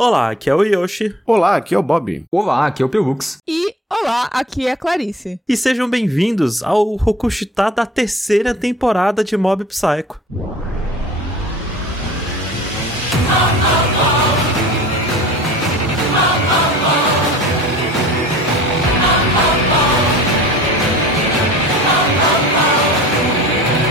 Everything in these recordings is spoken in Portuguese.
Olá, aqui é o Yoshi. Olá, aqui é o Bob. Olá, aqui é o Pelux. E olá, aqui é a Clarice. E sejam bem-vindos ao Rokushita da terceira temporada de Mob Psycho.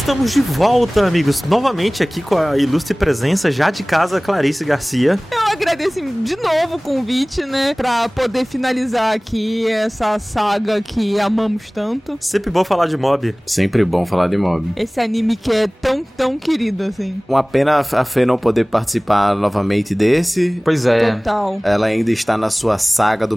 Estamos de volta, amigos, novamente aqui com a ilustre presença já de casa Clarice Garcia. Eu agradeço de novo o convite, né, pra poder finalizar aqui essa saga que amamos tanto. Sempre bom falar de mob. Sempre bom falar de mob. Esse anime que é tão, tão querido, assim. Uma pena a Fê não poder participar novamente desse. Pois é. Total. Ela ainda está na sua saga do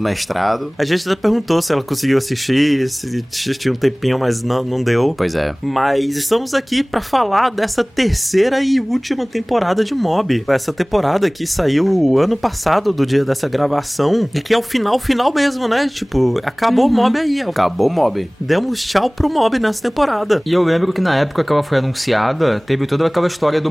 mestrado. A gente até perguntou se ela conseguiu assistir, se assistiu um tempinho, mas não, não deu. Pois é. Mas estamos aqui pra falar dessa terceira e última temporada de Mob. Essa temporada que saiu ano passado, do dia dessa gravação, e que é o final, final mesmo, né? Tipo, acabou o Mob aí. Acabou o mob. Demos tchau pro Mob nessa temporada. E eu lembro que na época que ela foi anunciada, teve toda aquela história do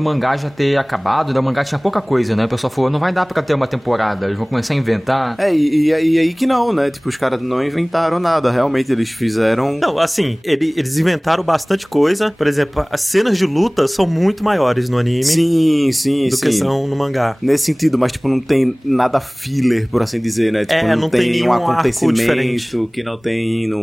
mangá já ter acabado, né? O mangá tinha pouca coisa, né? O pessoal falou, não vai dar pra ter uma temporada, eles vão começar a inventar. É, e, e, e aí que não, né? Tipo, os caras não inventaram nada. Realmente, eles fizeram. Não, assim, ele- eles inventaram bastante coisa. Por exemplo, as cenas de luta são muito maiores no anime Sim, sim, do sim. que são no mangá. Nesse sentido, mas tipo, não tem nada filler, por assim dizer, né? Tipo, É, não tem nenhum arco acontecimento que não tem no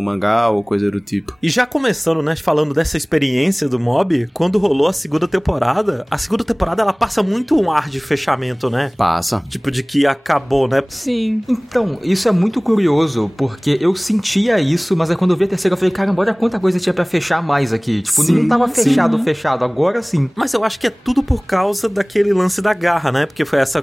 mangá ou coisa do tipo. E já começando, né, falando dessa experiência do Mob, quando rolou a segunda temporada, a segunda temporada ela passa muito um ar de fechamento, né? Passa. Tipo, de que acabou, né? Sim. Então, isso é muito curioso, porque eu sentia isso, mas aí quando eu vi a terceira, eu falei, caramba, olha quanta coisa tinha pra fechar mais aqui. Tipo, Sim, não tava sim. Fechado, fechado, agora sim. Mas eu acho que é tudo por causa daquele lance da garra, né? Porque foi essa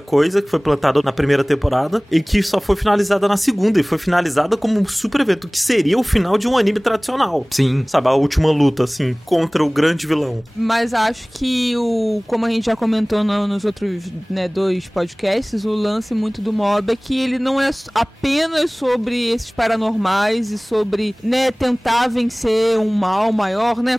coisa que foi plantada na primeira temporada e que só foi finalizada na segunda. E foi finalizada como um super evento, que seria o final de um anime tradicional. Sim. Sabe, a última luta, assim, contra o grande vilão. Mas acho que o. Como a gente já comentou no- nos outros né, dois podcasts, o lance muito do mob é que ele não é apenas sobre esses paranormais e sobre, né, tentar vencer um mal maior, né?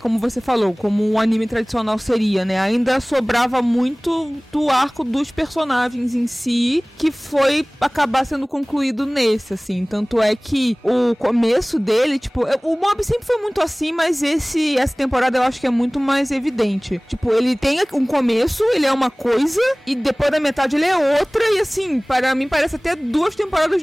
Como você falou, como um anime tradicional seria, né? Ainda sobrava muito do arco dos personagens em si, que foi acabar sendo concluído nesse, assim. Tanto é que o começo dele, tipo, o mob sempre foi muito assim, mas esse essa temporada eu acho que é muito mais evidente. Tipo, ele tem um começo, ele é uma coisa, e depois da metade ele é outra, e assim, para mim parece até duas temporadas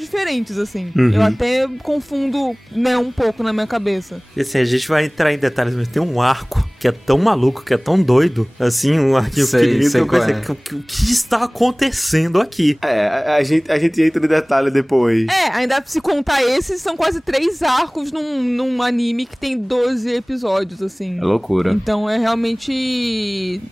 diferentes, assim. Eu até confundo, né, um pouco na minha cabeça. E assim, a gente vai entrar em detalhes, mas tem um arco que é tão maluco, que é tão doido, assim, um arquinho Sei, pequenininho, que sei eu pensei, é. que- que- o que está acontecendo aqui? É, a, a gente, a gente entra em detalhe depois. É, ainda se contar esses, são quase três arcos num, num anime que tem 12 episódios, assim. É loucura. Então é realmente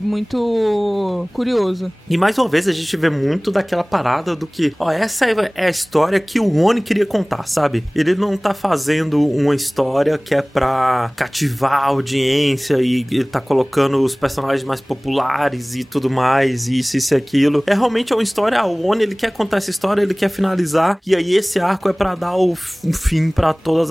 muito curioso. E mais uma vez a gente vê muito daquela parada do que, ó, essa é é a história que o Oni queria contar, sabe? Ele não tá fazendo uma história que é pra cativar a audiência e ele tá colocando os personagens mais populares e tudo mais, e isso, isso e aquilo. É realmente uma história, o Oni ele quer contar essa história, ele quer finalizar, e aí esse arco é pra dar o um fim pra todas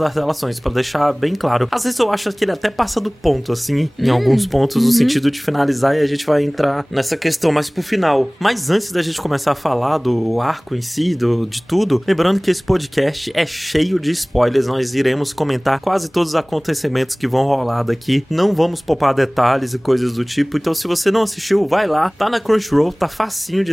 as relações, pra deixar bem claro. Às vezes eu acho que ele até passa do ponto, assim, em alguns pontos, no sentido de finalizar, e a gente vai entrar nessa questão mais pro final. Mas antes da gente começar a falar do arco em si, do, de tudo, lembrando que esse podcast é cheio de spoilers, nós iremos comentar quase todos os acontecimentos que vão rolar daqui, não vamos poupar detalhes e coisas do tipo, então se você não assistiu, vai lá, tá na Crunchyroll, tá facinho de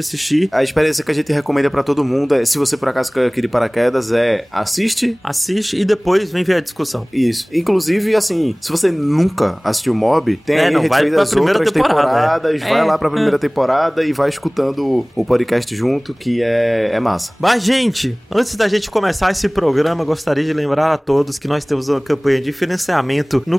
assistir, A experiência que a gente recomenda pra todo mundo é, se você por acaso caiu aqui de paraquedas, é assiste assiste e depois vem ver a discussão. isso. Inclusive, assim, se você nunca assistiu Mob, tem É, não, vai pra as primeira outras temporada, temporadas, é. vai É, lá pra primeira temporada e vai escutando o- o podcast junto, que é, é massa. Mas, gente, antes da gente começar esse programa, gostaria de lembrar a todos que nós temos uma campanha de financiamento no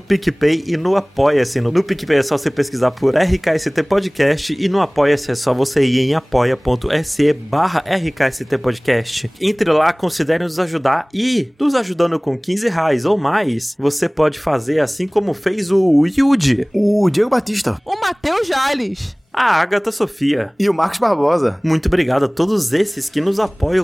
PicPay e no Apoia-se. No, no PicPay é só você pesquisar por RKST Podcast e no Apoia-se é só você ir em apoia.se barra RKST Podcast. Entre lá, considere nos ajudar e, nos ajudando com 15 reais ou mais, você pode fazer assim como fez o Yuji, O Diego Batista O Matheus Jales. a Agatha Sofia. e o Marcos Barbosa. Muito obrigado a todos esses que nos apoiam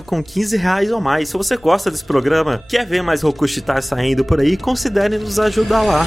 com 15 reais ou mais. Se você gosta desse programa, quer ver mais Rokushitar saindo por aí, considere nos ajudar lá.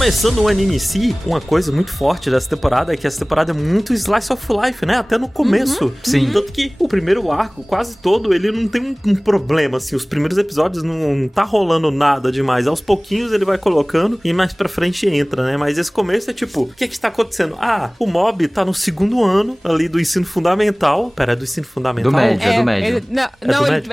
Começando o anime em si, uma coisa muito forte dessa temporada é que essa temporada é muito slice of life, né? Até no começo. Sim. Tanto que o primeiro arco, quase todo, ele não tem um, um problema, assim. Os primeiros episódios não, não tá rolando nada demais. Aos pouquinhos ele vai colocando e mais pra frente entra, né? Mas esse começo é tipo, o que que está acontecendo? Ah, o mob tá no segundo ano ali do ensino fundamental. Pera, é do ensino fundamental? Do médio. É do médio. Ele, não, do não ele, médio?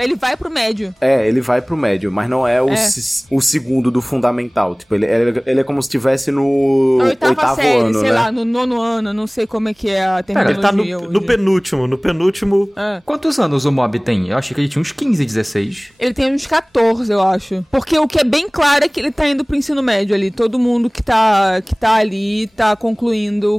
ele vai pro médio. É, ele vai pro médio, mas não é o, É. o segundo do fundamental. Tipo, ele, ele, ele é como se estivesse no Na oitava oitavo série, ano, sei né? lá, no nono ano, não sei como é que é a Ele terminologia. tá no, hoje. no penúltimo. No penúltimo. É. Quantos anos o Mob tem? Eu achei que ele tinha uns 15, 16. Ele tem uns 14, eu acho. Porque o que é bem claro é que ele tá indo pro ensino médio ali. Todo mundo que tá, que tá ali tá concluindo o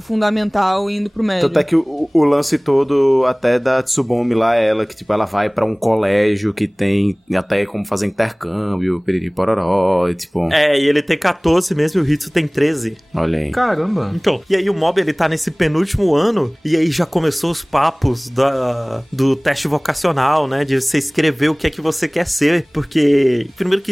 fundamental e indo pro médio. Tanto é que o, o lance todo até da Tsubomi lá é ela, que tipo, ela vai pra um colégio que tem até como fazer intercâmbio, piriri pororó, e tipo, É, e ele tem 14 mesmo e o Hitsu tem 13. olha aí. Caramba. Então, e aí o Mob ele tá nesse penúltimo ano e aí já começou os papos da, do teste vocacional, né? De você escrever o que é que você quer ser, porque primeiro que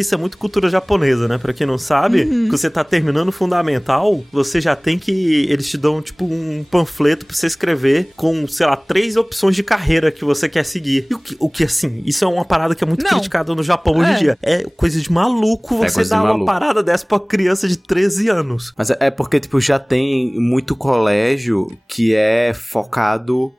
isso é muito cultura japonesa, né? Pra quem não sabe, que você tá terminando o fundamental, você já tem que eles te dão tipo um panfleto pra você escrever com, sei lá, três opções de carreira que você quer seguir. E o que, o que assim, isso é uma parada que é muito Não. criticada no Japão hoje em É. dia. É coisa de maluco É você de dar uma maluco. parada dessa pra criança de 13 anos. Mas é é porque, tipo, já tem muito colégio que é focado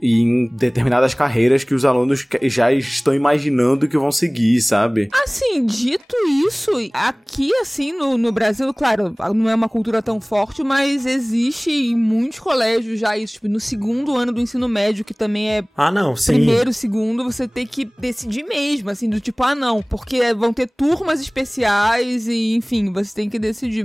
em determinadas carreiras que os alunos já estão imaginando que vão seguir, sabe? Assim, dito isso, aqui assim no, no Brasil, claro, não é uma cultura tão forte, mas existe em muitos colégios já isso, tipo, no segundo ano do ensino médio, que também é Ah, não, sim. primeiro, segundo, você tem que decidir mesmo, assim, do tipo, ah, não, porque vão ter turmas especiais e, enfim, você tem que decidir,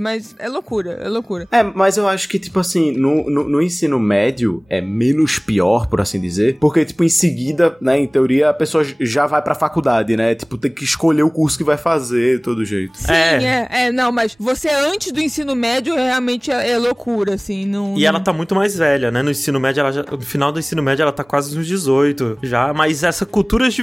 mas é loucura, é loucura. É, mas eu acho que, tipo assim, no, no, no ensino médio é menos pior, por assim dizer, porque, tipo, em seguida, né, em teoria, a pessoa já vai pra faculdade, né? Tipo, tem que escolher o curso que vai fazer, todo jeito. Sim, É. é. é, não, mas você antes do ensino médio realmente é, é loucura, assim, não... E ela tá muito mais velha, né? No ensino médio, ela já, no final do ensino médio, ela tá quase nos 18 já. Mas essa cultura de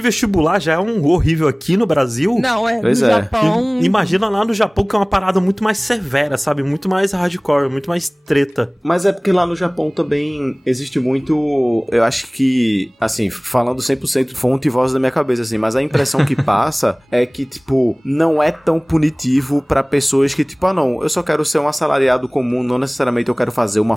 vestibular já é um horrível aqui no Brasil. Não, é, Pois no é. Japão... I- Imagina lá no Japão que é uma parada muito mais severa, sabe? Muito mais hardcore, muito mais treta. Mas é porque lá no Japão também existe muito. Eu acho que, assim, falando 100% fonte e voz da minha cabeça, assim, mas a impressão que passa é que, tipo, não é tão punitivo pra pessoas que, tipo, ah, não, eu só quero ser um assalariado comum, não necessariamente eu quero fazer uma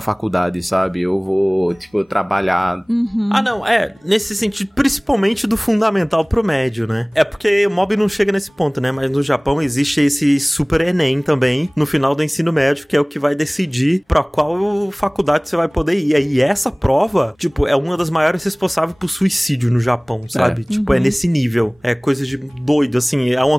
faculdade, sabe? Eu vou, tipo, trabalhar. Uhum. Ah, não, é, nesse sentido, principalmente do fundamental pro médio, né? É porque o mob não chega nesse ponto, né? Mas no Japão existe esse Super Enem também, no final do ensino médio, que é o que vai decidir pra qual faculdade você vai poder ir. E essa prova, tipo, é uma das maiores responsáveis por suicídio no Japão, sabe? Tipo, é nesse nível. É coisa de doido, assim. É uma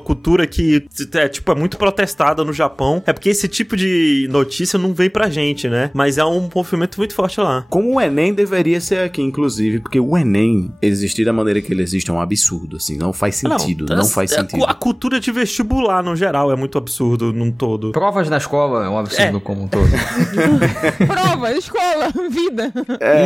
cultura que, é, tipo, é muito protestada no Japão. É porque esse tipo de notícia não vem pra gente, né? Mas é um movimento muito forte lá. Como o Enem deveria ser aqui, inclusive, porque o Enem existir da maneira que ele existe é um absurdo, assim, não faz sentido, não, a- faz a- sentido. A, cultura de vestibular, no geral, é muito absurdo num todo. Provas na escola é um absurdo É. como um todo. Prova, escola, vida.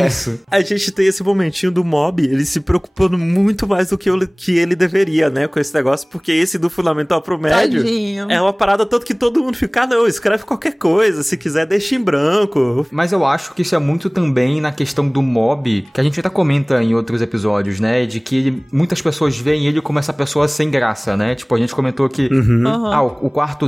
Isso. A gente tem esse momentinho do mob, ele se preocupando muito mais do que, o- que ele deveria, né, com esse negócio, porque esse do fundamental pro médio Tadinho. é uma parada tanto que todo mundo fica, ah, não, escreve qualquer coisa, se quiser deixa em branco. Mas eu acho que isso é muito também na questão do mob, que a gente até comenta em outros episódios, né? De que ele- muitas pessoas veem ele como essa pessoa sem graça, né? Tipo, a gente comentou que Aham. ah, o, o quarto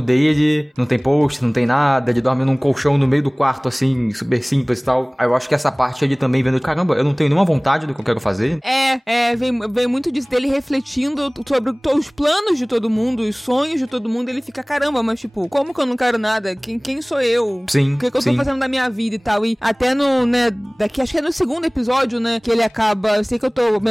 dele não tem post, não tem nada, ele dorme num colchão no meio do quarto, assim, super simples e tal. Aí eu acho que essa parte ele também vendo, caramba, eu não tenho nenhuma vontade do que eu quero fazer. É, é, vem, vem muito disso dele refletindo sobre os planos de todo mundo, os sonhos de todo mundo. Ele fica, caramba, mas tipo, como que eu não quero nada? Quem, quem sou eu? Sim, O que, que eu sim. tô fazendo da minha vida e tal? E até no, né, daqui, acho que é no segundo episódio, né, que ele acaba, eu sei que eu tô me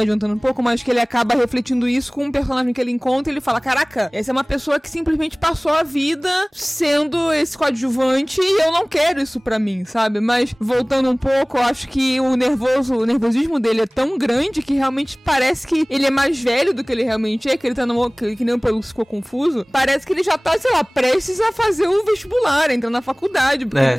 adiantando um pouco, mas que ele acaba refletindo isso com um personagem que ele encontra e ele fala, caraca, essa é uma pessoa que simplesmente passou a vida sendo esse coadjuvante e eu não quero isso pra mim, sabe? Mas, voltando um pouco, eu acho que o nervoso, o nervosismo dele é tão grande que realmente parece que ele é mais velho do que ele realmente é, que ele tá no, que, que nem o Pelux ficou confuso. Parece que ele já tá, sei lá, prestes a fazer o vestibular, entrar na faculdade, porque É. ele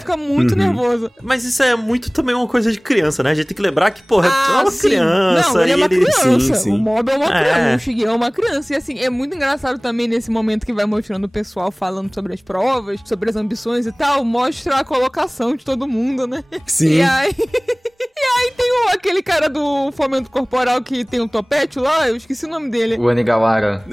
fica muito nervoso. Mas isso é muito também uma coisa de criança, né? A gente tem que lembrar que, porra, é uma Ah, sim. criança. Não, ele é uma e criança. sim, sim. O Mob é uma É. criança. O Shigeo é uma criança. E assim, é muito engraçado também nesse momento que vai mostrando o pessoal falando sobre as provas, sobre as ambições e tal, mostra a colocação de todo mundo, né? Sim. E aí. e aí tem o, aquele cara do fomento corporal que tem um topete lá, eu esqueci o nome dele. O Onigawara. Em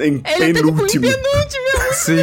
Ele tá tipo em penúltimo. penúltimo, é Sim.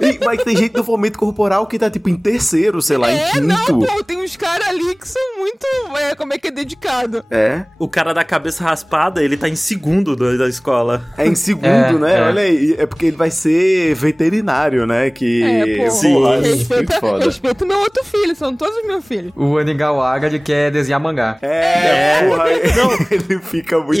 E- mas tem gente do fomento corporal que tá tipo em terceiro, sei lá, em É, quinto. não, pô, tem uns caras ali que são muito. É, como é que é dedicado? É. O cara da cabeça raspada, ele tá em segundo do- da escola. É em segundo, É, né? é. Olha aí. É porque ele vai ser veterinário, né? Que. É, pô. Sim. Porra, muito respeita, respeita meu outro filho, são todos meus filhos. O Onigawara, ele quer desenhar mangá. É, É. porra. Não. Ele fica muito.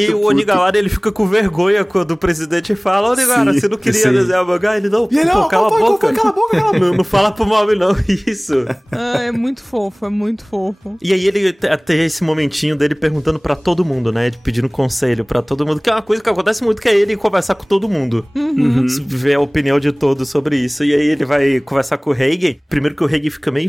e o puto. Onigawara, ele fica com vergonha quando o presidente fala, Onigawara, Sim, você não queria sim. desenhar mangá? Ele, não, E ele, pô, ó, cala a boca. foi? Cala a boca, cala a boca. Não, não fala pro mob não, isso. Ah, é muito fofo, é muito fofo. E aí ele tem esse momentinho dele perguntando pra todo mundo, né? De pedindo conselho pra todo mundo, que é uma coisa que acontece muito, que é ele conversar com todo mundo. Uhum. Ver a opinião de todos sobre isso. E aí ele vai conversar com o Hagen. Primeiro que o Hagen fica meio em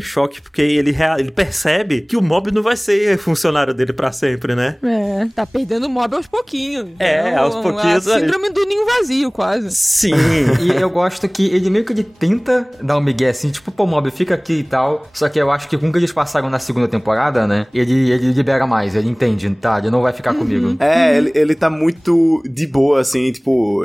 choque, porque ele, ele percebe que o mob não vai ser funcionário dele pra sempre, né? É, tá perdendo o mob aos pouquinhos. É, um- aos pouquinhos, A síndrome do ninho vazio, quase. Sim. E eu gosto que ele meio que ele tenta dar um migué assim, tipo, pô, mob, fica aqui e tal. Só que eu acho que com o que eles passaram na segunda temporada, né? Ele, ele libera mais, ele entende, tá? Ele não vai ficar comigo. É, ele, ele tá muito de boa, assim, tipo,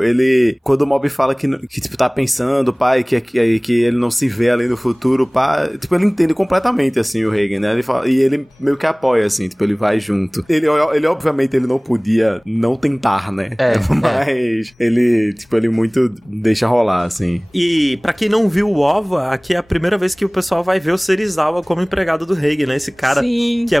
ele. Quando o Mob fala que, que tipo, tá pensando, pai, que, que, que ele não se vê além do futuro, pá, tipo, ele entende completamente, assim, o Reagan, né? Ele fala, e ele meio que apoia, assim, tipo, ele vai junto. Ele, ele obviamente, ele não podia não tentar, né? É, Mas ele, tipo, ele muito deixa rolar, assim. E pra quem não viu o OVA, aqui é a primeira vez que o pessoal vai ver o Serizawa como empregado do Hagen, né? Esse cara Sim. que é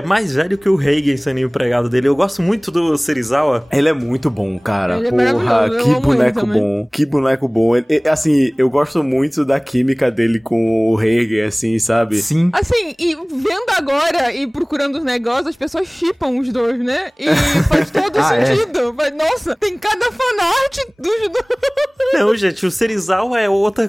mais velho que o Hagen sendo empregado dele. Eu gosto muito do Serizawa. Ele é muito bom, cara. Ele é Porra, eu que boneco bom. Que boneco bom. Ele- ele- assim, eu gosto muito da química dele com o Reagan, assim, sabe? Sim. Assim, e vendo agora e procurando os negócios, as pessoas chipam os dois, né? E faz todo Ah, é? sentido. Mas, Nossa, tem cada fanart dos dois. Não, gente, o Serizawa é outra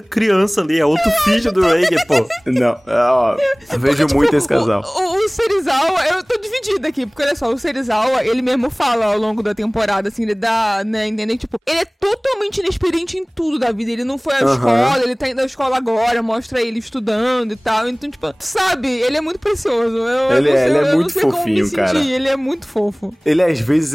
criança ali, é outro filho do Hagen, pô. Não, ó, vejo muito esse casal. Tipo, O, o, o Serizawa, eu tô dividida aqui, porque olha só, o Serizawa, ele mesmo fala ao longo da temporada, assim, ele dá, né, entender? Tipo, ele é totalmente inexperiente em tudo da vida. Ele não foi à Aham. escola, ele tá indo à escola agora, mostra ele estudando e tal. Então, tipo, sabe, ele é muito precioso. Eu, eu Ele não é- sei- ele é eu não muito sei como me fofinho, cara. Ele é muito fofo. Ele às vezes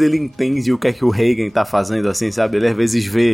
ele entende o que é que o Reagan tá fazendo, assim, sabe? Ele às vezes vê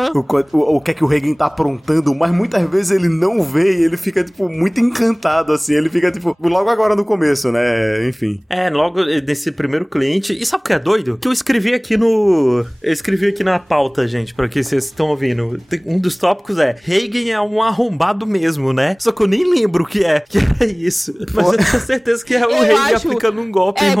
o, o, o que é que o Reagan tá aprontando, mas muitas vezes ele não vê e ele fica, tipo, muito encantado, assim. Ele fica, tipo, logo agora no começo, né? Enfim. É, logo nesse primeiro cliente. E sabe o que é doido? Que eu escrevi aqui no. Eu escrevi aqui na pauta, gente, pra que vocês estão ouvindo. Um dos tópicos é: Hagen é um arrombado mesmo, né? Só que eu nem lembro o que é, que era isso. Mas eu tenho certeza que é o Eu Hagen acho- aplicando um golpe É, em con-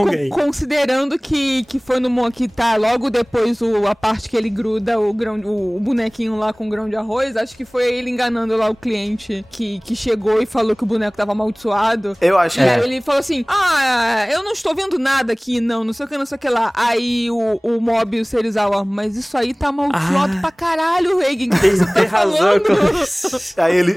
alguém. considerando que, que foi no que tá logo depois o, a parte que ele gruda o, grão, o, o bonequinho lá com grão de arroz, acho que foi ele enganando lá o cliente que, que chegou e falou que o boneco tava amaldiçoado. Eu acho que. Aí ele falou assim: Ah, eu não estou vendo nada aqui, não, não sei o que, não sei o que lá. Aí o, o mob e o Serizawa, mas isso aí tá amaldiçoado Ah. pra caralho, Reagan. O que Tem, você tem tá razão. falando? com- Aí ele,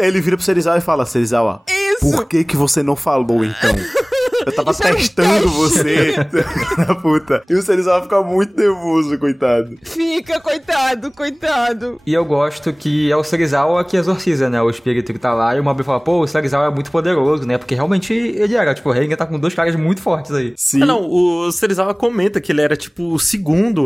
ele vira pro Serizawa e fala, Serizawa, Isso! por que que você não falou, então? Eu tava Isso um testando você, na puta. E o Serizawa fica muito nervoso, coitado. Fica, coitado, coitado. E eu gosto que é o Serizawa que exorciza, né? O espírito que tá lá. E o Mob fala, pô, o Serizawa é muito poderoso, né? Porque realmente ele era. Tipo, o Reagan tá com dois caras muito fortes aí. Sim. Ah, não, o Serizawa comenta que ele era tipo o segundo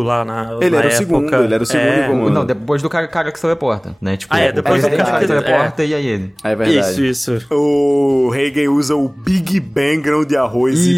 lá na. Ele na era o época. segundo, ele era o segundo É. em comando. Não, depois do cara, cara que se teleporta, né? Tipo, Ah, é, o depois do cara, que se é. teleporta e aí ele. É verdade. Isso, isso. O Reagan usa o Big Bang grão de arroz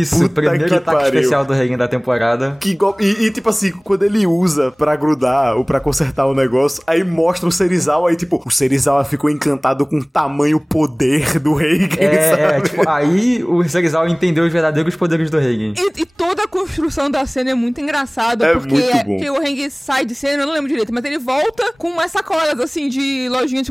Isso, e o primeiro que ataque pariu. especial do Reagan da temporada. Que gol- e, e, tipo assim, quando ele usa pra grudar ou pra consertar o negócio, aí mostra o Serizawa aí, tipo, o Serizawa ficou encantado com o tamanho poder do Reagan, É, sabe? é, tipo, aí o Serizawa entendeu os verdadeiros poderes do Reagan. E, e toda a construção da cena é muito engraçada, É porque, muito bom. o Heng sai de cena, eu não lembro direito, mas ele volta com umas sacolas, assim, de lojinha de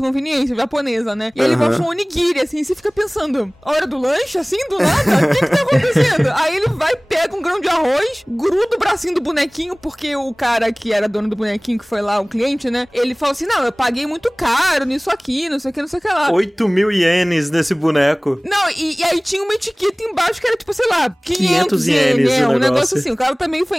conveniência japonesa, né? E ele Aham. mostra um onigiri, assim, e você fica pensando, hora do lanche, assim, do nada? O que que tá acontecendo? Aí ele vai, pega um grão de arroz, gruda o bracinho do bonequinho, porque o cara que era dono do bonequinho, que foi lá, o cliente, né? Ele falou assim: não, eu paguei muito caro nisso aqui, não sei o que, não sei o que lá. 8 mil ienes nesse boneco. Não, e, e aí tinha uma etiqueta embaixo que era tipo, sei lá, 500, 500 ienes, é, o um negócio assim. O cara também foi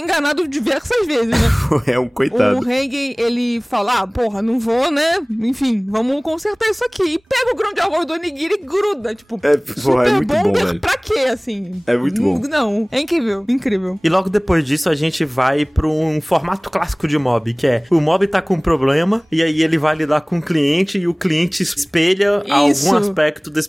enganado diversas vezes, né? é um O coitado. Rengen, ele fala, ah, porra, não vou, né? Enfim, vamos consertar isso aqui. E pega o grão de arroz do onigiri e gruda, tipo, É, porra, super é bom, bom, velho. pra quê, assim? É muito bom. Não, é incrível, incrível. E logo depois disso a gente vai pra um formato clássico de mob, que é o mob tá com um problema e aí ele vai lidar com o cliente e o cliente espelha Isso. algum aspecto desse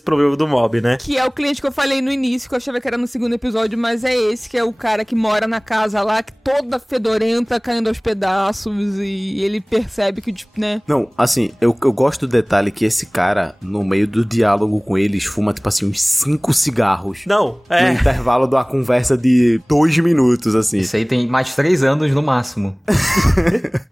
problema do mob, né? Que é o cliente que eu falei no início, que eu achava que era no segundo episódio, mas é esse, que é o cara que mora na casa lá, que toda fedorenta, caindo aos pedaços, e ele percebe que, tipo, né? Não, assim, eu, eu gosto do detalhe que esse cara, no meio do diálogo com eles, fuma, tipo assim, uns cinco cigarros. Não, é. Intervalo de uma conversa de dois minutos, assim. Isso aí tem mais três anos no máximo.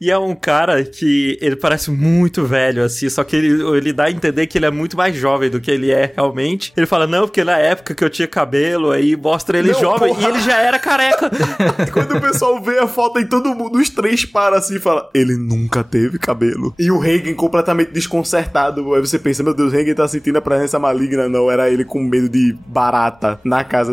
E é um cara que ele parece muito velho, assim, só que ele, ele dá a entender que ele é muito mais jovem do que ele é realmente. Ele fala, não, porque na época que eu tinha cabelo, aí mostra ele Não, jovem porra. e ele já era careca. Quando o pessoal vê a foto e todo mundo, os três para assim e fala, ele nunca teve cabelo. E o Reagan completamente desconcertado. Aí você pensa, meu Deus, o Reagan tá sentindo a presença maligna. Não, era ele com medo de barata na casa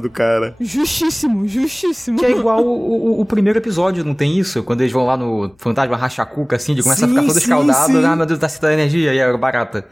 do cara. Justíssimo, justíssimo. Que é igual o, o- o primeiro episódio, não tem isso? Quando eles vão lá no Fantasma Rachacuca, assim, de começa a Sim, ficar todo sim, escaldado. sim. Ah, meu Deus, tá citando energia. E é barata.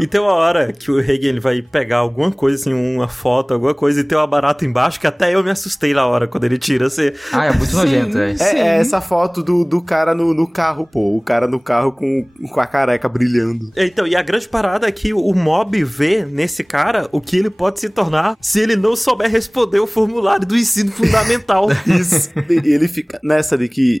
E tem uma hora que o Reagan ele vai pegar alguma coisa, assim, uma foto, alguma coisa, e tem uma barata embaixo, que até eu me assustei na hora quando ele tira. Você... Ah, é muito Sim. nojento, é. É, é essa foto do, do cara no, no carro, pô. O cara no carro com, com a careca brilhando. Então, e a grande parada é que o mob vê nesse cara o que ele pode se tornar se ele não souber responder o formulário do ensino fundamental. Isso. E ele fica nessa de que,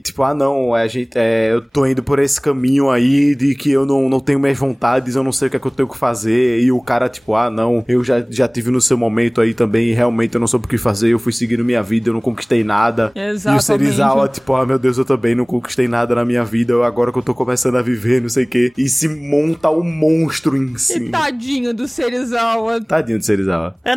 tipo, ah, não, a gente, é, eu tô indo por esse caminho aí de que eu não, não tenho minhas vontades, eu não sei o que é que eu tenho que fazer. E o cara, tipo, ah, não, eu já, já tive no seu momento aí também, e realmente eu não soube o que fazer, eu fui seguindo minha vida, eu não conquistei nada. E o Exatamente. Serizawa, tipo, ah, meu Deus, eu também não conquistei nada na minha vida, eu, agora que eu tô começando a viver, não sei o que. E se monta o monstro em E si. tadinho do Serizawa. Tadinho de Serizawa. É,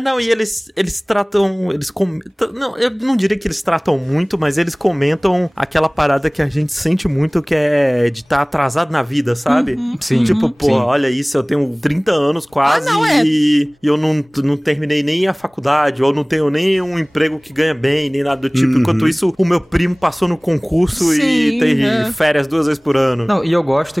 não, e eles, eles tratam. Eles comentam. Não, eu não diria que eles tratam muito, mas eles comentam aquela parada que a gente sente muito, que é de estar atrasado na vida, sabe? Sim. Tipo, pô, Sim. olha isso, eu tenho 30 anos quase Ah, não, é. e, e eu não, não terminei nem a faculdade, ou não tenho nem um emprego que ganha bem, nem nada do tipo. Enquanto isso, o meu primo passou no concurso e Sim, tem é. férias duas vezes por ano. Não, e eu gosto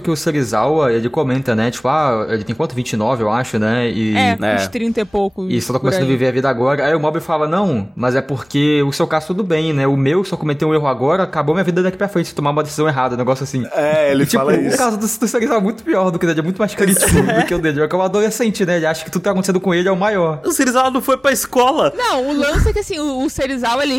que o Serizawa, ele comenta, né? Tipo, ah, ele tem quanto? 29, eu acho, né? E... É, É. uns 30 e poucos. E só tá começando a viver a vida agora. Aí o Mob fala, não, mas é porque o seu caso tudo bem, né? O meu, se eu cometer um erro agora, acabou minha vida daqui pra frente, se tomar uma decisão errada, um negócio assim. É, ele E, tipo, fala o isso. caso do, do é muito pior do que o dele, é muito mais crítico do que o dele. Porque é um adolescente, né? Ele acha que tudo que tá acontecendo com ele é o maior. O Serizawa não foi pra escola. Não, o lance é que assim, o, o Serizawa, ele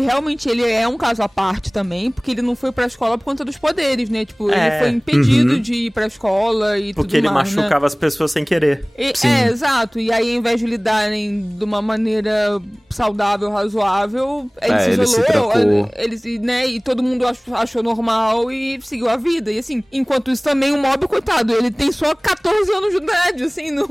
realmente ele é um caso à parte também, porque ele não foi pra escola por conta dos poderes, né? Tipo, É, ele foi impedido de ir pra escola e Porque tudo ele mais, né? machucava as pessoas sem querer. E- é, exato. E aí, ao invés de lidarem de uma maneira saudável, razoável, ele É, se ele se isolou, trancou. ele, se- né, e todo mundo achou, achou normal e seguiu a vida. E assim, enquanto isso também o Mob, coitado, ele tem só 14 anos de idade, assim, não-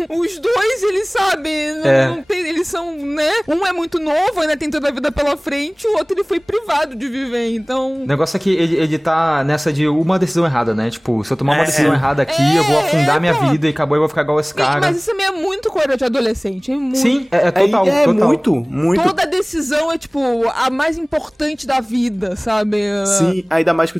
os dois, eles sabem, não, É. não tem- eles são, né, um é muito novo, ainda tem toda a vida pela frente, o outro ele foi privado de viver, então... O negócio é que ele, ele tá nessa de uma decisão errada, né? Tipo, se eu tomar uma É. decisão errada aqui, eu vou É, afundar minha pô. vida e acabou, eu vou ficar igual esse cara. Mas isso também é muito coisa de adolescente, é muito. Sim, é, é É, total, é total. muito, muito. Toda decisão é, tipo, a mais importante da vida, sabe? Sim, ainda mais que,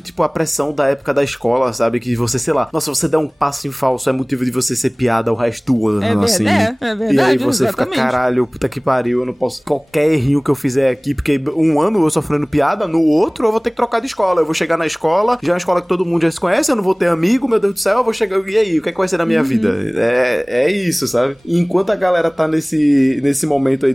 tipo, a pressão da época da escola, sabe? Que você, sei lá, nossa, você der um passo em falso é motivo de você ser piada o resto do ano, É ver- assim. é, é verdade, E aí você exatamente. fica, caralho, puta que pariu, eu não posso. Qualquer errinho que eu fizer aqui, porque um ano eu sofrendo piada, no outro eu vou ter que trocar de escola. Eu vou chegar na escola, já é uma escola que todo mundo já se conhece, eu não vou ter amigo, meu Deus do céu, eu vou chegar. E aí, o que é que vai ser Uhum. minha vida? É, é isso, sabe? E enquanto a galera tá nesse, nesse momento aí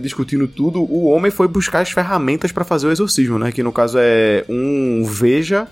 discutindo tudo, o homem foi buscar as ferramentas pra fazer o exorcismo, né? Que no caso é um veja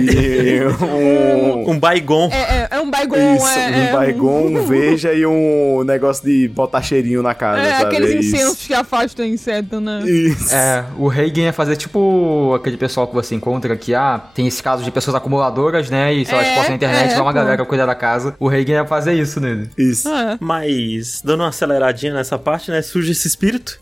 e um. Um baigon. É, é, é um baigon, Isso, é, um é baigon, um veja e um negócio de botar cheirinho na casa, É, sabe? aqueles É isso. incensos que afastam inseto, né? Isso. É, o Reagan ia fazer tipo aquele pessoal que você encontra que, ah, tem esse caso de pessoas acumuladoras, né? E se elas É, postam na internet, é, vai uma pô. galera cuidar da casa. O Reagan ia fazer isso nele. Isso. É. Mas, dando uma aceleradinha nessa parte, né? Surge esse espírito.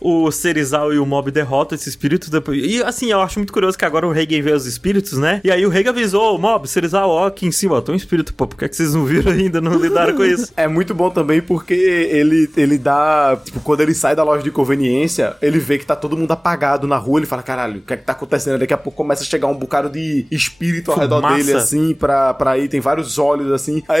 O Serizawa e o mob derrota esse espírito depois. E assim, eu acho muito curioso que agora o Reagan vê os espíritos, né? E aí o Reagan avisou, o mob, se eles ó, aqui em cima, ó, tem um espírito, pô, por que, é que vocês não viram ainda, não lidaram com isso? É muito bom também porque ele, ele dá. Tipo, quando ele sai da loja de conveniência, ele vê que tá todo mundo apagado na rua. Ele fala: caralho, o que é que tá acontecendo? Daqui a pouco começa a chegar um bocado de espírito ao redor Fumaça. dele, assim, pra, pra ir. Tem vários olhos, assim. Aí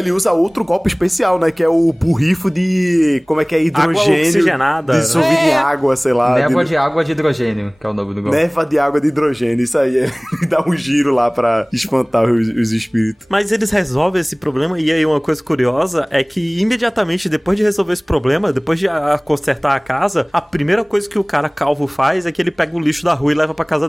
ele usa outro golpe especial, né? Que é o burrifo de. Como é que é? Hidrogênio. oxigenada. Dissolvido em É. água, sei lá. Névoa de... de água de hidrogênio, que é o nome do golpe. Neva de água de hidrogênio, isso aí. Ele dá um giro lá pra espantar os, os espíritos. Mas eles resolvem esse problema, e aí uma coisa curiosa é que imediatamente depois de resolver esse problema, depois de ah, consertar a casa, a primeira coisa que o cara calvo faz é que ele pega o lixo da rua e leva pra casa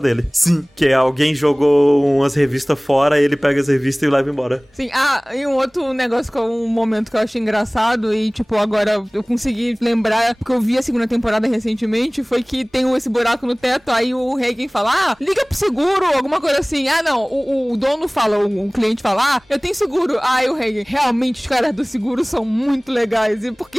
dele. Sim. Que é alguém jogou umas revistas fora, ele pega as revistas e leva embora. Sim, ah, e um outro negócio que é um momento que eu achei engraçado e, tipo, agora eu consegui lembrar, porque eu vi a segunda temporada recentemente, foi que tem esse buraco no teto, aí o Reagan fala, ah, liga pro seguro, alguma coisa assim. Ah, não, o, o dono fala, o, o cliente fala, ah, eu tenho seguro. Aí o Reagan, realmente os caras do seguro são muito legais, e porque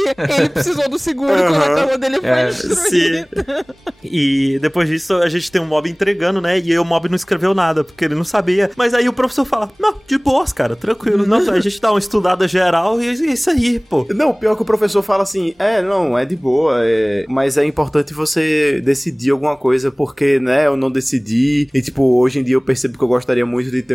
ele precisou do seguro quando a casa dele foi É, destruída. E depois disso a gente tem um mob entregando, né? E aí o mob não escreveu nada, porque ele não sabia. Mas aí o professor fala: Não, de boas, cara, tranquilo. Não, a gente dá uma estudada geral e é isso aí, pô. Não, pior que o professor fala assim, é, não, é de boa, é, mas é importante você decidir alguma coisa, porque, né, eu não decidi, e tipo, hoje em dia eu percebo que eu gostaria muito de ter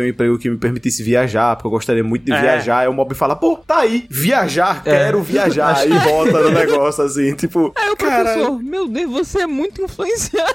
um emprego que me permitisse viajar, porque eu gostaria muito de É. viajar, aí o mob fala, pô, tá aí, viajar, quero viajar, e bota no negócio assim, tipo, Aí o cara, professor, meu Deus, você é muito influenciado.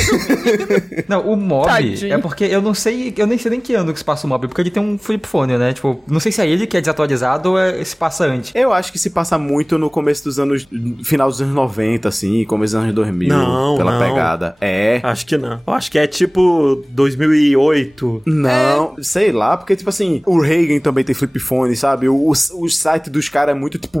Não, o mob Tadinho. é porque eu não sei, eu nem sei nem que ano que se passa o mob, porque ele tem um flip phone, né? Tipo, não sei se é ele que é desatualizado ou é, se passa antes. eu acho que se passa muito no começo dos anos, final dos anos 90, assim, começo dos anos 2000, Não, pela não. Pegada. É, Acho que não. Eu acho que é tipo 2008. Não, sei lá, porque, tipo assim, o Reagan também tem flip phone, sabe? O, o, o site dos caras é muito tipo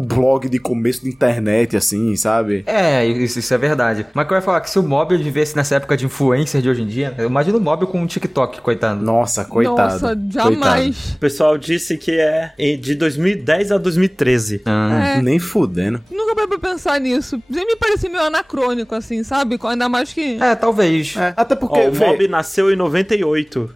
blog de começo da internet, assim, sabe? É, isso, isso é verdade. Mas que eu ia falar que se o mob ele vivesse nessa época de influencer de hoje em dia, eu imagino o mob com um TikTok, coitado. Nossa, coitado. Nossa, coitado. jamais. O pessoal disse que é de 2010 a 2013. Ah. É. Nem fudendo. Nunca parei pra pensar nisso. Sempre me parecia meio anacrônico, assim, sabe? Ainda mais que. É, talvez. É, até porque. Ó, o vê, Mob nasceu em 98,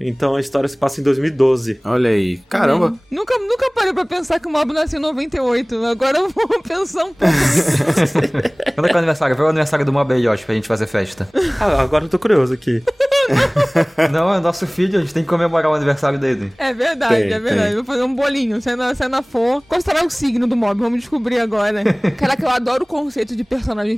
então a história se passa em 2012. Olha aí. Caramba. Nunca, nunca parei pra pensar que o Mob nasceu em 98. Agora eu vou pensar um pouco. Quando é que é o aniversário? Vê o aniversário do mob aí, Josh, pra gente fazer festa. Ah, agora eu tô curioso aqui. não, é nosso filho, a gente tem que comemorar o aniversário dele. É verdade, Tem, é verdade. tem. Vou fazer um bolinho. Se a Ana, se a Ana for. Qual será o signo do Mob? Vamos descobrir agora. Caraca, eu adoro o conceito de personagem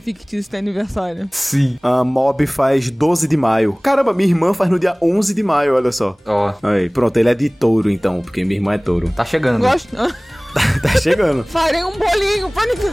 fictício ter aniversário. Sim. A Mob faz 12 de maio. Caramba, minha irmã faz no dia 11 de maio, olha só. Ó, Aí, pronto, ele é de touro, então, porque minha irmã é touro. tá chegando. Gosto. tá chegando. Farei um bolinho pra ninguém.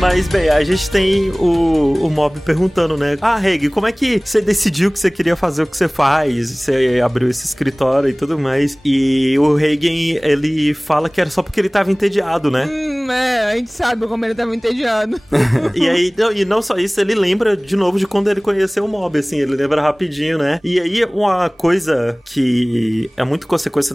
Mas, bem, a gente tem o, o Mob perguntando, né? Ah, Reg, como é que você decidiu que você queria fazer o que você faz? Você abriu esse escritório e tudo mais. E o Reagan, ele fala que era só porque ele tava entediado, né? hum, é, a gente sabe como ele tava entediado. E aí, não, e não só isso, ele lembra de novo de quando ele conheceu o Mob, assim, ele lembra rapidinho, né? E aí, uma coisa que é muito consequência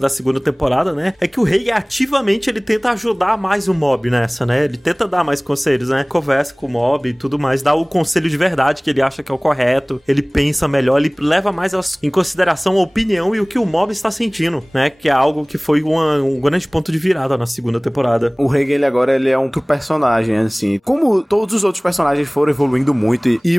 da segunda temporada, né? É que o Rei ativamente ele tenta ajudar mais o Mob nessa, né? Ele tenta dar mais conselhos, né? Conversa com o Mob e tudo mais, dá o conselho de verdade que ele acha que é o correto, ele pensa melhor, ele leva mais em consideração a opinião e o que o Mob está sentindo, né? Que é algo que foi uma- um grande ponto de virada na segunda temporada. O Reagan, ele agora ele é um outro personagem, assim. Como todos os outros personagens foram evoluindo muito e, e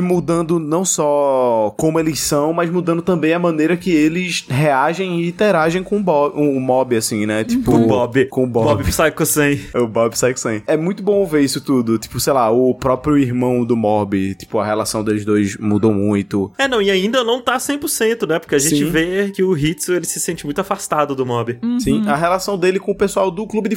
mudando não só como eles são, mas mudando também a maneira que eles reagem e interagem com o, Bo- o mob, assim, né? Tipo, Com o Bob. Com o Bob. Bob Psycho 100. É O Bob Psycho 100. É muito bom ver isso tudo. Tipo, sei lá, o próprio irmão do Mob. Tipo, a relação deles dois mudou muito. É, não, e ainda não tá 100%, né? Porque a gente Sim. vê que o Hitsu, ele se sente muito afastado do mob. Sim, a relação dele com o pessoal do clube de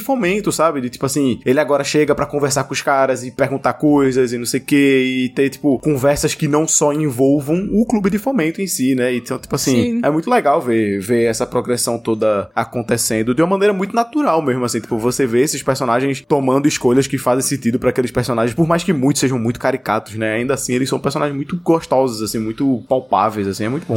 fomento, sabe? De tipo assim, ele agora chega pra conversar com os caras e perguntar coisas e não sei o que, e ter, tipo, conversas que não só envolvam o clube de fomento em si, né? Então, tipo assim, Sim. é muito legal ver, ver essa progressão toda acontecendo de uma maneira muito natural mesmo, assim, tipo, você vê esses personagens tomando escolhas que fazem sentido pra aqueles personagens, por mais que muitos sejam muito caricatos, né? Ainda assim, eles são personagens muito gostosos, assim, muito palpáveis, assim, é muito bom.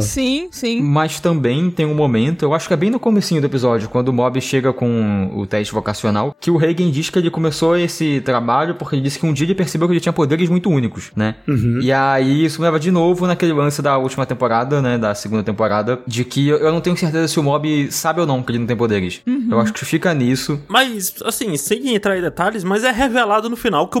Sim, sim. Mas também tem um momento, eu acho que é bem no comecinho do episódio, quando o Mob chega com o teste vocacional, que o Reagan diz que ele começou esse trabalho porque ele disse que um dia ele percebeu que ele tinha poderes muito únicos, né? E aí isso me leva de novo naquele lance da última temporada, né? Da segunda temporada, de que eu eu não tenho certeza se o Mob sabe ou não que ele não tem poderes. Eu acho que fica nisso. Mas, assim, sem entrar em detalhes, mas é revelado no final que o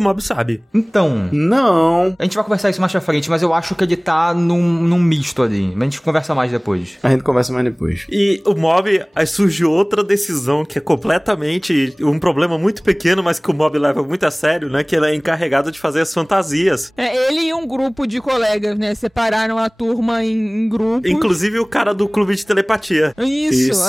Mob sabe. Então, Não. a gente vai conversar isso mais pra frente, mas eu acho que ele tá num, num misto ali. Mas a gente conversa mais depois. A gente conversa mais depois. E o Mob, aí surge outra decisão que é completamente um problema muito pequeno, mas que o Mob leva muito a sério, né? Que ele é encarregado de fazer as fantasias. É, ele e um grupo de colegas, né? Separaram a turma em, em grupos. Inclusive o cara do clube de telepatia. Isso, Isso.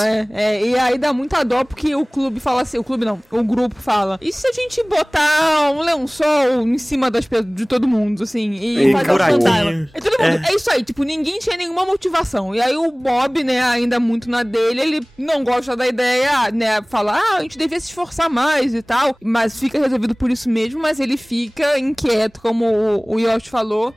É, é. E aí dá muita dó porque o clube fala assim, o clube não, o grupo fala. E se a gente botar um lençol em cima das de todo mundo, assim, e E fazer um fantasma? E todo mundo, É. é. isso aí, tipo, ninguém tinha nenhuma motivação. E aí o Bob, né, ainda muito na dele, ele não gosta da ideia, né, fala, ah, a gente devia se esforçar mais e tal, mas fica resolvido por isso mesmo, mas ele fica inquieto, como o, o Yoshi falou,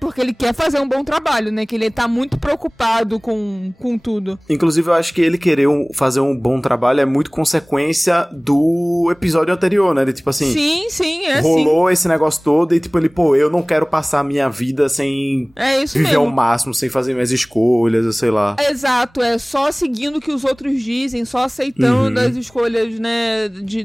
porque ele quer fazer um bom trabalho, né, que ele tá muito preocupado com, com tudo. Inclusive, eu acho que ele querer um- fazer um bom trabalho é muito consequência do episódio anterior, né? De tipo assim. Sim, sim, é sim. rolou esse negócio todo e tipo ele, pô, eu não quero passar a minha vida sem É isso viver ao mesmo. máximo, sem fazer minhas escolhas, eu sei lá. Exato, é só seguindo o que os outros dizem, só aceitando Uhum. as escolhas, né, de,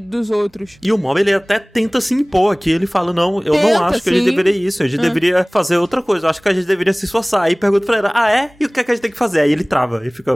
dos outros. E o Mob, ele até tenta se impor aqui. Ele fala, não, eu não Tenta, acho que a gente sim. deveria isso. A gente É. deveria fazer outra coisa. Eu acho que a gente deveria se esforçar. Aí pergunta pra ele, ah, é? E o que é que a gente tem que fazer? Aí ele trava. E fica...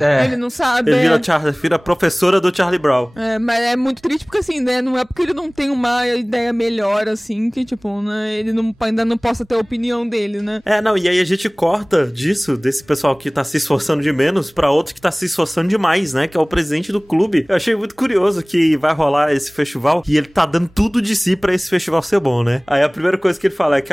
É. Ele não sabe. Ele é. vira, Char- vira professora do Charlie Brown. É, mas é muito triste porque assim, né? Não é porque ele não tem uma ideia melhor, assim, que, tipo, né? Ele não, ainda não possa ter a opinião dele, né? É, não, e aí a gente corta disso, desse pessoal que tá se esforçando de menos, pra outro que tá se esforçando demais, né? Que é o presidente do clube. Eu achei muito curioso que vai rolar esse festival e ele tá dando tudo de si pra esse festival ser bom, né? Aí a primeira coisa que ele fala é que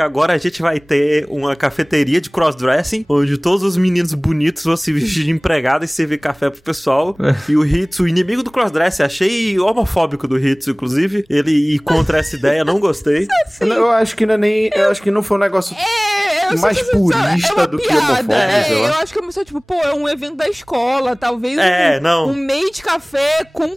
agora a gente vai ter uma cafeteria de crossdressing, onde todos os meninos bonitos vão se vestir de empregado e servir café pro pessoal. e o Hitsu, o inimigo do crossdressing, achei homofóbico do Hitsu, inclusive. Ele ir contra essa ideia, não gostei. Eu, eu acho que não é nem. Eu acho que não foi um negócio. É, eu Mais sou sincera, purista é do que piada. homofóbico, É, eu acho que começou, tipo, pô, é um evento da escola, talvez É, um, não. um meio de café com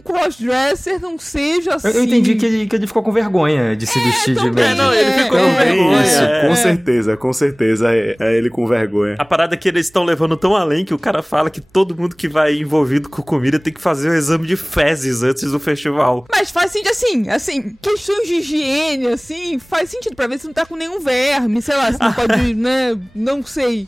crossdresser não seja assim. Eu, eu entendi que ele, que ele ficou com vergonha de se vestir de também, É, não, ele ficou com vergonha. isso, é. com certeza, com certeza é, é ele com vergonha. A parada é que eles estão levando tão além que o cara fala que todo mundo que vai envolvido com comida tem que fazer o exame de fezes antes do festival. Mas faz sentido assim, assim, questões de higiene, assim, faz sentido pra ver se não tá com nenhum verme, sei lá, se não pode, né, não sei.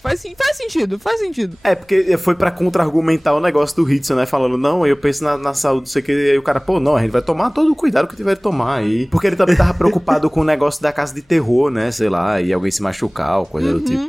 Faz, faz sentido, faz sentido. É, porque foi pra contra-argumentar o negócio do Hitson, né? Falando, não, eu penso na, na saúde, não sei o que. Aí o cara, pô, não, a gente vai tomar todo o cuidado que tiver de tomar aí. Porque ele também tava preocupado com o negócio da casa de terror, né? Sei lá, e alguém se machucar ou coisa do tipo.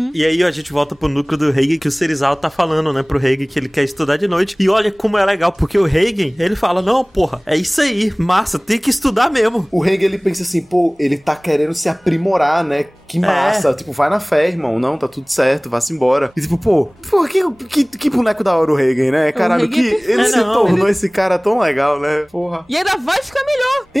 E aí a gente volta pro núcleo do Hagen que o Serizawa tá falando, né, pro Hagen que ele quer estudar de noite. E olha como é legal, porque o Hagen, ele fala, não, porra, é isso aí, massa, tem que estudar mesmo. O Hegel, ele pensa assim, pô, ele tá querendo se aprimorar, né? Que massa. Tipo, vai na fé, irmão. Não, tá tudo certo, vá-se embora. E tipo, pô, pô que, que, que boneco da hora o Hegel, né? Caralho, é que perfeito. ele É, se não, tornou esse cara tão legal, né? Porra. E ainda vai ficar melhor. E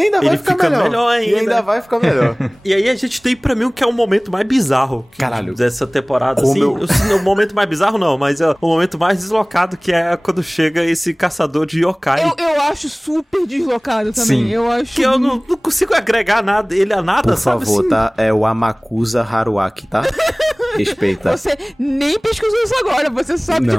ainda vai Ele ficar fica melhor. melhor E ainda. ainda vai ficar melhor. E aí a gente tem pra mim o que é o momento mais bizarro Caralho. dessa temporada. Como Assim, eu- eu... o momento mais bizarro não, mas é o momento mais deslocado que é quando chega esse caçador de yokai. Eu, eu acho super deslocado também. Sim. Eu acho. Que eu não, não consigo agregar nada, ele a nada, Por sabe? favor, assim? tá? É o Amakusa Haruaki, tá? Respeita. Você nem pesquisou isso agora, você sabe de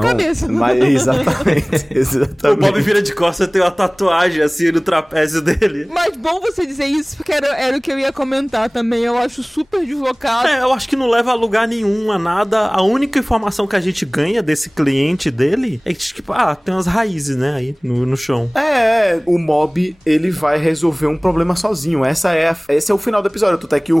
cabeça. Mas exatamente. O Exatamente. Bob vira de costas e tem uma tatuagem assim no trapézio dele. Mas bom você dizer isso, porque era, era o que eu ia comentar também. Eu acho super deslocado. É, eu acho que não leva a lugar nenhum nada. A única informação que a gente ganha desse cliente dele é que, tipo, ah, tem umas raízes, né, aí no, no chão. É, é, o mob, ele vai resolver um problema sozinho. Essa é a- esse é o final do episódio. Tu tá que o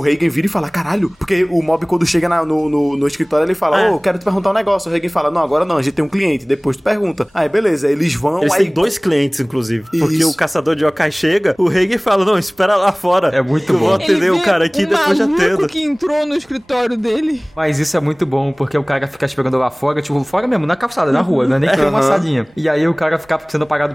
Reagan vira e fala, caralho. Porque o mob, quando chega na- no, no, no escritório, ele fala, É. ô, quero te perguntar um negócio. O Reagan fala, não, agora não, a gente tem um cliente. Depois tu pergunta. Aí, beleza, eles vão. Eles aí... têm dois clientes, inclusive. Porque Isso. o caçador de yokai chega, o Reagan fala, não, espera lá fora. É muito que Eu vou bom. atender o cara aqui e um depois já atendo. que entrou no escritório dele. Mas isso é muito bom, porque o cara fica esperando lá fora, tipo, fora mesmo, na calçada, na rua, não é nem que tem uma salinha. E aí o cara fica sendo parado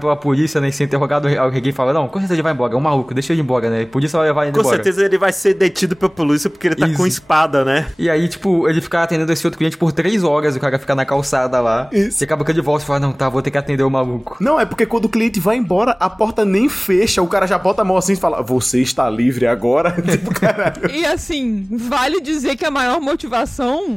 pela polícia, né, e ser interrogado, Reguei fala, não, com certeza ele vai embora, é um maluco, deixa ele ir embora, né, a polícia vai levar ele Com embora. certeza ele vai ser detido pela polícia porque ele tá Isso. com espada, né? E aí, tipo, ele fica atendendo esse outro cliente por três horas, o cara fica na calçada lá. Isso. E acaba que ele volta e fala, não, tá, vou ter que atender o maluco. Não, é porque quando o cliente vai embora, a porta nem fecha. O cara já bota a mão assim e fala, você está livre agora? tipo, caralho. E assim, vale dizer que a maior motivação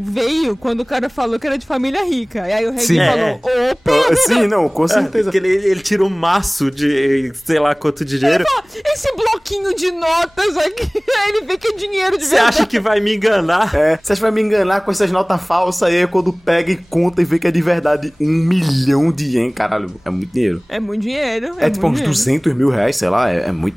veio quando o cara falou que era de família rica. E aí o rei Sim. falou: opa! Ah, Sim, não, com certeza. Porque ele, ele tira um maço de sei lá quanto dinheiro. Ó, Esse bloquinho de notas aqui, aí ele vê que é dinheiro de Você verdade. acha que vai me enganar? É, você acha que vai me enganar com essas notas falsas aí, quando pega e conta e vê que é de verdade um milhão de ien, caralho, é muito dinheiro. É muito dinheiro. É, tipo muito uns dinheiro. 200 mil reais, sei lá, é, é muito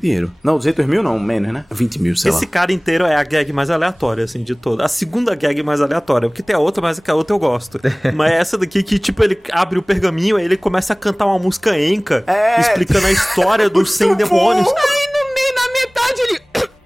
dinheiro. Não, 200 mil não, menos, né? 20 mil, sei Esse lá. cara inteiro é a gag mais aleatória, assim, de toda. A segunda gag mais aleatória, porque tem a outra, mas que a outra eu gosto. mas essa daqui que, tipo, ele abre o pergaminho, aí ele começa a cantar uma música enca, É. explicando a história dos 100 demônios. Aí no meio, na metade, ele.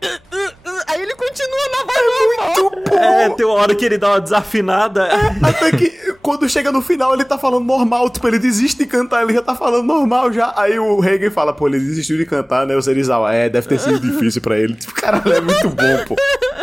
Aí ele continua na voz normal. Muito bom! É, tem uma hora que ele dá uma desafinada. Até que quando chega no final ele tá falando normal, tipo, ele desiste de cantar, ele já tá falando normal já. Aí o Reagan fala, pô, ele desistiu de cantar, né? O Serizawa, é, deve ter sido difícil pra ele. Tipo, caralho, é muito bom, pô.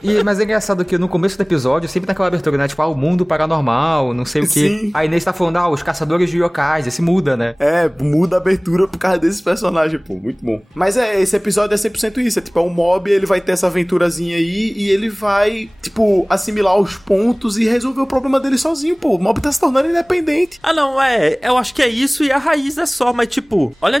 E, mas é engraçado que no começo do episódio sempre tem aquela abertura, né? Tipo, ah, o mundo paranormal, não sei o quê. Sim. Aí nesse tá falando, ah, os caçadores de yokais, esse muda, né? É, muda a abertura por causa desse personagem, pô, muito bom. Mas é, esse episódio é 100% isso, é tipo, é um mob, ele vai ter essa aventurazinha aí e ele vai, tipo, assimilar os pontos e resolver o problema dele sozinho, pô. O mob tá se tornando independente. Ah, não, é. Eu acho que é isso e a raiz é só, mas tipo, olha a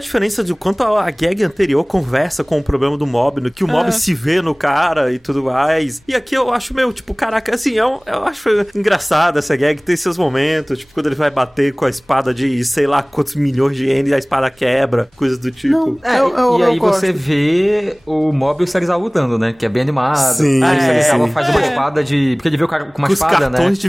diferença de quanto a, a gag anterior conversa com o problema do mob, no que o mob É. se vê no cara e tudo mais. E aqui eu acho meio, tipo, caraca, assim, eu, eu acho engraçado essa gag, tem seus momentos, tipo, quando ele vai bater com a espada de sei lá quantos milhões de ienes e a espada quebra, coisas do tipo. É, Eu- eu- e eu aí você gosto. vê o Mob e o Serizawa lutando, né? Que é bem animado. Sim, aí é, sim. faz uma É. espada de... Porque ele vê o cara com uma com os espada, né? cartões de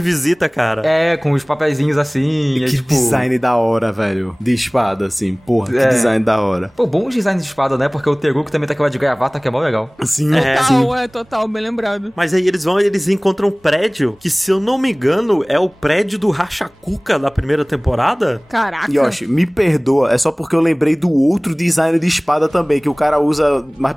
visita, cara. É, com os papeizinhos assim. e que tipo... design da hora, velho. De espada, assim, porra, que É. design da hora. Pô, bom design de espada, né? Porque o Teruko também tá aquela de gravata que é mó legal. Sim, É. sim. Total, é total, bem lembrado. Mas aí eles vão e eles encontram um prédio que, se eu não me engano, é o prédio do Rachacuca da primeira temporada. Caraca. Yoshi, me perdoa, é só porque eu lembrei do outro design de espada também, que o cara usa mais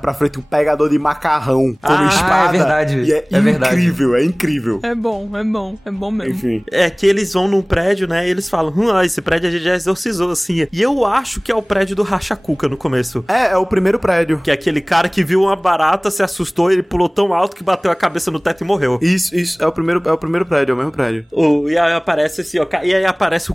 pra frente um pegador de macarrão como Ah, espada. é verdade, E é, é verdade. incrível, é incrível. É bom, é bom, é bom mesmo. Enfim. É que eles vão num prédio, né? E eles falam, hum, ah, esse prédio a gente já exorcizou, assim. E eu acho que é o prédio do Rachacuca no começo. É, é o primeiro prédio. Que é aquele cara que viu uma barata, se assustou, ele pulou tão alto que bateu a cabeça no teto e morreu. Isso, isso, é o primeiro, é o primeiro prédio, é o mesmo prédio. O- e aí aparece esse, ó, e aí aparece o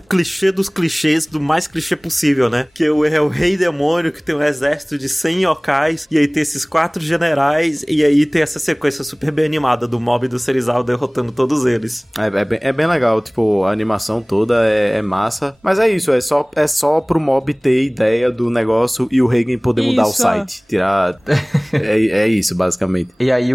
clichê dos clichês, do mais clichê possível, né? Que o- é o rei demônio que tem um exército de 100 yokais, e aí tem esses quatro generais, e aí tem essa sequência super bem animada do mob do Serizawa derrotando todos eles. É, é bem, é bem legal, tipo, a animação toda é, é massa. Mas é isso, é só, é só pro mob ter ideia do negócio e o Reagan poder mudar o Isso. site. Tirar. é, é isso, basicamente. E aí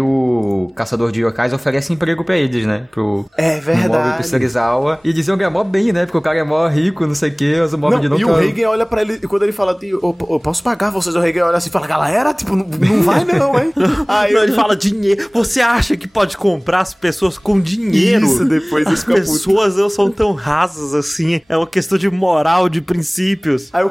o caçador de yokais oferece emprego pra eles, né? Pro É pro Mob e pro verdade. Serizawa. E diziam que é mó bem, né? Porque o cara é mó rico, não sei o quê, mas o Mob de Não, e o Reagan olha pra ele, e quando ele fala, "Tio, eu, eu posso pagar vocês? O Reagan olha assim e fala, galera, tipo, não, não vai não, hein? Aí Não, ele fala dinheiro. Você acha que pode comprar as pessoas com dinheiro? Isso, depois As pessoas não são tão rasas assim. É uma questão de moral, de princípios. Aí o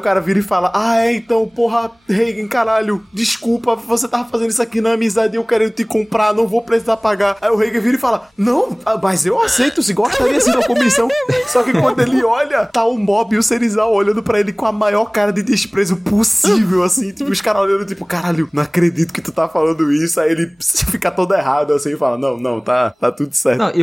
cara vira e fala: Ah, é, então, porra, Reagan, caralho, desculpa, você tava fazendo isso aqui na amizade e eu querendo te comprar, não vou precisar pagar. Aí o Reagan vira e fala: Não, ah, mas eu aceito, se gostaria assim da comissão. Só que quando ele olha, tá o Mob e o Serizal olhando pra ele com a maior cara de desprezo possível, assim, tipo, os caras olhando, tipo, caralho, não acredito que tu tá falando isso. Aí ele fica todo errado, assim, e fala: Não, não, tá, tá tudo certo. Não, e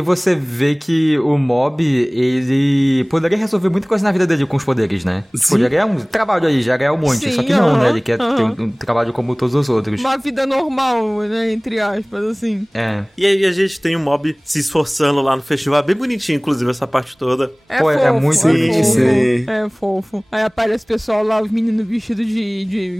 você vê que o Mob, ele poderia resolver muita coisa na vida dele com os poderes, né? Sim. Poderia ganhar um trabalho aí, já ganhar um monte. Sim, só que não, aham, né? Ele quer ter aham. um, um trabalho como todos os outros. Uma vida normal, né? Entre aspas, assim. É. E aí a gente tem o Mob se esforçando lá no festival, bem bonitinho, inclusive, essa parte toda. É Pô, fofo, é muito é bonitinho. fofo. Sim. É fofo. Aí aparece o pessoal lá, os meninos vestidos de, de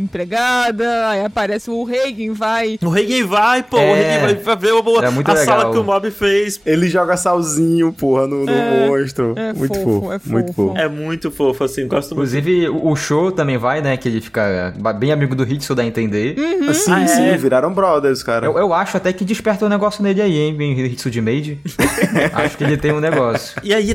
empregada, aí aparece o Reagan, vai. O Reagan vai, pô, É. o Reagan vai, ver a, É muito a legal. sala que o Mob fez. Ele joga salzinho, porra, no, no É, monstro. é muito fofo, fofo, é muito fofo. fofo. É muito fofo, assim, gosto muito. Inclusive, o o show também vai, né? Que ele fica bem amigo do Hitsu, dá a entender. Sim, Ah, sim, é? viraram brothers, cara. Eu, eu acho até que desperta um negócio nele aí, hein? De Made. acho que ele tem um negócio. E aí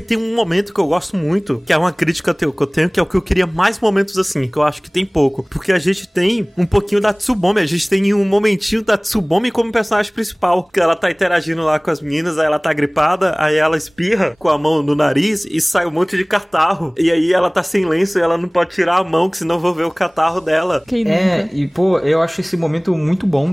tem um momento que eu gosto muito, que é uma crítica teu- que eu tenho, que é o que eu queria mais momentos assim, que eu acho que tem pouco. Porque a gente tem um pouquinho da Tsubomi, a gente tem um momentinho da Tsubomi como personagem principal. Que ela tá interagindo lá com as meninas, aí ela tá gripada, aí ela espirra com a mão no nariz e sai um monte de catarro. E aí ela tá sem lenço e ela não pode tirar a mão, que senão eu vou ver o catarro dela. Quem É, nunca? e pô, eu acho esse momento muito bom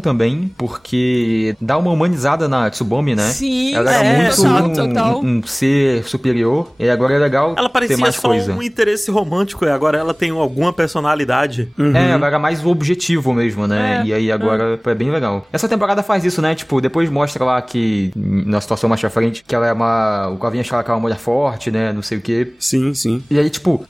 também, porque dá uma humanizada na Tsubomi, né? Sim, Ela era é, muito total, um, total. um ser superior, e agora é legal Ela ter parecia mais só coisa. um interesse romântico e agora ela tem alguma personalidade. É, ela era mais o objetivo mesmo, né? É, e aí agora é. bem legal. Essa temporada faz isso, né? Tipo, depois mostra lá que, na situação mais pra frente, que ela é uma. O Calvin acha que ela é uma mulher forte, né? Não sei o quê. Sim, sim. E aí, tipo,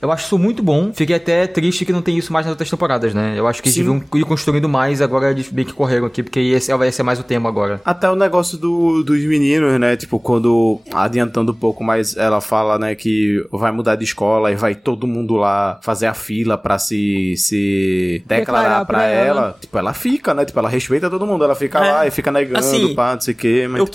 eu acho isso muito bom. Fiquei até triste que não tem isso mais nas outras temporadas, né? Eu acho que eles deviam ir construindo mais, agora eles bem que correram aqui, porque esse vai ser mais o tema agora. Até o negócio do, dos meninos, né? Tipo, quando, adiantando um pouco, mas ela fala, né, que vai mudar de escola e vai todo mundo lá fazer a fila pra se, se declarar Declarar pra, pra ela. ela. Tipo, ela fica, né? Tipo, ela respeita todo mundo. Ela fica É. lá e fica negando, Assim, pá, não sei o quê. Mas, eu tipo,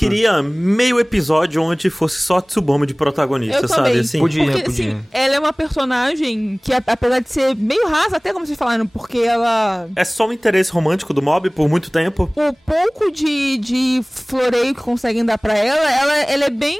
queria meio episódio onde fosse só Tsubomi de protagonista, Eu sabe? Assim, Podia, porque, podia. assim, ela é uma personagem que, apesar de ser meio rasa, até como vocês falaram, porque ela. É só um interesse romântico do mob por muito tempo. O pouco de, de floreio que conseguem dar pra ela, ela, ela é bem.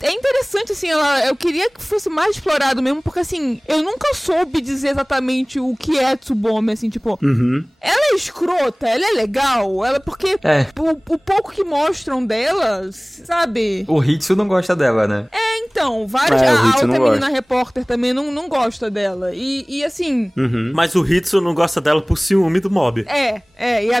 É interessante, assim, ela, eu queria que fosse mais explorado mesmo, porque assim, eu nunca soube dizer exatamente o que é Tsubomi, assim, tipo, Uhum. ela é escrota, ela é legal, ela, porque É. o, o pouco que mostram dela, sabe? O Hitsu não gosta dela, né? É, então, várias. É, a, a outra menina gosta. repórter também não, não gosta dela. E, e assim, Uhum. Mas o Hitsu não gosta dela por ciúme do mob. é, é. E a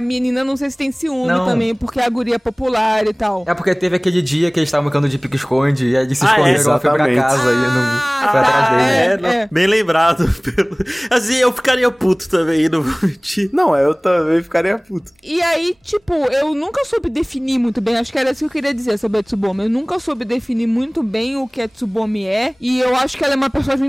menina não sei se tem ciúme Não. também, porque a guria é popular e tal. É porque teve aquele dia que eles estavam brincando de pique-esconde, e aí eles se Ah, é, esconderam, ela foi pra casa e não Ah, foi atrás tá, dele. é. É, não- bem lembrado. pelo- Assim, eu ficaria puto também, não vou mentir. Não, eu também ficaria puto. E aí, tipo, eu nunca soube definir muito bem, acho que era isso que eu queria dizer sobre a Tsubomi. Eu nunca soube definir muito bem o que a Tsubomi é, e eu acho que ela é uma personagem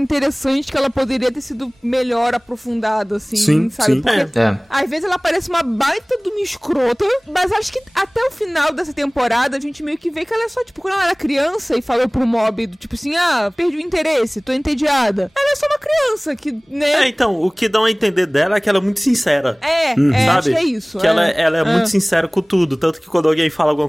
interessante, que ela poderia ter sido melhor aprofundada, assim, Sim, sabe? sim. Porque É. Às vezes ela parece uma baita de uma escrota, mas acho que até o final dessa temporada a gente meio que vê que ela é só, tipo, quando ela era criança e falou pro mob, do tipo assim, ah, perdi o interesse, tô entediada. Ela é só uma criança que, É, né? então, o que dão a entender dela é que ela é muito sincera. É, é, acho sabe? que é isso. Que ela, ela é Ah. muito sincera com tudo. Tanto que quando alguém fala alguma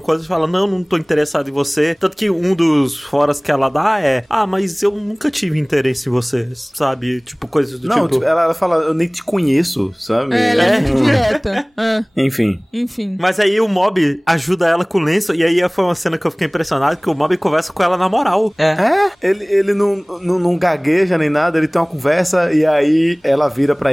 coisa, fala, não, não tô interessado em você. Tanto que um dos foras que ela dá é, ah, mas eu nunca tive interesse em você, sabe? Tipo, coisas do Não, tipo. ela, ela fala, eu nem te conheço, sabe? É, ela é É. muito direta. Ah, Enfim. enfim. Mas aí o mob ajuda ela com o lenço, e aí foi uma cena que eu fiquei impressionado, que o mob conversa com ela na moral. É. É, ele, ele não, não, não gagueja nem nada, ele tem uma conversa e aí ela vira pra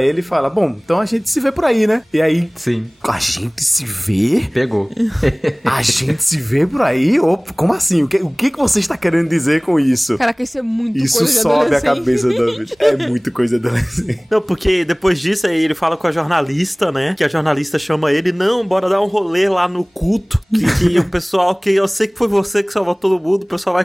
ele e fala: Bom, então a gente se vê por aí, né? E aí, Sim, a gente se vê? pegou. A gente se vê por aí? Ô, como assim? O que, o que que você está querendo dizer com isso? Caraca, isso é muito Isso coisa de sobe a cabeça do David. É muito coisa adolescente. Não, porque depois disso aí ele fala com a jornalista, né? Que a jornalista chama ele, não, bora dar um rolê lá no culto. Que, que o pessoal, que eu sei que foi você que salvou todo mundo, o pessoal vai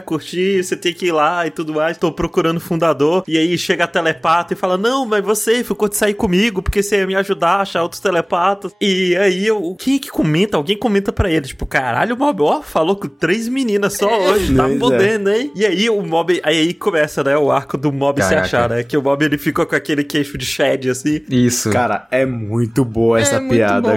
curtir, você tem que ir lá e tudo mais. Tô procurando o fundador. E aí chega a telepata e fala: Não, mas você ficou de sair comigo, porque você ia me ajudar a achar outros telepatas. E aí eu, quem que comenta? Alguém comenta pra ele, tipo, caralho, o Mob, ó, falou com três meninas só hoje, tá Pois é. podendo, hein? E aí o Mob, aí, aí começa, né, o arco do Mob se Caraca. achar, né? Que o Mob ele ficou com aquele queixo de shed, assim. Isso. Cara, é muito boa essa É piada,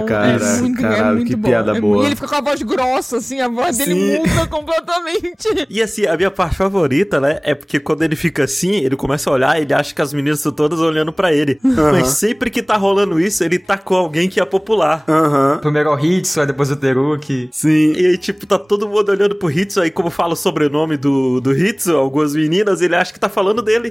bom, cara. É muito, é Caralho, muito que bom. piada É boa. Ele fica com a voz grossa, assim, a voz dele Sim. muda completamente. E assim, a minha parte favorita, né, é porque quando ele fica assim, ele começa a olhar, ele acha que as meninas estão todas olhando pra ele. Mas sempre que tá rolando isso, ele tá com alguém que é popular. Aham. Primeiro é o Hitsu, aí depois o Teruki. Sim. E aí, tipo, tá todo mundo olhando pro Hitsu, aí como fala o sobrenome do, do Hitsu, algumas meninas, ele acha que tá falando dele.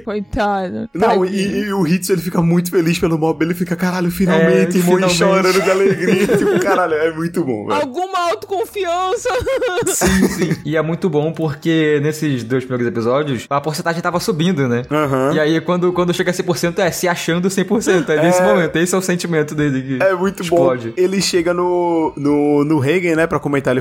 Coitado. Não, e, e o Hitsu ele fica muito feliz pelo mob, ele fica, caralho, finalmente, É, irmão, e finalmente. chorando de alegria. tipo, caralho, é muito bom, velho. Alguma autoconfiança. Sim, sim. E é muito bom porque nesses dois primeiros episódios, a porcentagem tava subindo, né? Aham. E aí, quando, quando chega a 100%, é se achando 100%. É nesse momento. Esse é o sentimento dele. que É muito explode. bom. Ele chega no, no, no Reagan, né, pra comentar, ele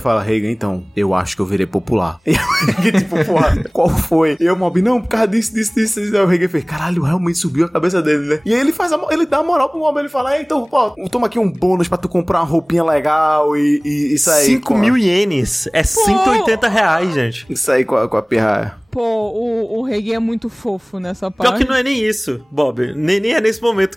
fala, Reagan, então, eu acho que eu virei popular. E o Reagan, tipo, porra, qual foi? E o Mob, não, por causa disso, disso, disso. disso. Aí o Reagan fez, caralho, realmente subiu a cabeça dele, né? E aí ele faz a, ele dá a moral pro Mob, ele fala, é, então, pô, toma aqui um bônus pra tu comprar uma roupinha legal e, e isso aí. 5 com a- mil ienes. É 180 reais, gente. Isso aí com a, com a pirraia. Pô, o, o Reggae é muito fofo nessa Pior parte. que não é nem isso, Bob. Nem, nem é nesse momento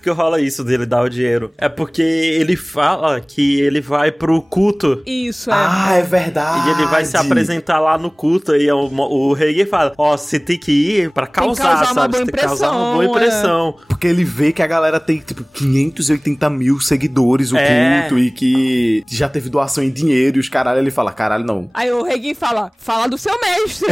que rola isso dele dar o dinheiro. É porque ele fala que ele vai pro culto. Isso, é. Ah, é verdade. E ele vai se apresentar lá no culto e o, o rei fala: Ó, você tem que ir pra causar, sabe? Você tem que causar uma impressão, boa é. impressão. Porque ele vê que a galera tem, tipo, 580 mil seguidores, o É. culto, e que já teve doação em dinheiro, e os caralho, ele fala, caralho, não. Aí o Reggae fala, fala do seu mestre,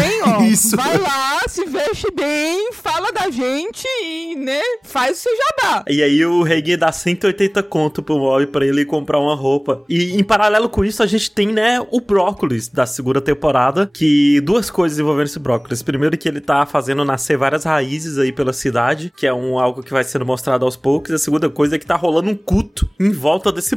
hein, ó. Isso. Vai lá, se veste bem, fala da gente e, né, faz o seu jabá. E aí o rei dá 180 conto pro Mob pra ele comprar uma roupa. E em paralelo com isso, a gente tem, né, o brócolis da segunda temporada. Que duas coisas envolvendo esse brócolis. Primeiro que ele tá fazendo nascer várias raízes aí pela cidade, que é um algo que vai sendo mostrado aos poucos. E a segunda coisa é que tá rolando um culto em volta desse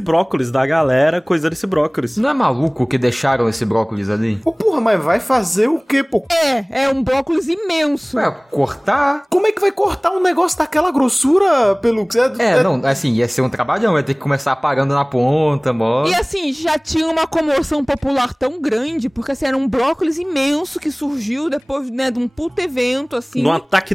brócolis, da galera coisa desse brócolis. Não é maluco que deixaram esse brócolis ali? Pô, porra, mas vai fazer o quê, pô? É, é um brócolis imenso. Ué, cortar? Como é que vai cortar um negócio daquela grossura, pelo que você... É, não, assim, ia ser um trabalhão, ia ter que começar apagando na ponta, mó. E assim, já tinha uma comoção popular tão grande, porque assim, era um brócolis imenso que surgiu depois, né, de um puto evento, assim. Num ataque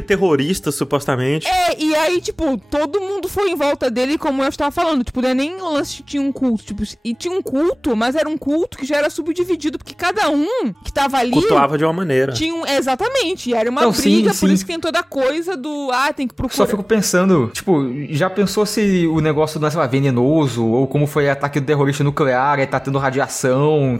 terrorista, supostamente. É, e aí, tipo, todo mundo foi em volta dele, como eu estava falando. Tipo, não é nem o lance tinha um culto. Tipo, e tinha um culto, mas era um culto que já era subdividido, porque cada um que tava ali. Cultuava de uma maneira. Tinha um, exatamente, e era uma Não, briga, sim, por sim. isso que tem toda a coisa do, ah, tem que procurar. Só fico pensando, tipo, já pensou se o negócio não é, sei lá, venenoso? Ou como foi ataque do terrorista nuclear, aí tá tendo radiação,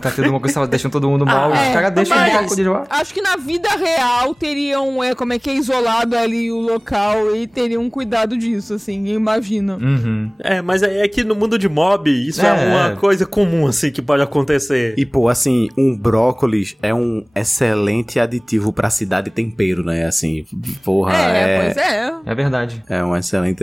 tá tendo uma coisa que tava deixando todo mundo mal. É, Os caras deixam mas o brócolis lá. Acho que na vida real teriam, é, como é que é isolado ali o local e teriam cuidado disso, assim, eu imagino. Uhum. É, mas é é que no mundo de mob, isso é, É. uma coisa comum, assim, que pode acontecer. E, pô, assim, um brócolis é um excelente aditivo pra cidade tempero, né? Assim, porra, é, é... pois é. É verdade. É um excelente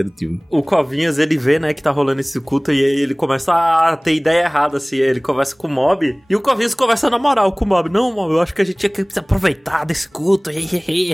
aditivo. O Covinhas, ele vê, né, que tá rolando esse culto e aí ele começa a ter ideia errada, assim. Ele conversa com o Mob e o Covinhas conversa na moral com o Mob. Não, Mob, eu acho que a gente tinha que se aproveitar desse culto,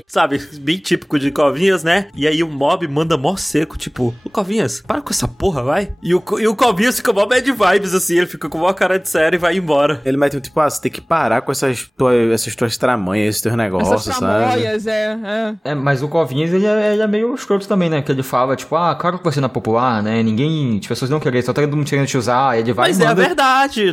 sabe? Bem típico de Covinhas, né? E aí o Mob manda mó seco, tipo, o Covinhas, para com essa porra, vai. E o, e o Covinhas fica mó bad vibes, assim. Ele fica com uma cara de sério e vai embora. Ele mete um tipo, ah, você tem que parar com essas, tuas, essas tuas tramanhas, esses teus negócios, Essas sabe? tramóias, é, é. É, mas o Covinhas, ele é, ele é meio escroto também, né? Que ele fala, tipo, ah, claro que você não é popular, né? Ninguém, as pessoas não querem, só tá todo mundo querendo te usar. E ele vai Mas e é a manda... verdade,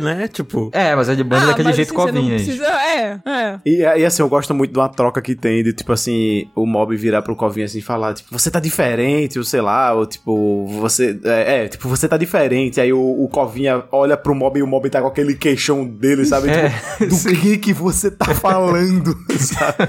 né? Tipo, É, mas ele manda daquele mas jeito assim, você não Covinhas. precisa, é, é. E, e assim, eu gosto muito de uma troca que tem de, tipo assim, o mob virar pro Covinha assim e falar, tipo, você tá diferente, ou sei lá, ou tipo, você. É, é, tipo, você tá diferente. Aí o, o Covinha olha pro mob e o mob tá com aquele queixão dele, sabe? É, tipo, do que que você tá falando, sabe?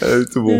É muito bom.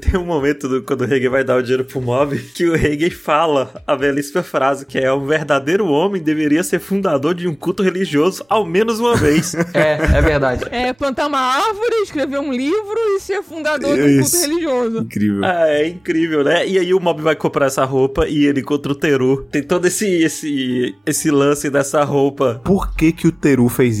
Tem um momento do- quando o Reggae vai dar o dinheiro pro mob que o Reggae fala a belíssima frase que é um verdadeiro homem deveria ser fundador de um culto religioso ao menos uma vez. É, é verdade. É plantar uma árvore, escrever um livro e ser fundador de um culto religioso. Incrível. ah, é incrível, né? E aí o mob vai comprar essa roupa e ele contra o Teru. Tem todo esse, esse, esse lance dessa roupa. Por que que o Teru fez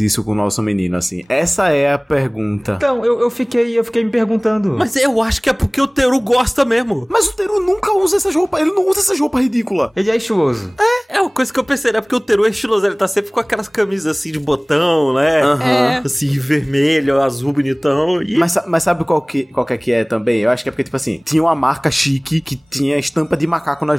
isso com o nosso menino, assim? Essa é a pergunta. Então, eu, eu fiquei, eu fiquei me perguntando. Mas eu acho que é porque o Teru gosta mesmo. Mas o Teru nunca usa essas roupas, ele não usa essas roupas ridículas. Ele é estiloso. É uma coisa que eu pensei, é porque o Teru é estiloso, ele tá sempre com aquelas camisas assim de botão, né? É. Assim, vermelho, azul, bonitão. E Mas, mas sabe qual que, qual que é que é também? Eu acho que é porque, tipo assim, tinha uma marca chique que tinha estampa de macaco nas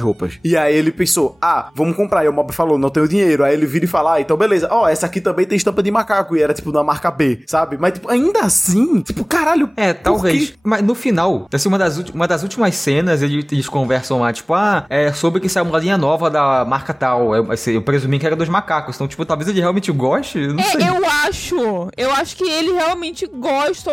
roupas. E aí ele pensou, ah, vamos comprar. E o Mob falou, não tenho dinheiro. Aí ele vira e fala, ah, então beleza. Ó, essa aqui também tem estampa de macaco. E era, tipo, da marca B, sabe? Mas, tipo, ainda assim, tipo, caralho. É, por talvez. Mas no final, assim, uma das, uma das últimas cenas, eles, eles conversam lá, tipo, ah, é sobre que saiu uma linha nova da marca tal. Eu, assim, eu presumi que era dos macacos. Então, tipo, talvez ele realmente goste. eu Não sei. É, eu acho. Eu acho que ele realmente gosta,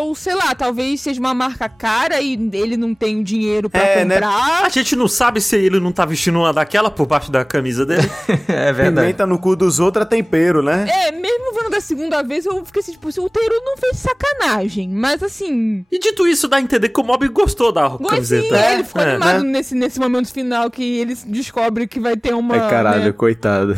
ou sei lá, talvez seja uma marca cara e ele não tem o dinheiro pra É, né? comprar. A gente não sabe se ele não tá vestindo uma daquela por baixo da camisa dele. é verdade. Pimenta no cu dos outros é tempero, né? É, mesmo da segunda vez, eu fiquei assim, tipo, o Teru não fez sacanagem. Mas assim. E dito isso, dá a entender que o Mob gostou da Sim, camiseta. ele ficou É, animado né? nesse, nesse momento final que ele descobre que vai ter uma. É caralho, né, coitado.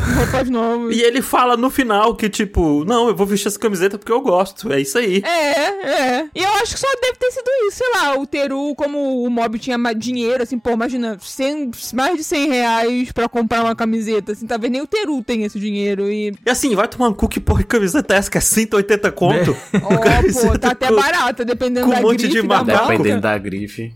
roupas novas. E ele fala no final que, tipo, não, eu vou vestir essa camiseta porque eu gosto. É isso aí. É, é. E eu acho que só deve ter sido isso, sei lá, o Teru, como o Mob tinha mais dinheiro, assim, pô, imagina, 100, mais de 100 reais pra comprar uma camiseta, assim, talvez nem o Teru tenha esse dinheiro e... E assim, vai tomar um cu que porra camiseta é essa, que é 180 conto. Ó, pô, tá até com- barata, dependendo com um da monte grife de marca. Dependendo da grife.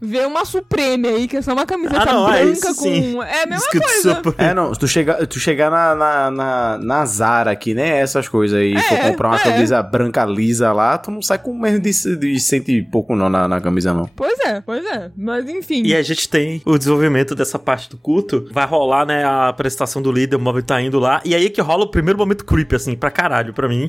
Vê uma Supreme aí, que é só uma camiseta Ah, não, é branca isso com... sim. É a mesma Escrito coisa. super- É, não, se tu chegar, tu chegar na, na, na, na Zara aqui, né? Essas coisas aí, for É, comprar uma é. camisa branca lisa lá, tu não sai com menos de, de cento e pouco não na, na camisa, não. Pois é, pois é. Mas enfim. E a gente tem o desenvolvimento dessa parte do culto. Vai rolar, né, a apresentação do líder, o Mob tá indo lá. E aí que rola o primeiro momento creepy, assim, pra caralho, pra mim.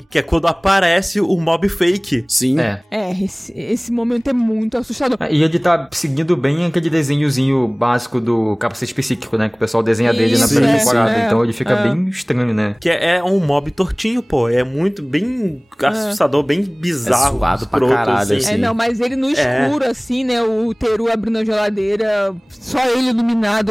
Que é quando aparece o Mob fake. Sim. É. É, esse, esse momento é muito assustador. E ele tá seguindo bem aquele desenhozinho básico do capacete psíquico, né? Que o pessoal desenha dele na Isso, primeira é, temporada. é, então ele fica é. bem estranho, né? Que é, é um mob tortinho, pô. É muito, bem assustador, bem bizarro. É suado pra caralho, assim. É, não, mas ele no É. escuro, assim, né? O Teru abrindo a geladeira, só ele iluminado,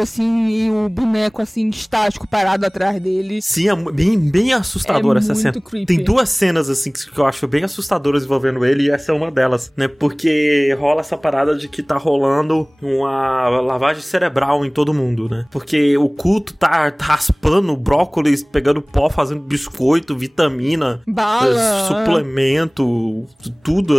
assim, e o boneco, assim, estático, parado atrás dele. Sim, é bem, bem assustadora É essa muito cena. creepy. Tem duas cenas, assim, que que eu acho bem assustadoras envolvendo ele, e essa é uma delas, né? Porque rola essa parada de que tá rolando uma lavagem cerebral em todo mundo, né? Porque o culto tá raspando brócolis, pegando pó, fazendo biscoito, vitamina, Bala. eh, suplemento, tudo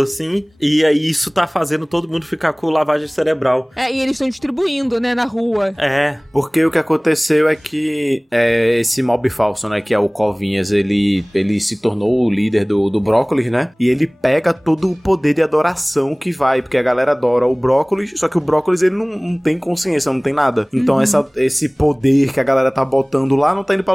assim. E aí isso tá fazendo todo mundo ficar com lavagem cerebral. É, e eles estão distribuindo, né, na rua. É, Porque o que aconteceu é que é, esse mob falso, né? Que é o Covinhas, ele, ele se tornou o líder do, do Brócolis, né? E ele pega todo o poder de adoração que vai, porque a galera adora o Brócolis, só que o Brócolis ele não, não tem consciência, não tem nada. Então essa, esse poder que a galera tá botando lá não tá indo pra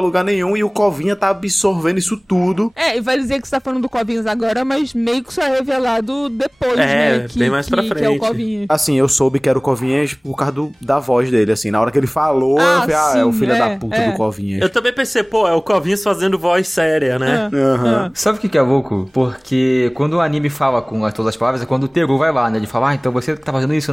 lugar nenhum e o Covinha tá absorvendo isso tudo. É, e vai dizer que você tá falando do Covinhas agora, mas meio que isso é revelado depois, É, né? Que, bem mais que, pra Que é o frente. Covinhas. Assim, eu soube que era o Covinhas por causa do, da voz dele, assim. Na hora que ele falou, Ah, eu falei, ah, é o sim, filho é, da puta é. do Covinhas. eu também pensei, pô, é o Covinhas fazendo voz séria, né? Ah, Aham. Sabe o que que é louco? Porque quando o anime fala com as- todas as palavras, é quando o Teru vai lá, né? Ele fala, ah, então você tá fazendo isso,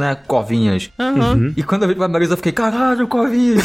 né? Covinhas. Aham. E quando eu vi pra Marisa, eu fiquei, caralho, Covinhas.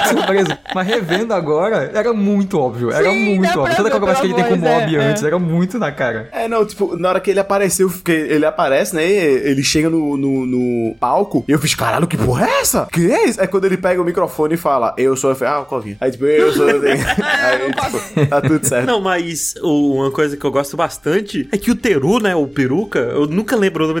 surpreso. Mas revendo agora, era muito óbvio. Era Sim, muito óbvio. Toda aquela conversa que ele tem com Mob é, antes, é. era muito na cara. É, não, tipo, na hora que ele apareceu, porque ele aparece, né? Ele chega no, no, no palco e eu fiz, caralho, que porra é essa? Que é isso? É quando ele pega o microfone e fala, eu sou. Eu falei, ah, o Covinha. Aí, tipo, eu sou. Aí, tipo, tá tudo certo. Não, mas uma coisa que eu gosto bastante é que o Teru, né, o peruca, eu nunca lembro o nome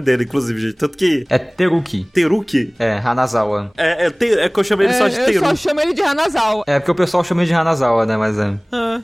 dele, inclusive, gente. Tanto que É Teruki. Teruki É, Hanazawa. é, é, te- é que eu chamei ele só de É, eu Teru. só chamo ele de Hanazawa. É, porque o pessoal chama ele de Hanazawa, né? Mas é.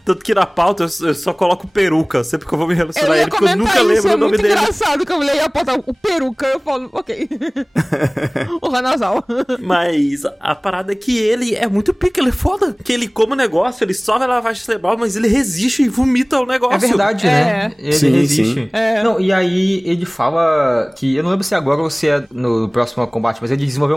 Tanto que na pauta eu, eu só coloco peruca, sempre que eu vou me relacionar Eu a ele, porque eu nunca isso, lembro é o nome muito dele. engraçado que eu leio a pauta, o peruca, eu falo, ok. o Hanazawa. Mas a parada é que ele é muito pica, ele é foda. Que ele come o negócio, ele só vai lavar cerebral, mas ele resiste e vomita o negócio. É verdade, É. né? Ele Sim, resiste. sim. É. Não, e aí ele fala que. Eu não lembro se é agora ou se é no próximo combate, mas ele desenvolveu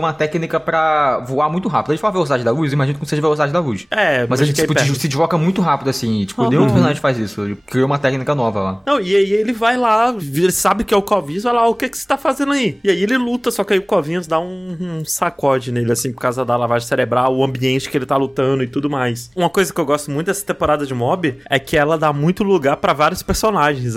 uma técnica pra voar muito rápido. A gente fala velocidade da luz, imagino que seja velocidade da luz. É, Mas ele fiquei tipo, se desloca muito rápido, assim. Tipo, Uhum. nenhum personagem faz isso. Ele criou uma técnica nova lá. Não, e aí ele vai lá, ele sabe que é o Covinhas, vai lá, o que que você tá fazendo aí? E aí ele luta, só que aí o Covinhas dá um, um sacode nele, assim, por causa da lavagem cerebral, o ambiente que ele tá lutando e tudo mais. Uma coisa que eu gosto muito dessa temporada de Mob é que ela dá muito lugar pra vários personagens,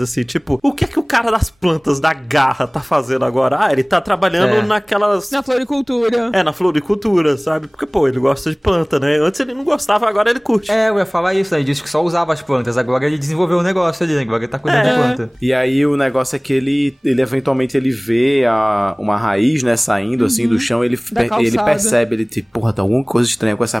assim, tipo, o que é que o cara das plantas, da garra, tá fazendo agora? Ah, ele tá trabalhando É. naquelas... Na floricultura. É, na floricultura, sabe? Porque, pô, ele gosta de planta, né? Antes ele não gostava, agora ele curte. É, eu ia falar isso, né? Ele disse que só usava as plantas. Agora ele desenvolveu o negócio ali, né? Agora ele tá cuidando É. de planta. E aí o negócio é que ele, ele eventualmente ele vê a, uma raiz, né, saindo assim do chão, ele, per- ele percebe, ele tipo, porra, tá alguma coisa estranha com essa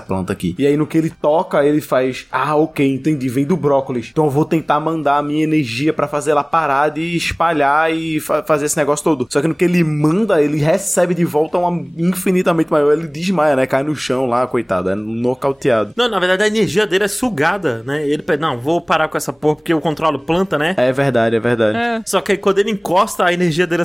planta aqui. E aí no que ele toca, ele faz, ah, ok, entendi, vem do brócolis. Brócolis. Então eu vou tentar mandar a minha energia para fazer ela parar de espalhar e fa fazer esse negócio todo. Só que no que ele manda, ele recebe de volta uma infinitamente maior. Ele desmaia, né? Cai no chão lá, coitado. É nocauteado. Não, na verdade a energia dele é sugada, né? Ele pede, não, vou parar com essa porra porque eu controlo planta, né? É verdade, é verdade. É. Só que aí quando ele encosta, a energia dele é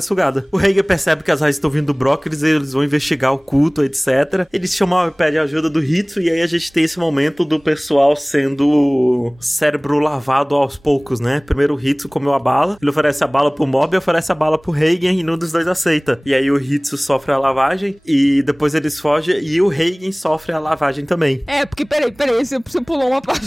sugada. O Hager percebe que as raízes estão vindo do brócolis, eles vão investigar o culto, etc. Eles chamam e pedem ajuda do Hitsu, e aí a gente tem esse momento do pessoal sendo cérebro lavado aos poucos, né? Primeiro o Hitsu comeu a bala, ele oferece a bala pro Mob e oferece a bala pro Hagen, e nenhum dos dois aceita. E aí o Hitsu sofre a lavagem, e depois eles fogem, e o Hagen sofre a lavagem também. É, porque peraí, peraí, você, você pulou uma parte.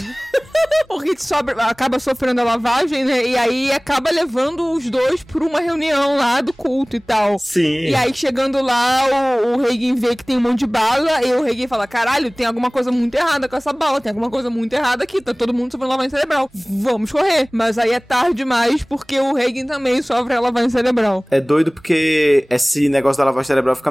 o Hit sobe, acaba sofrendo a lavagem, né? E aí acaba levando os dois pra uma reunião lá do culto e tal. Sim. E aí, chegando lá, o, o Reagan vê que tem um monte de bala, e o Reagan fala: caralho, tem alguma coisa muito errada com essa bala, tem alguma coisa muito errada aqui, tá todo mundo sofrendo lavagem cerebral. Vamos correr. Mas aí é tarde demais, porque o Reagan também sofre a lavagem cerebral. É doido porque esse negócio da lavagem cerebral fica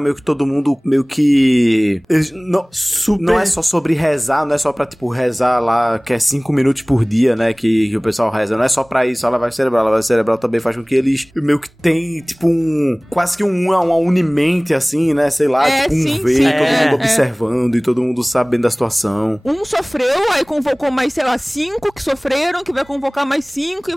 meio que todo mundo meio que. Eles, não, Super- não é só sobre rezar, não é só pra, tipo, rezar lá, que é cinco minutos por dia, né? Que, que o pessoal reza. Não é só pra isso a lavagem cerebral. A lavagem cerebral também faz com que eles meio que tem, tipo, um. Quase que um, uma unimente, assim, né? Sei lá, É, tipo, um sim, ver, sim, todo é, mundo é. observando e todo mundo sabendo da situação. Um sofreu, aí convocou mais, sei lá, cinco que sofreram, que vai convocar mais cinco e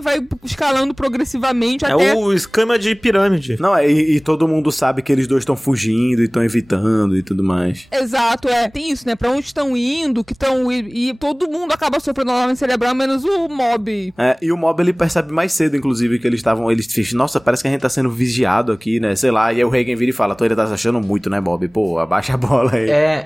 vai escalando progressivamente É até. o esquema de pirâmide. Não, é, e, e todo mundo sabe que eles dois estão fugindo e estão evitando e tudo mais. Exato, é. Tem isso, né? Pra onde estão indo, que estão. E, e todo mundo acaba sofrendo lavagem cerebral, menos o mob. É, e o mob ele percebe mais cedo, inclusive, que eles estavam. Eles dizem, nossa, parece que a gente tá sendo vigiado aqui, né? Sei lá. E aí o Reagan vira e fala, tu ainda tá se achando muito, né, Bob? Pô, abaixa a bola aí. É,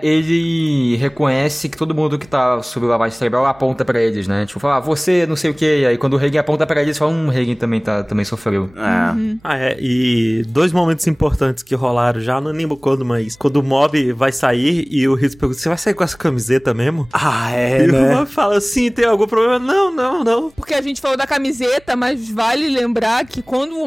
ele reconhece que todo mundo que tá sobre lavagem cerebral aponta pra eles, né? Tipo, fala, ah, você não sei o que. Aí quando o Reagan aponta pra eles, fala, hum, o Reagan também, tá, também sofreu. É. Ah, é. E dois momentos importantes que rolaram já, não lembro quando, mas quando o mob vai sair e o Hitsu pergunta: Você vai sair com essa camiseta mesmo? Ah, é, e o né? mob fala assim: tem algum problema? Não, não, não. Porque a gente falou da camiseta, mas vale lembrar que quando o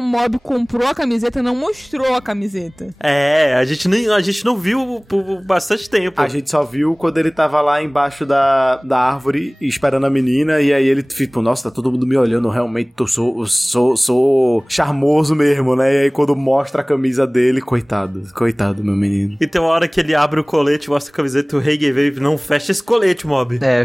mob comprou a camiseta, não mostrou a camiseta. É, a gente, nem, a gente não viu por bastante tempo. A gente só viu quando ele tava lá embaixo da, da árvore esperando a menina, e aí ele, tipo, nossa, tá todo mundo me olhando, realmente eu sou, sou, sou charmoso mesmo, né? E aí quando mostra a camisa dele, coitado, coitado, meu menino. E tem uma hora que ele abre o colete, mostra a camiseta, o Hagen veio e não fecha esse colete, mob. É,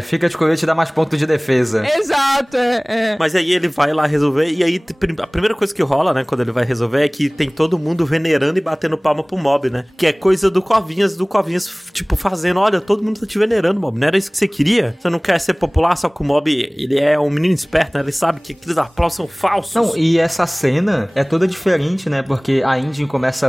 fica de colete e dá mais ponto de defesa. Exato, é. é. Mas aí ele vai lá resolver, e aí a primeira coisa que rola, né, quando ele vai resolver, é que tem todo mundo venerando e batendo palma pro mob, né? Que é coisa do Covinhas, do Covinhas, tipo, fazendo, olha, todo mundo tá te venerando, mob. Não era isso que você queria? Você não quer ser popular, só que o mob, ele é um menino esperto, né? Ele sabe que aqueles aplausos são falsos. Não, e essa cena é toda diferente, né? Porque a Indie começa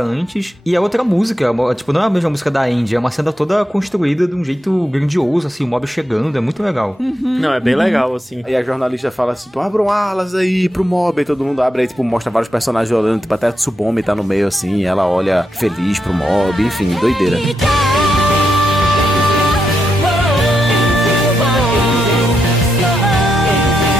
antes e é outra música. é Tipo, não é a mesma música da Indie, é uma cena toda construída de um jeito grandioso, assim, o mob chegando, é muito legal. Não, é bem legal, assim. Aí a jornalista fala assim, abram alas aí pro mob, aí todo mundo abre, aí tipo, mostra vários personagens olhando, tipo, até a Tsubome tá no meio assim, e ela olha feliz pro mob, enfim, doideira.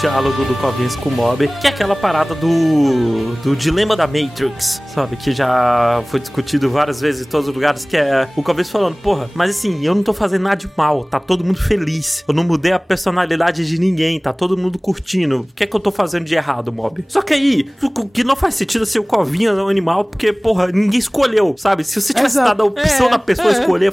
Diálogo do Covinhas com o Mob, que é aquela parada do, do dilema da Matrix, sabe? Que já foi discutido várias vezes em todos os lugares, que é o Covinhas falando, porra, mas assim, eu não tô fazendo nada de mal, tá todo mundo feliz. Eu não mudei a personalidade de ninguém, tá todo mundo curtindo. O que é que eu tô fazendo de errado, Mob? Só que aí, o que não faz sentido ser o Covinhas é um animal, porque, porra, ninguém escolheu, sabe? Se você tivesse Exato. dado a opção É, da pessoa é. escolher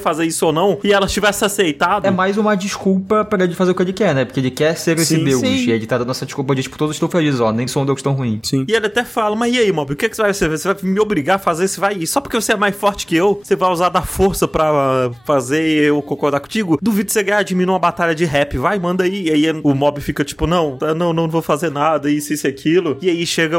fazer isso ou não, e ela tivesse aceitado... É mais uma desculpa pra ele fazer o que ele quer, né? Porque ele quer ser esse Sim, deus. sim. E ele tá dando essa desculpa de, tipo, todos estão felizes, ó, nem sou um deus tão ruim. Sim. E ele até fala, mas e aí, Mob, o que, que você vai fazer? Você vai me obrigar a fazer? Você vai. Só porque você é mais forte que eu, você vai usar da força pra fazer eu concordar contigo? Duvido você ganhar de mim numa batalha de rap. Vai, manda aí. E aí o Mob fica tipo, não, não, não vou fazer nada, isso, isso e aquilo. E aí chega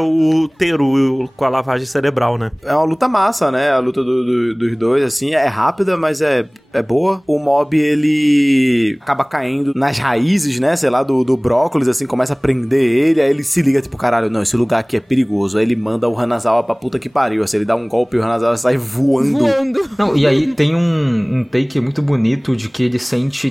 o Teru com a lavagem cerebral, né? É uma luta massa, né? A luta do- do- dos dois, assim, é rápida, mas é, é boa. O mob, ele acaba caindo nas raízes, né? Sei lá, do, do brócolis, assim, começa começa a prender ele, aí ele se liga, tipo, caralho, não, esse lugar aqui é perigoso. Aí ele manda o Hanazawa pra puta que pariu. Assim, ele dá um golpe e o Hanazawa sai voando. Voando. Não, e aí tem um, um take muito bonito de que ele sente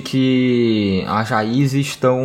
que as raízes estão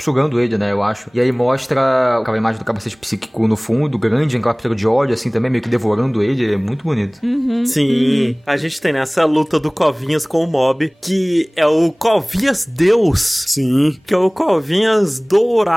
sugando ele, né, eu acho. E aí mostra aquela imagem do capacete psíquico no fundo, grande, aquela pílula de óleo, assim, também meio que devorando ele. É muito bonito. Sim, a gente tem nessa luta do Covinhas com o Mob, que é o Covinhas Deus. Sim. Que é o Covinhas dourado,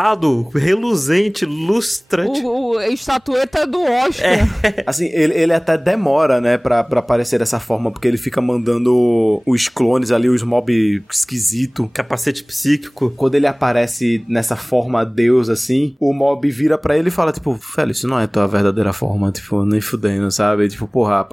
reluzente, lustrante. O, o- a estatueta do Oscar. Assim, ele, ele até demora, né, pra, pra aparecer dessa forma, porque ele fica mandando os clones ali, os mob esquisito. Capacete psíquico. Quando ele aparece nessa forma deus, assim, o mob vira pra ele e fala, tipo, velho, isso não é tua verdadeira forma, tipo, nem fudendo, sabe? Tipo, porra,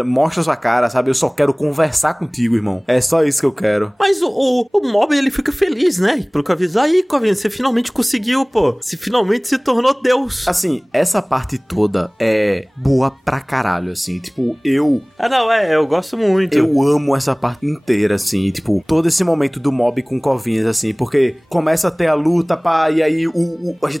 mostra sua cara, sabe? Eu só quero conversar contigo, irmão. É só isso que eu quero. Mas o, o, o Mob, ele fica feliz, né? Pro Covinhas. Aí, Covinhas, você finalmente conseguiu, pô. Você finalmente se tornou Deus. Assim, essa parte toda é boa pra caralho, assim. Tipo, eu Ah, não, é, eu gosto muito. Eu amo essa parte inteira, assim, tipo, todo esse momento do mob com covinhas, assim, porque começa a ter a luta, pá, e aí o, o- a gente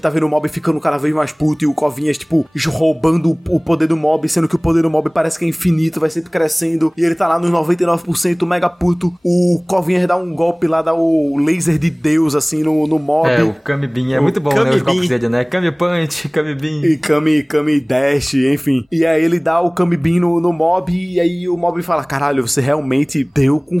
tá vendo o mob ficando cada vez mais puto e o covinhas, tipo, roubando o, o poder do mob, sendo que o poder do mob parece que é infinito, vai sempre crescendo, e ele tá lá nos 99% mega puto. O covinhas dá um golpe lá, dá o laser de Deus, assim, no, no mob. É, o Kami Bean. É O muito bom, né? Kami Os golpes dele, né? Kami Punch, Kami Bean. E Kami, Kami Dash, enfim. E aí ele dá o Kami Bean no, no mob, e aí o mob fala: Caralho, você realmente deu com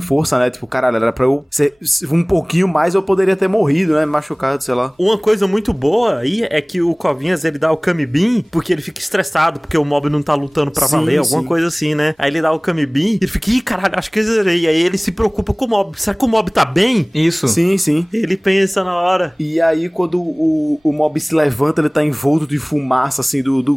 força, né? Tipo, caralho, era pra eu ser um pouquinho mais, eu poderia ter morrido, né? Machucado, sei lá. Uma coisa muito boa aí é que o Covinhas ele dá o Kami Bean porque ele fica estressado, porque o mob não tá lutando pra Sim, valer, alguma sim. coisa assim, né? Aí ele dá o Kami Bean e ele fica, ih, caralho, acho que eu zerei. Aí ele se preocupa com o mob. Será que o mob tá bem? Isso. Sim, sim. Ele pensa na hora. E aí, quando o, o mob se levanta, ele tá envolto de fumaça, assim, do, do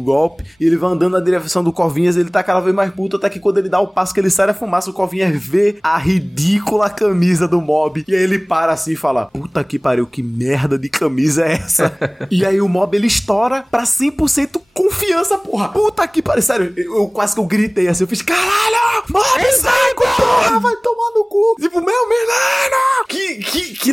golpe. E ele vai andando na direção do Covinhas, ele tá cada vez mais puto, até que quando ele dá o passo que ele sai da fumaça, o Covinhas vê a ridícula camisa do mob. E aí ele para assim e fala: Puta que pariu, que merda de camisa é essa? e aí o mob ele estoura pra 100% confiança, porra. Puta que pariu, sério, eu, eu quase que eu gritei assim, eu fiz: Caralho, mob, sai, porra, vai tomar no cu. Tipo, meu menino! Que, que, que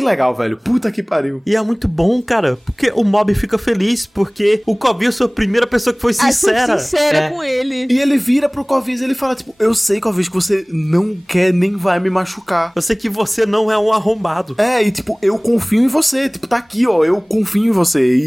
legal, velho. Puta que pariu. E é muito bom, cara, porque o mob fica feliz, porque o Covinhas foi a primeira pessoa que foi Aí fui sincera. sincera É. com ele. E ele vira pro Covis e ele fala, tipo, eu sei, Covis, que você não quer nem vai me machucar. Eu sei que você não é um arrombado. É, e tipo, eu confio em você. Tipo, tá aqui, ó, eu confio em você. E,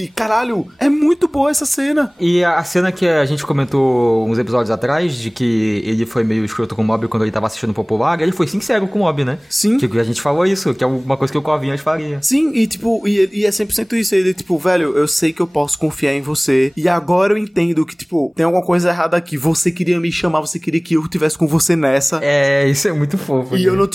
e- e, caralho, é muito boa essa cena. E a cena que a gente comentou uns episódios atrás, de que ele foi meio escroto com o Mob quando ele tava assistindo o Popular, ele foi sincero com o Mob, né? Sim. Que a gente falou isso, que é uma coisa que o Covinhas faria. Sim, e tipo, e, e é 100% isso. Ele, tipo, velho, eu sei que eu posso confiar em você. E agora eu entendo que, tipo, tem alguma coisa errada aqui. Você queria me chamar, você queria que eu tivesse com você nessa. É, isso é muito fofo. E cara. eu não te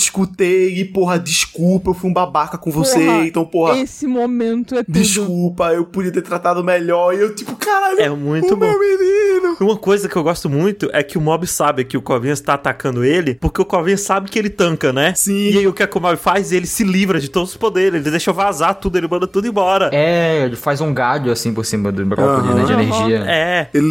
escutei, e porra, desculpa, eu fui um babaca com você, Porra, então, porra, Esse momento é tudo. desculpa, eu podia ter tratado melhor. E eu, tipo, caralho, É muito o bom. meu menino. Uma coisa que eu gosto muito é que o Mob sabe que o Covinhas tá atacando ele, porque o Covinhas sabe que ele tanca, né? Sim. E aí o que, o Mob faz? Ele se livra de todos os poderes, ele deixa vazar tudo, ele manda tudo embora. É, ele faz um galho assim por cima do brócolis, Aham. né? De energia. É. Ele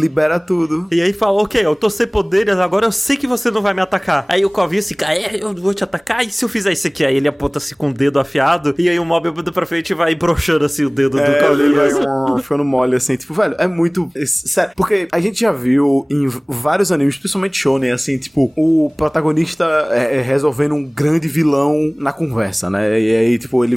libera tudo. E aí fala, ok, eu tô sem poderes, agora eu sei que você não vai me atacar. Aí o Covinhas fica, é, eu vou te atacar, e se eu fizer isso aqui? Aí ele aponta assim com o dedo afiado, e aí o Mob anda pra frente e vai broxando assim o dedo do É, ele vai um, ficando mole, assim, tipo, velho, é muito. é, Sério, porque a gente já viu em vários animes, principalmente Shonen, assim, tipo, o protagonista é, é resolvendo um grande vilão na conversa, né? E aí, tipo, ele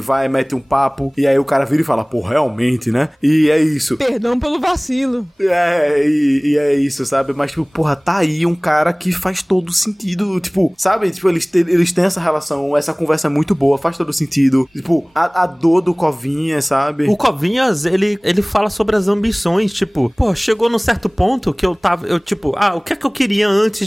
vai, mete um papo, e aí o cara vira e fala, pô, realmente, né? E é isso. Perdão pelo vacilo. É, e, e é isso, sabe? Mas, tipo, porra, tá aí um cara que faz todo sentido. Tipo, sabe? Tipo, eles, te- eles têm essa relação, essa conversa é muito boa, faz todo sentido. Tipo, a, a dor do Covinha, sabe? O Covinhas, ele, ele fala sobre as ambições, tipo, pô, chegou num certo ponto que eu tava, eu tipo, ah, o que é que eu queria antes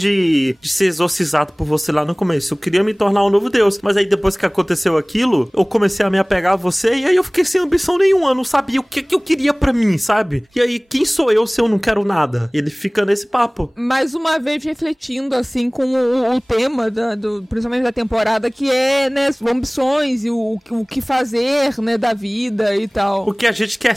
de, de ser exorcizado por você lá no começo? Eu queria me tornar um novo deus, mas aí depois que aconteceu aquilo, eu comecei a me apegar a você e aí eu fiquei sem ambição nenhuma, eu não sabia o que que eu queria pra mim, sabe? E aí, quem sou eu se eu não quero nada? Ele fica nesse papo. Mais uma vez refletindo, assim, com o, o tema, da, do, principalmente da temporada, que é, né, as ambições e o, o que fazer, né, da vida e tal. O que a gente quer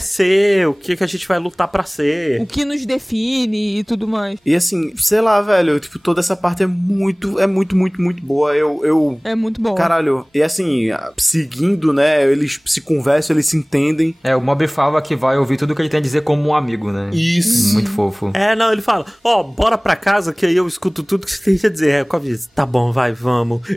ser, o que que a gente vai lutar pra ser. O que nos define e tudo mais. E assim, sei lá, velho, tipo, toda essa parte é muito, é muito, muito, muito boa. Eu, eu É muito bom. Caralho, e assim, seguindo, né? Eles se conversam, eles se entendem. É, o Mob fala que vai ouvir tudo que ele tem a dizer como um amigo, né? Isso. Muito fofo. É, não, ele fala, ó, bora pra casa que aí eu escuto tudo que você tem a dizer. É, Cobb diz, tá bom, vai, vamos.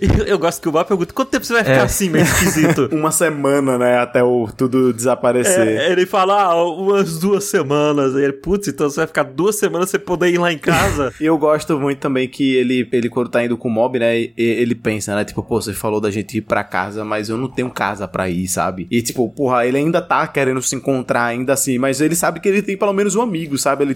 E eu gosto que o Bob pergunta, quanto tempo você vai ficar É. assim, meio esquisito? Uma semana, né? Até o tudo desaparecer. É, ele fala, ah, umas duas semanas. Aí ele, putz, então você vai ficar duas semanas sem poder ir lá em casa. E eu gosto muito também que ele, ele quando tá indo com o mob, né? Ele pensa, né? Tipo, pô, você falou da gente ir pra casa, mas eu não tenho casa pra ir, sabe? E tipo, porra, ele ainda tá querendo se encontrar ainda assim, mas ele sabe que ele tem pelo menos um amigo, sabe? Ele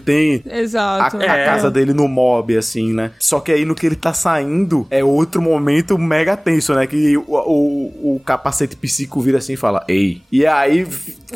tem a, Exato. a É. casa dele no mob, assim, né? Só que aí no que ele tá saindo é outro momento mega tenso, né? Que o, o, o capacete psíquico vira assim e fala, ei. E aí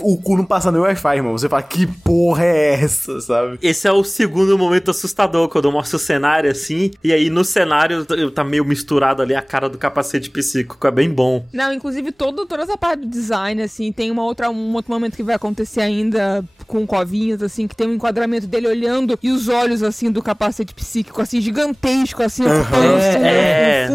o cu não passa nem o Wi-Fi, irmão. Você fala, que porra é essa, sabe? Esse é o segundo momento assustador, quando eu mostro o cenário assim, e aí no cenário tá meio misturado ali a cara do capacete psíquico, é bem bom. Não, inclusive todo, toda essa parte do design, assim, tem uma outra, um outro momento que vai acontecer ainda com covinhas, assim, que tem um enquadramento dele olhando e os olhos, assim, do capacete psíquico, assim, gigantesco, assim, ocupando É, o fundo- é. o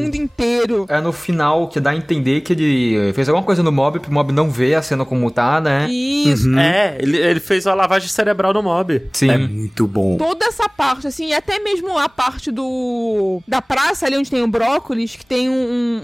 fundo inteiro. É no final que dá a entender que ele fez alguma coisa no mob pro mob não ver a cena como tá, né? Isso. É, ele, ele fez uma lavagem cerebral no mob. Sim. É muito bom. Toda essa parte, assim, e até mesmo a parte do. da praça ali onde tem o brócolis, que tem um-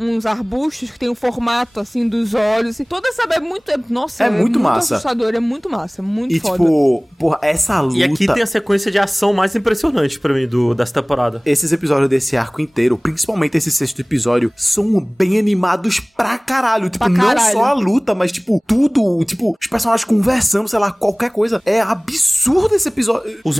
um- uns arbustos, que tem o formato, assim, dos olhos. Assim, toda essa. É muito. é- nossa, É muito massa. assustador, é muito massa, muito E foda. Tipo, porra, essa luta. E aqui tem a sequência de ação mais impressionante pra mim do, dessa temporada. Esses episódios desse arco inteiro, principalmente esse sexto episódio, são bem animados pra caralho. Tipo, Pra não caralho. só a luta, mas, tipo, tudo. Tipo, os personagens conversando, sei lá, qualquer coisa. É absurdo esse episódio. Os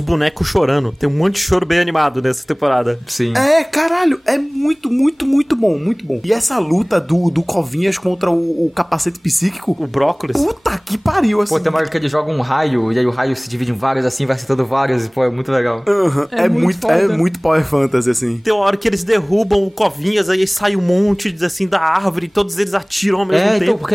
bonecos chorando. Tem um monte de choro bem animado nessa temporada. Sim. É, caralho, é muito, muito, muito bom, muito bom. E essa luta do, do Covinhas contra o, o capacete psíquico, O brócolis. puta que pariu, assim. Pô, tem uma hora que ele joga um raio, e aí o raio se divide em vários, assim, vai acertando vários, e pô, é muito legal. Aham, É é, muito muito, é foda. muito Power Fantasy, assim. Tem uma hora que eles derrubam o Covinhas, aí sai um monte assim da árvore e todos eles atiram ao mesmo É, tempo. então, porque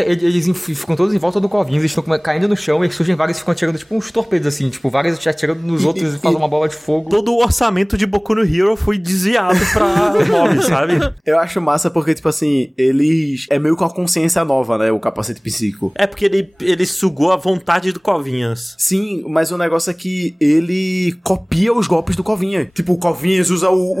eles ficam todos em volta do covinho, eles estão caindo no chão e surgem vários e ficam atirando, tipo, uns torpedos, assim, tipo, vários atirando nos outros e, e- fazem uma bola de fogo. Todo o orçamento de Boku no Hero foi desviado pra mob, sabe? Eu acho massa porque, tipo assim, eles. É meio com a consciência nova, né? O capacete psíquico. É porque ele, ele sugou a vontade do Covinhas. Sim, mas o negócio é que ele copia os golpes do Covinha. Tipo, o Covinhas usa o,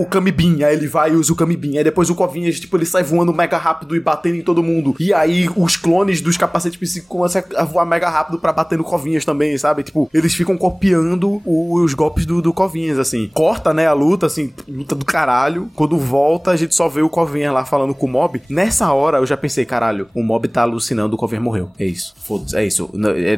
o Kamibin, aí ele vai e usa o Kamibin. Aí depois o Covinhas, tipo, ele sai voando mega rápido e batendo em todo mundo. E aí os clones dos capacetes psíquicos começam a voar mega rápido pra bater no Covinhas também, sabe? Tipo, eles ficam copiando o- os golpes do, do Covinhas, assim. Corta, né, a luta, assim, luta do caralho. Quando volta, a gente só vê o Covinhas lá falando com o Mob. Nessa hora, eu já pensei, caralho, o Mob tá alucinando, o Covinhas morreu. É isso. Foda-se, é isso.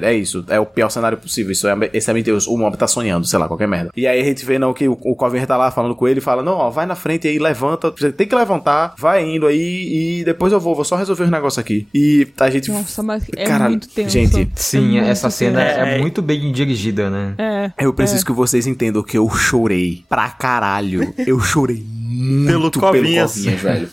É, é isso. É o pior cenário. Isso é, esse é mentira. O Mob tá sonhando, sei lá, qualquer merda. E aí a gente vê, não, que o, o Covinhas tá lá falando com ele e fala, não, ó, vai na frente aí, levanta. Você tem que levantar, vai indo aí e depois eu vou, vou só resolver os negócios aqui. E a gente... Nossa, mas é Caralho, muito tenso. gente, Sim, É essa cena é, É. muito bem dirigida, né? É. Eu preciso que vocês entendam que eu chorei pra caralho. Eu chorei muito Pelo pelo Covinhas. Covinhas, velho.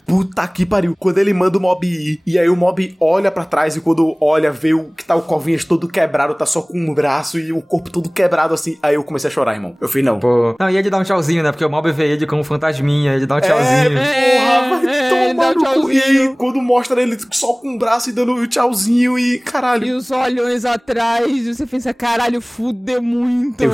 Puta que pariu. Quando ele manda o mob ir, e aí o mob olha pra trás, e quando olha, vê o que tá o Covinhas todo quebrado, tá só com um braço e o corpo todo quebrado assim. Aí eu comecei a chorar, irmão. Eu falei, não. Pô. Não, e ele dá um tchauzinho, né? Porque o mob vê ele como fantasminha, ele dá um tchauzinho. É, Porra, vai é, ele tomar dá um no cu. E quando mostra ele só com um braço e dando o tchauzinho e caralho. E os olhões atrás, e você pensa, caralho, fudeu muito. Eu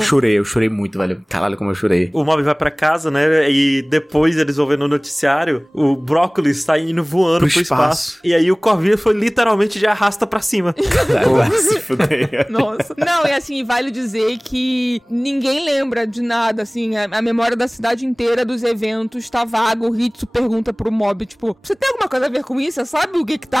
chorei, eu chorei muito, velho. Caralho, como eu chorei. O Mob vai pra casa, né? E depois eles vão ver no noticiário, o Brócolis tá indo voando Pro pro, espaço. espaço. E aí o Corvinha foi literalmente de arrasta pra cima. Fuder. Nossa. Não, e assim, vale dizer que ninguém lembra de nada, assim, a, a memória da cidade inteira dos eventos tá vaga. O Hitsu pergunta pro mob, tipo, você tem alguma coisa a ver com isso? Você sabe o que que tá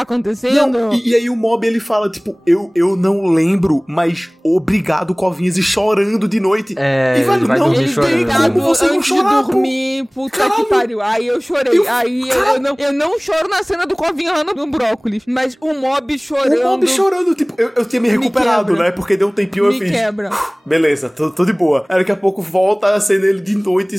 acontecendo? Não, e, e aí o mob ele fala, tipo, eu, eu não lembro, mas obrigado, Covinhas, e chorando de noite. É, e ele vai não dormir tem chorando. Como você não chorar, de dormir, puta Caralho. que pariu. Aí eu chorei. Eu- aí eu, eu não, eu não choro na cena do Covinha rando no brócolis, mas o mob pô. chorando. O mob chorando, tipo, eu, eu tinha me recuperado, quebra. né? Porque deu um tempinho eu Me quebra. Beleza, tô, tô de boa. Aí daqui a pouco volta a cena ele de noite,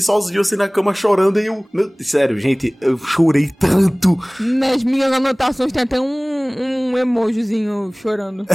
sozinho, assim na cama chorando. E eu. Meu, sério, gente, eu chorei tanto. Nas minhas anotações tem até um, um um emojizinho chorando.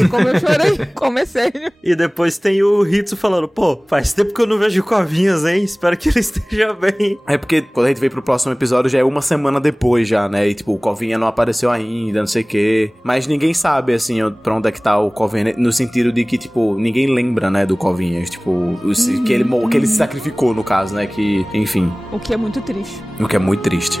como eu chorei, como é sério. E depois tem o Hitsu falando, pô, faz tempo que eu não vejo Covinhas, hein? Espero que ele esteja bem. É porque quando a gente veio pro próximo episódio já é uma semana depois já, né? E tipo, o Covinha não apareceu ainda, não sei o quê. Mas ninguém sabe, assim, pra onde é que tá o Covinha, no sentido de que, tipo, ninguém lembra, né, do Covinha. Tipo, o, que, ele, que ele se sacrificou, no caso, né? Que, enfim. O que é muito triste. O que é muito triste.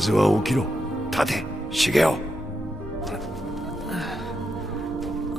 ずは起きろ。立て茂雄。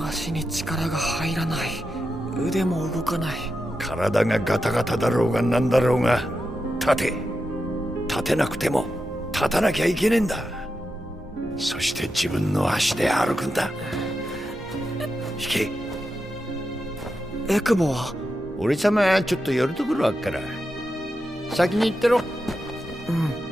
足に力が入らない。腕も動かない。体がガタガタだろうがなんだろうが立て。立てなくても立たなきゃいけねえんだ。そして自分の足で歩くんだ。引け。エクボは？俺様ちょっと寄るところあっから。先に行ってろ。うん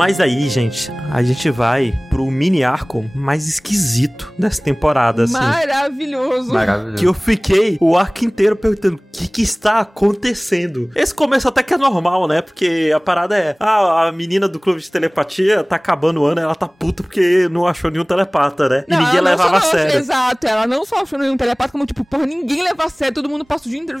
Mas aí, gente, a gente vai pro mini arco mais esquisito dessa temporada, assim. Maravilhoso. Maravilhoso. Que eu fiquei o arco inteiro perguntando o que, que está acontecendo. Esse começo até que é normal, né? Porque a parada é: ah, a menina do clube de telepatia tá acabando o ano, ela tá puta porque não achou nenhum telepata, né? Não, e ninguém levava a só- sério. Exato, ela não só achou nenhum telepata, como, tipo, porra, ninguém leva a sério, todo mundo passa o dia inteiro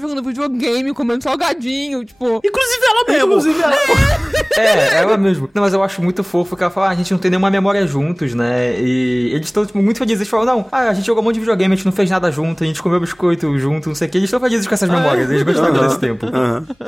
jogando videogame, comendo salgadinho, tipo. Inclusive ela mesmo. Inclusive, ela... É, ela mesmo. Não, mas eu acho muito fofo que ela fala, ah, a gente não tem nenhuma memória juntos, né? E eles estão, tipo, muito felizes. Eles falam, não, ah, a gente jogou um monte de videogame, a gente não fez nada junto, a gente comeu biscoito junto, não sei o que. Eles estão felizes com essas memórias, eles gostaram desse tempo.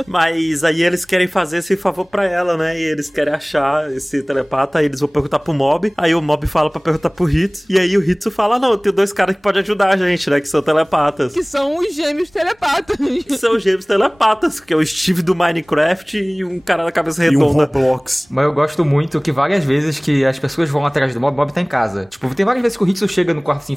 Mas aí eles querem fazer esse favor pra ela, né? E eles querem achar esse telepata, aí eles vão perguntar pro Mob. Aí o Mob fala pra perguntar pro Hitsu. E aí o Hitsu fala: "Ah, Não, tem dois caras que podem ajudar a gente, né? Que são telepatas. Que são os gêmeos telepatas. Que são os gêmeos telepatas, que é o Steve do Minecraft e um cara da cabeça E um redonda. Roblox. Mas eu gosto muito que várias vezes que as pessoas vão atrás do Mob, o Mob tá em casa. Tipo, tem várias vezes que o Hitsu chega no quarto, assim,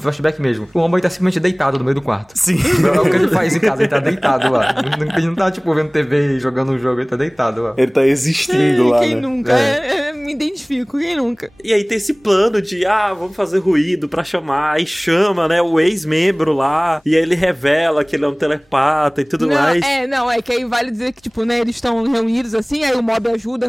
flashback mesmo. O Mob tá simplesmente deitado no meio do quarto. Sim. É o que ele faz em casa, ele tá deitado lá. Não- Ele não tá, tipo, vendo TV e jogando um jogo, ele tá deitado lá. Ele tá existindo lá, Quem né? nunca? É. É, é, me identifico, quem nunca? E aí tem esse plano de, ah, vamos fazer ruído pra chamar. Aí chama, né, o ex-membro lá. E aí ele revela que ele é um telepata e tudo não, mais. é, não, é que aí vale dizer que, tipo, né, eles estão reunidos assim, aí o mob ajuda a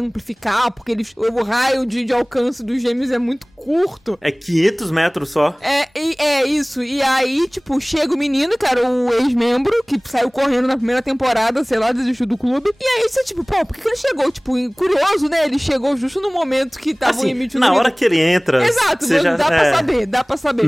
amplificar, porque eles, o raio de, de alcance dos gêmeos é muito curto. É 500 metros só. É, é isso. E aí, tipo, chega o menino, que era o ex-membro, que saiu correndo na primeira temporada, sei lá, desistiu do clube. E aí você, tipo, pô, por que, que ele chegou? Tipo, curioso, né? Ele chegou justo no momento que tava Assim, emitindo na hora que ele entra. Exato, você já, dá é, pra saber, dá pra saber.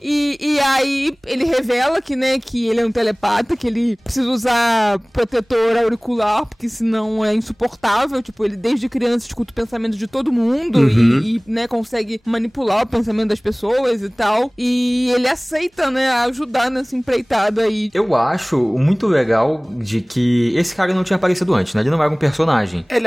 E, e aí ele revela que, né, que ele é um telepata, que ele precisa usar protetor auricular, porque senão é insuportável. Tipo, ele desde criança escuta o pensamento de todo mundo e, e, né, consegue manipular o pensamento das pessoas e tal. E ele aceita, né, ajudar nessa empreitada aí. Eu acho muito legal de que esse cara não tinha aparecido antes, né? Ele não era um personagem. Ele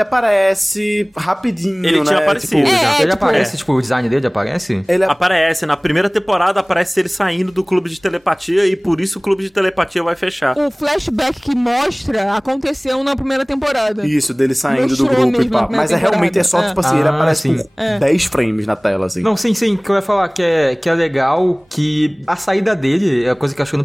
aparece rapidinho, Ele né? tinha aparecido Tipo, já. É, ele tipo, aparece, tipo, o design dele aparece? ele Aparece, na primeira temporada aparece ele saindo do clube de telepatia e por isso o clube de telepatia vai fechar. O flashback que mostra aconteceu na primeira temporada. Isso, dele saindo do Mostrou grupo e pá. Mas é realmente é só, temporada, tipo assim, ele Ah, aparece sim. por É. 10 frames na tela, assim. Não, sim, sim, que eu ia falar que é, que é legal que a saída dele é a coisa que eu acho que no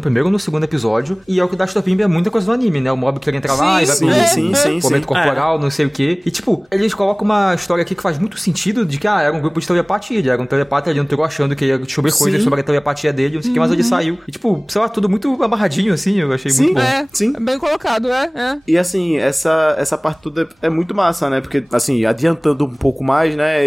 primeiro ou no segundo episódio, e é o que dá Stopimp é muita coisa do anime, né? O mob quer entrar lá Sim, e vai Sim, pro sim, sim, momento sim. corporal, não sei o quê. E tipo, eles colocam uma história aqui que faz muito sentido de que, ah, era um grupo de telepatia, ele era um telepata, ele entrou achando que ia descobrir coisas sobre a telepatia dele, não sei o que, mas ele saiu. E tipo, sei lá, tudo muito amarradinho assim, eu achei Sim. muito bom. É, Sim. bem colocado, é, é. E assim, essa, essa parte toda é muito massa, né? Porque, assim, adiantando um pouco mais, né?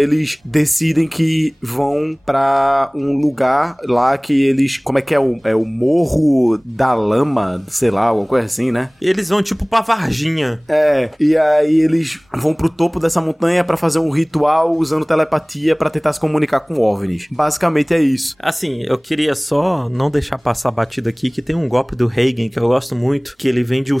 Eles decidem que vão pra um lugar lá que eles. Como é que é? O, é o Morro da Lama, sei lá, alguma coisa assim, né? Eles vão tipo pra Varginha. É, e aí eles vão pro topo dessa montanha pra fazer um ritual usando telepatia pra tentar se comunicar com OVNIs. Basicamente é isso. Assim, eu queria só não deixar passar batido aqui que tem um golpe do Reagan que eu gosto muito, que ele vende o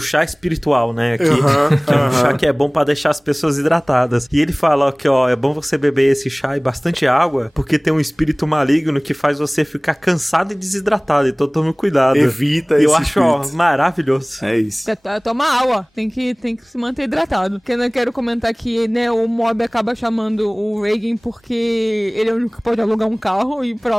chá espiritual, né? Que, Aham, que é um aham. chá que é bom pra deixar as pessoas hidratadas. E ele fala que, ó, é bom você beber esse chá e bastante água, porque tem um espírito maligno que faz você ficar cansado e desidratado. Então tome cuidado. Evita eu esse acho, ó, maravilhoso. É isso. É, é, Toma água, tem que, tem que se manter hidratado. Porque eu não quero comentar que, né, o Mob acaba chamando o Reagan porque ele é o único que pode alugar um carro e ir pra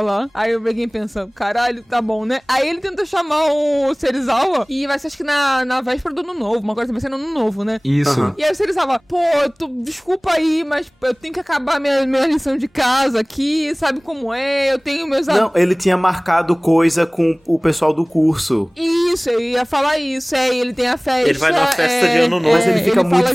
lá. Aí o Reagan pensa, caralho, tá bom, né? Aí ele tenta chamar o Serizawa e vai ser acho que na, na véspera do ano novo, uma coisa vai ser no ano novo, né? Isso. Aham. E aí o Serizawa, pô, tu, desculpa aí, mas eu tenho que acabar minha, minha lição de casa aqui, sabe como é? Eu tenho meus Não, ele tinha marcado coisa com o pessoal do curso. Isso, eu ia falar isso. É, ele tem a festa. Ele vai numa festa é, de ano novo. Mas ele fica fala muito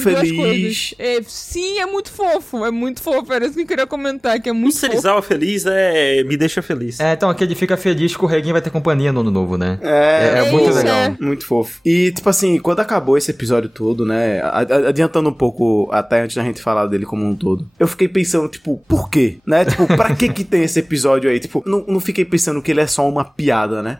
feliz. É, sim, é muito fofo. É muito fofo. Era isso que eu queria comentar, que é O muito fofo. Serizawa feliz é. me deixa feliz. É, então aqui ele fica feliz que o Reagan vai ter companhia no ano novo, né? É, É, muito isso, legal. é. Muito fofo. E, tipo assim, quando acabou esse episódio todo, né? Adiantando um pouco, até antes da gente falar dele como um todo, eu fiquei pensando, tipo, por quê? Né? Tipo, pra que que tem esse episódio aí? Tipo, não, não fiquei pensando que ele é só uma piada, né?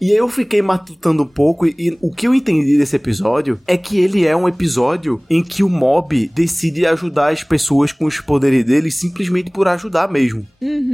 E aí eu fiquei matutando um pouco e, e o que eu entendi desse episódio é que ele é um episódio em que o mob decide ajudar as pessoas com os poderes dele simplesmente por ajudar mesmo.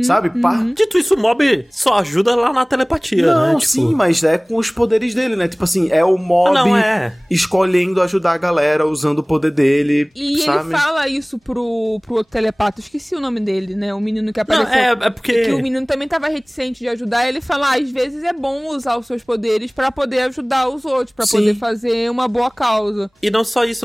Sabe? Pá, Dito isso, o mob só ajuda lá na telepatia, não, né? Tipo, sim, mas é com os poderes dele, né? Tipo assim, é o mob Ah, não, é. escolhendo ajudar a galera usando o poder dele, E sabe? ele fala isso pro, pro outro telepata. Esqueci o nome dele, né? O menino que Não, apareceu. É, é porque. Que o menino também tava reticente de ajudar. Ele fala, ah, às vezes é bom usar os seus poderes pra poder ajudar os outros, pra Sim. poder fazer uma boa causa. E não só isso,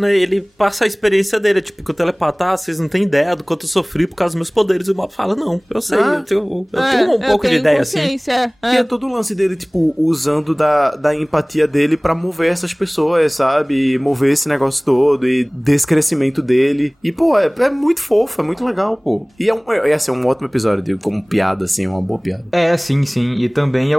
né? Ele passa a experiência dele. Tipo, que o telepata, ah, vocês não têm ideia do quanto eu sofri por causa dos meus poderes. E o mob fala, não, eu sei, Ah. eu tenho, eu É, tenho um eu pouco de tenho ideia, assim. consciência, é, E é. é todo o lance dele, tipo, usando da, da empatia dele pra mover essas pessoas, sabe? E mover esse negócio todo e desse crescimento dele. E, pô, é, é muito fofo, é muito legal, pô. E é, um, é assim, um ótimo episódio, digo, como piada, assim, uma boa piada. É, sim, sim. E também é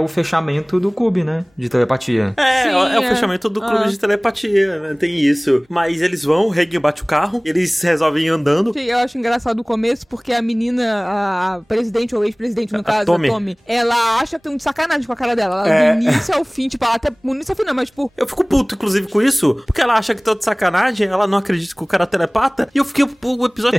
o fechamento do clube, né? De telepatia. É, Sim, é o é. fechamento do clube Ah. de telepatia, né? Tem isso. Mas eles vão, o Reagan bate o carro, eles resolvem ir andando. Eu acho engraçado o começo, porque a menina, a, presidente ou ex-presidente, no A caso, Tommy. a Tommy, ela acha que tem um de sacanagem com a cara dela. Ela, É. Do início ao fim, tipo, ela até. Do início ao fim, não, mas tipo. Eu fico puto, inclusive, com isso, porque ela acha que tá de sacanagem, ela não acredita que o cara é telepata, e eu fiquei o o episódio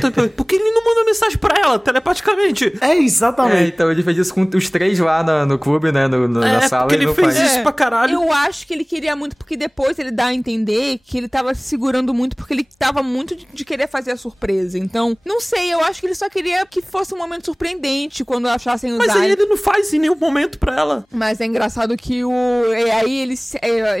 todo, por que ele não manda mensagem pra ela, telepaticamente? É, É, exatamente. então ele fez isso com os três lá na- no clube, né? No, no- na É, sala porque ele não fez faz. isso É, pra caralho. Eu acho que ele queria muito, porque depois ele dá a entender que ele tava se segurando muito, porque ele tava muito de, de querer fazer a surpresa. Então, não sei, eu acho que ele só queria que fosse um momento surpreendente quando achassem usar. Mas aí ele não faz em nenhum momento pra ela. Mas é engraçado que o. E aí eles, é,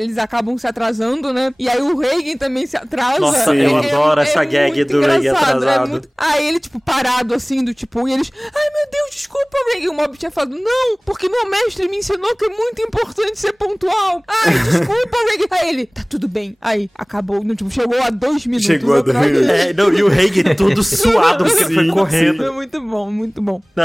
eles acabam se atrasando, né? E aí o Reagan também se atrasa. Nossa, eu adoro essa gag muito do Reagan atrasado. É muito... Aí ele, tipo, parado assim, do tipo, e eles. Ai meu Deus, desculpa, Reagan. O Mob tinha falado, não, porque meu mestre me ensinou que é muito importante ser pontual. Ai, desculpa, Reagan. Aí ele, tá tudo bem. Aí acabou, no, tipo, chegou a dois minutos. Chegou a dois minutos. É, não, e o Reagan todo suado porque ele foi Sim, correndo. É muito bom, muito bom. Não,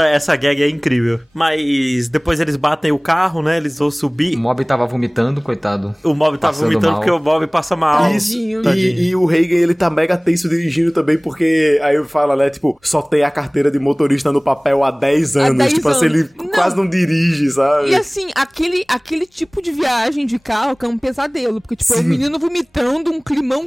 essa gag é incrível. Mas depois eles batem o carro, né? Eles vão subir. O mob tava vomitando, coitado. O Mob tá Passando vomitando mal. porque o Mob passa mal. Isso. Tadinho. E, Tadinho. e o Reagan, ele tá mega tenso dirigindo também, porque aí fala, né, tipo, só tem a carteira de motorista no papel há 10 Há anos. 10 tipo assim, ele anos. Não. quase não dirige, sabe? E assim, aquele, aquele tipo de viagem de carro que é um pesadelo. Porque, tipo, é o Sim. menino vomitando, um climão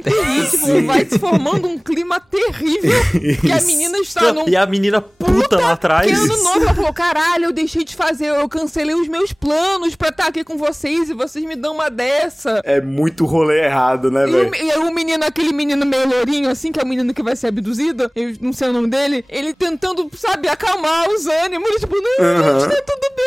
terrível. Sim. vai se formando um clima terrível. que a menina está num. E a menina puta lá atrás. Que ano novo, ela falou: caralho, eu deixei de fazer, eu cancelei os meus planos pra estar aqui com vocês e vocês me dão uma dessa. É muito rolê errado, né, velho? o, e o menino, aquele menino meio lourinho, assim, que é o menino que vai ser abduzido, eu não sei o nome dele, ele tentando, sabe, acalmar os ânimos tipo, não, gente, tá tudo bem.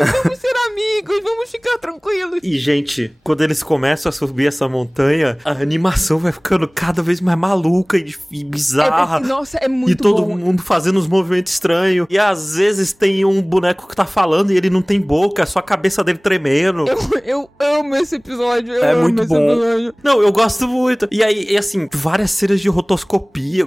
Vamos ser amigos, vamos ficar tranquilos. E, gente, quando eles começam a subir essa montanha, a animação vai ficando cada vez mais maluca e, e bizarra. É, nossa, é muito e todo bom. mundo fazendo uns movimentos estranhos. E às vezes tem um boneco que tá falando e ele não tem boca, é só a cabeça dele tremendo. Eu, eu amo esse episódio. Eu É amo muito esse bom. episódio. Não, eu gosto muito. E aí, e assim, várias cenas de rotoscopia,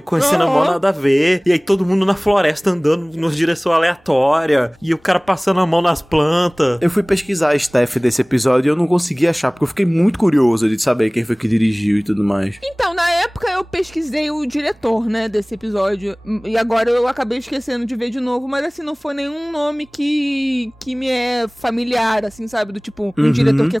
conhecendo a mão Aham. nada a ver. E aí todo mundo na floresta andando numa direção aleatória. E o cara passando a mão nas plantas. Eu fui pesquisar a staff desse episódio e eu não consegui achar, porque eu fiquei muito curioso de saber quem foi que dirigiu e tudo mais. Então, na época eu pesquisei o diretor, né, desse episódio. E agora eu acabei esquecendo de ver de novo, mas assim, não foi nenhum nome que, que me é familiar, assim, sabe? Do tipo, um Uhum. diretor que é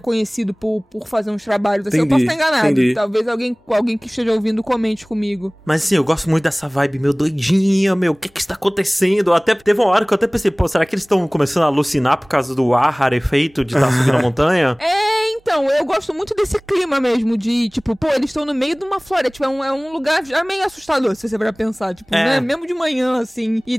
conhecido por, por fazer uns trabalhos assim. eu posso Entendi, estar enganado. entendi. Talvez alguém, alguém que esteja ouvindo comente comigo. Mas assim, eu gosto muito dessa vibe, meu doidinha, meu, o que que está acontecendo? Até teve uma hora que eu até pensei, pô, será que eles estão começando a alucinar por causa do ar rarefeito de estar subindo a montanha? É, então, eu gosto muito desse clima mesmo, de, tipo, pô, eles estão no meio de uma floresta, tipo, é um, é um lugar já meio assustador, se você for pensar, tipo, É. né, mesmo de manhã, assim, e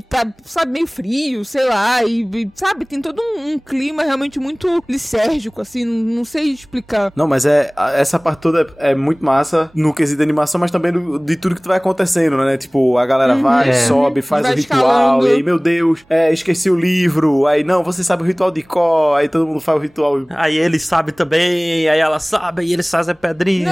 tá, sabe, meio frio, sei lá, e, e, sabe, tem todo um, um clima realmente muito lisérgico, assim, não, não sei explicar. Não, mas é essa parte toda é, é muito massa no quesito de animação, mas também do- de tudo que vai acontecendo, né? Tipo, a galera vai, É. sobe, faz Vai o ritual, escalando. e aí, meu Deus, é, esqueci o livro. Aí, não, você sabe o ritual de cor, aí todo mundo faz o ritual. Aí ele sabe também, aí ela sabe, e eles fazem a pedrinha.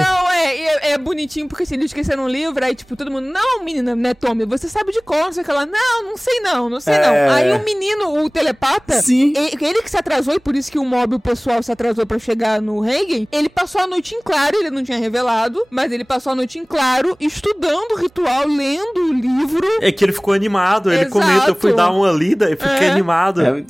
Não, é, é, é bonitinho, porque se eles esqueceram um livro, aí, tipo, todo mundo, não, menina, né, Tommy, você sabe de cor, não sei o que lá, não, não sei não, não sei É. não. Aí o menino, o telepata, Sim. e- ele que se atrasou, e por isso que o mob, o pessoal se atrasou pra chegar no Reagan, ele passou a noite em claro, ele não tinha revelado, mas ele passou a noite em claro, estudando o ritual, lendo o livro. É que ele ficou animado, ele Exato. comenta, eu fui dar uma lida e fiquei É. animado. É.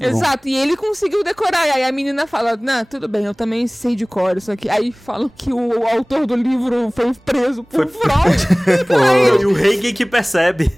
Exato, e ele conseguiu decorar. E aí a menina fala: Não, tudo bem, eu também sei de cor isso aqui. Aí falam que o autor do livro foi preso por fraude. aí, E o Reagan que percebe.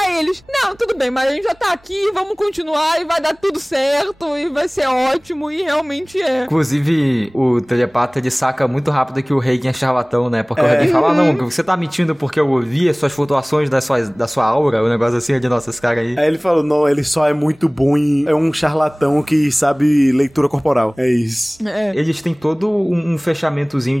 aí eles: Não, tudo bem, mas a gente já tá aqui, vamos continuar e vai dar tudo certo e vai ser ótimo. E realmente é. Inclusive, o telepata ele saca muito rápido que o Reagan é charlatão, né? Porque o É. Reagan fala, ah, não, você tá mentindo porque eu ouvi as suas flutuações da sua, da sua aura, o negócio assim, de nossa, esse cara aí. Aí ele falou, não, ele só é muito bom em... É um charlatão que sabe leitura corporal. É isso. É. Eles têm todo um, um fechamentozinho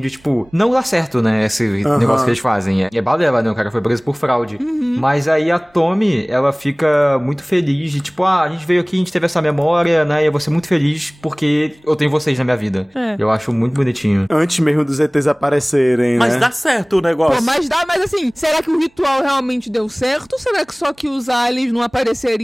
de tipo, não dá certo, né? Esse negócio que eles fazem. É, é balela, né? O cara foi preso por fraude. Mas aí a Tommy, ela fica muito feliz de tipo, ah, a gente veio aqui, a gente teve essa memória, né? E eu vou ser muito feliz porque eu tenho vocês na minha vida. É. Eu acho muito bonitinho. Antes mesmo dos ETs aparecerem, Mas né? dá certo o negócio. Pô, mas dá, mas assim, será que o ritual realmente deu certo? Ou será que só que os aliens não apareceriam?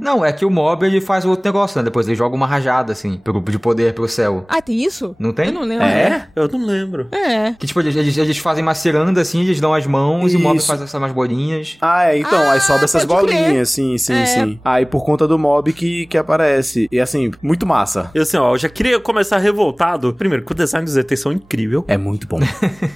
Não, é que o mob ele faz outro negócio, né? Depois ele joga uma rajada, assim, pro, de poder pro céu. Ah, tem isso? Não tem? Eu não lembro. É? Eu não lembro. É. Que tipo, eles, eles, fazem uma ciranda assim, eles dão as mãos e o mob Isso. faz essas bolinhas. Ah, é, então, Ah, aí sobe essas crer. bolinhas, sim, sim, É. sim. Aí por conta do mob que, que aparece. E assim, muito massa. E assim, ó, eu já queria começar revoltado. Primeiro, que o design dos ETs são incrível. É muito bom.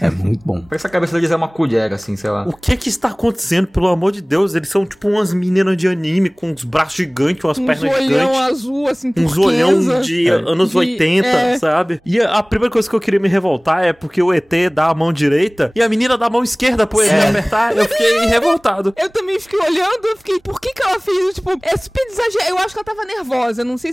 é muito bom. Parece que a cabeça deles é uma colher, assim, sei lá. O que que está acontecendo? Pelo amor de Deus, eles são tipo umas meninas de anime com uns braços gigantes, umas Uns pernas gigantes. azul, assim, Uns turquesa. olhão de anos De- 80, é. sabe? E a, a primeira coisa que eu queria me revoltar é porque o ET dá a mão direita e a menina dá a mão esquerda pro ET apertar. Eu fiquei revoltado. Eu também fiquei olhando, eu fiquei, por que que ela fez isso? Tipo, é super exagerado. Eu acho que ela tava nervosa. Não sei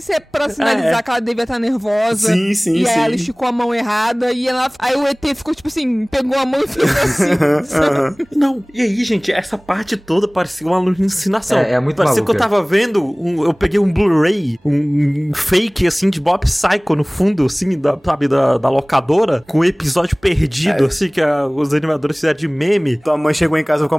se é pra sinalizar É. que ela devia estar nervosa. Sim, sim, E aí sim. ela esticou a mão errada e ela. Aí o ET ficou, tipo assim, pegou a mão e fez assim. sabe? Não, e aí, gente, essa parte toda parecia uma alucinação. É, é muito Parecia que eu tava vendo, um- eu peguei um Blu-ray, um, um fake, assim, de Bob Psycho no fundo, assim, da, sabe, da, da locadora, com o episódio perdido, É. assim, que a- os animadores fizeram de meme. Tua mãe chegou em casa com a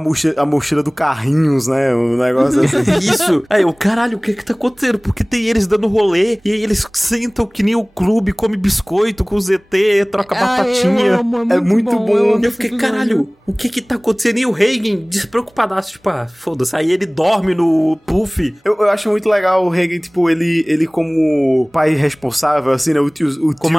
mochila, a mochila do Carrinhos, né? Um negócio assim. Isso. Aí eu, caralho, o que que tá acontecendo? Porque tem eles dando rolê, e aí eles sentam que nem o clube, come biscoito com o ZT, troca Ah, eu batatinha. amo, É muito bom. eu amo E eu esse fiquei, caralho, o que que tá acontecendo? E o Reagan, despreocupadaço, tipo, ah, foda-se. Aí ele dorme no puff. Eu, eu acho muito legal o Reagan, tipo, ele, ele como pai responsável, assim, né? O tio, o Como tio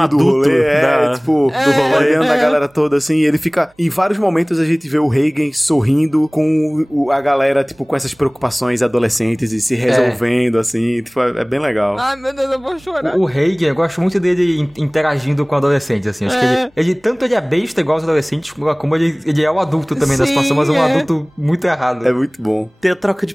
adulto do rolê, é, da- tipo, É, do rolê, a é. galera toda, assim, e ele fica... Em vários momentos a gente vê o Reagan sorrindo com o- a galera, tipo, com essas preocupações adolescentes e se resolvendo, assim. Tipo, é, é bem legal. Ai, meu Deus, eu vou chorar. O, o Hagen, eu gosto muito dele in- interagindo com adolescentes, assim. Acho que É. ele, ele, tanto ele é besta igual os adolescentes, como ele, ele é o adulto também da Sim, situação, mas é um é. adulto muito errado. É muito bom. Tem a troca de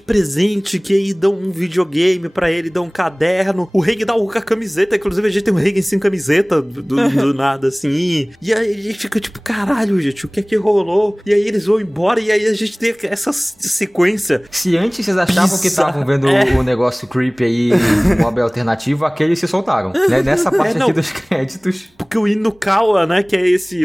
presente, que aí dão um videogame pra ele, dão um caderno. O Reagan dá o- a camiseta, inclusive a gente tem um Reagan sem camiseta do, do- nada, assim. E aí a gente fica tipo, caralho, gente, o que é que rolou? E aí eles vão embora e aí a gente tem essa sequência. Se antes vocês achavam que estavam vendo É. o negócio creepy aí, o mob alternativo, aqueles se soltaram. Né? Nessa parte É, não. aqui dos créditos. Porque o Inukawa, né, que é esse,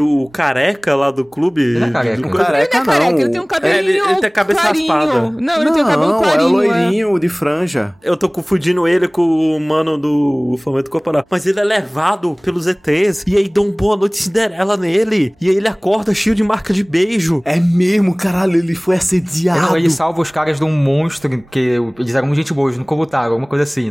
o careca lá do clube. Ele é careca. do- O careca ele não é careca, não. ele tem um cabelinho É, ele- ele tem a cabeça raspada. Não, ele tem um cabelo Não, é clarinho. O loirinho de franja. Eu tô confundindo ele com o mano do Fomento Corporal. Mas ele é levado pelos ETs. E aí dão boa noite Cinderela nele. E aí ele acorda cheio de marca de beijo. É mesmo, caralho, ele foi assediado. Não, ele salva os caras de um monstro, que eles eram gente boa, eles não comutaram, alguma coisa assim,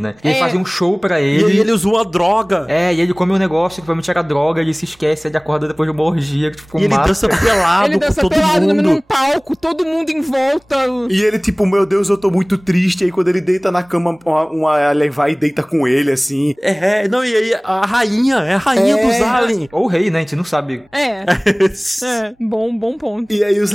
né? E ele É. fazia um show pra E ele. aí ele usou uma droga. É, e ele come um negócio que provavelmente era droga, ele se esquece, ele acorda depois de uma orgia, que tipo, e ele mata. dança pelado Ele dança com todo pelado num mundo. palco, todo mundo em volta. E ele, tipo, meu Deus, eu tô muito triste. Aí quando ele deita na cama, uma, uma alien vai e deita com ele, assim. É, não, e aí a rainha, é a rainha É. dos aliens. Ou o rei, né? A gente não sabe. É, é, bom, bom ponto. E aí os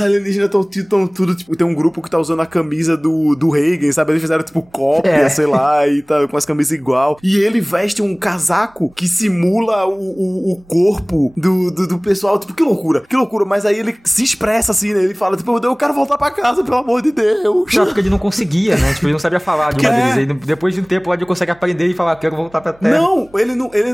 alienígenas tão, tão tudo, tipo, tem um grupo que tá usando a camisa do, do Reagan, sabe? Eles fizeram, tipo, cópia, É. sei lá, e tá com as camisas igual. E ele veste um casaco que simula o, o, o corpo do, do, do pessoal. Tipo, que loucura, que loucura. Mas aí ele se expressa assim, né? Ele fala, tipo, eu quero voltar pra casa, pelo amor de Deus. Não, porque ele não conseguia, né? Tipo, ele não sabia falar de uma é? deles. Depois de um tempo, ele consegue aprender e falar, quero voltar pra terra. Não, ele não, ele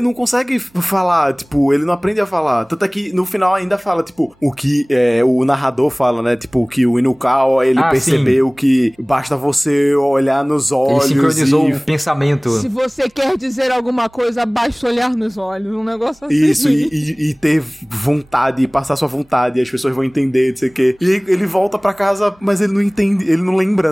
não consegue falar, tipo, ele não aprende a falar. Tanto é que no final ainda fala, tipo, o que é, o narrador fala, né? Tipo, que o Inukawa, ele Ah, percebeu que basta você olhar nos Ele olhos sincronizou e... o pensamento. Se você quer dizer alguma coisa, basta olhar nos olhos. Um negócio assim. Isso, e, e- e ter vontade, e passar sua vontade, e as pessoas vão entender, não sei o quê. E aí ele volta pra casa, mas ele não entende, ele não lembra,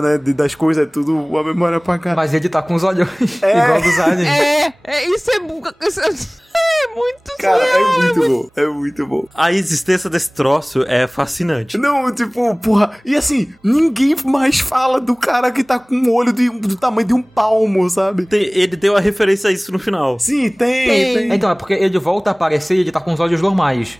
né, de- das coisas, é tudo uma memória pra cá. Mas ele tá com os olhos É. igual dos aliens. É, é, isso é, isso é, é muito Cara, surreal, é muito bom, é muito bom. A existência desse troço é fascinante. Não, tipo, porra. E assim, ninguém mais fala do cara que tá com um olho de- do tamanho de um palmo, sabe? Tem- ele deu a referência a isso no final. Sim, tem, Tem. tem. Então, é porque ele volta a aparecer e ele tá com os olhos normais.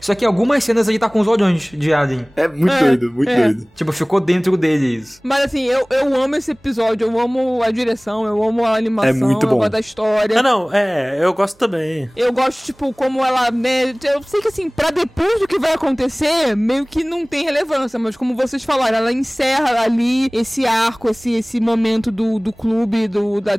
Só que em algumas cenas ele tá com os olhos de alien. É muito É, doido, muito é. doido. Tipo, ficou dentro deles. Mas assim, eu, eu amo esse episódio, eu amo a direção, eu amo a animação, É muito eu bom. gosto da história. Ah, não, é, eu gosto também. Eu gosto, tipo, como ela, né? Eu sei que assim, pra depois do que vai acontecer, meio que não tem relevância, mas como vocês falaram, ela encerra ali esse arco, esse, esse momento do, do clube, do, da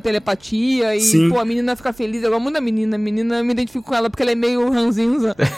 telepatia, e, Sim. pô, a menina fica feliz. Eu gosto muito da menina, a menina eu me identifico com ela porque ela é meio ranzinza.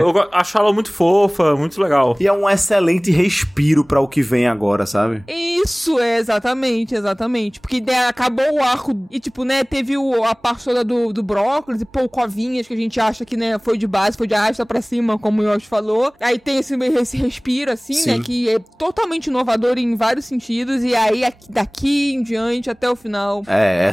Eu acho ela muito fofa, muito legal. E é um excelente respiro pra o que vem agora, sabe? Isso, é, exatamente, exatamente. Porque né, acabou o arco e, tipo, né, teve o, a parte toda do, do brócolis e, pô, covinhas que a gente acha que, né, foi de base, foi de arrasta pra cima, como o Yoshi falou. Aí tem esse, esse respiro, assim, Sim. né, que é totalmente inovador em vários sentidos. E aí, aqui- daqui em diante, até o final, É, é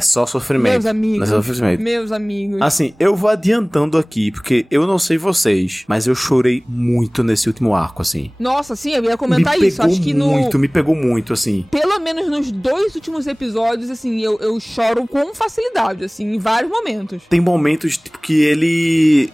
só sofrimento. meus amigos, É só sofrimento. meus amigos. Assim, eu vou adiantando aqui, porque eu não sei vocês, mas eu chorei muito nesse último arco, assim. Nossa, sim, eu ia comentar me isso. pegou Acho que no... muito, me pegou muito, assim. pelo menos nos dois últimos episódios, assim, eu, eu choro com facilidade, assim, em vários momentos. Tem momentos, tipo, que ele.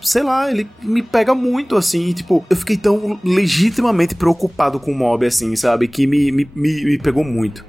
Sei lá, ele me pega muito, assim. Tipo, eu fiquei tão legitimamente preocupado com o mob, assim, sabe? Que me, me, me, me pegou muito.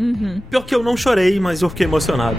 Pior que eu não chorei, mas eu fiquei emocionado.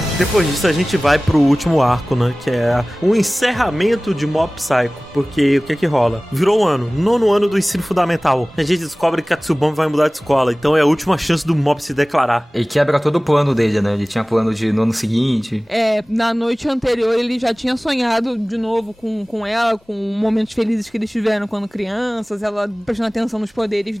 Depois disso a gente vai pro último arco, né? Que é o encerramento de Mob Psycho. Porque o que que rola? Virou o ano, nono ano do ensino fundamental. A gente descobre que a Tsubame vai mudar de escola. Então é a última chance do Mob se declarar. Ele quebra todo o plano dele, né? Ele tinha plano de no ano seguinte. É, na noite anterior ele já tinha sonhado de novo com, com ela, com momentos felizes que eles tiveram quando crianças, ela prestando atenção nos poderes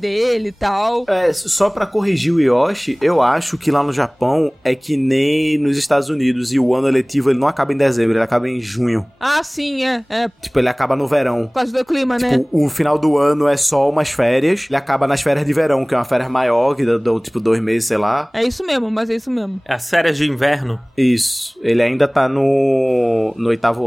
dele e tal. É, só pra corrigir o Yoshi, eu acho que lá no Japão é que nem nos Estados Estados Unidos e o ano letivo ele não acaba em dezembro, ele acaba em junho. Ah, sim, é. É por Tipo, ele acaba no verão. causa do clima, né? Tipo, o final do ano é só umas férias, ele acaba nas férias de verão, que é uma férias maior, que dá, dá, tipo dois meses, sei lá. É isso mesmo, mas é isso mesmo. É as férias de inverno. Isso. Ele ainda tá no, no oitavo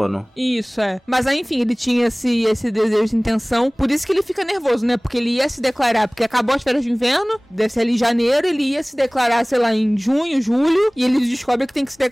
ano. Isso, é. Mas aí, enfim, ele tinha esse, esse desejo de intenção. Por isso que ele fica nervoso, né? Porque ele ia se declarar, porque acabou as férias de inverno, deve ser ali em janeiro, ele ia se declarar, sei lá, em junho, julho, e ele descobre que tem que se declarar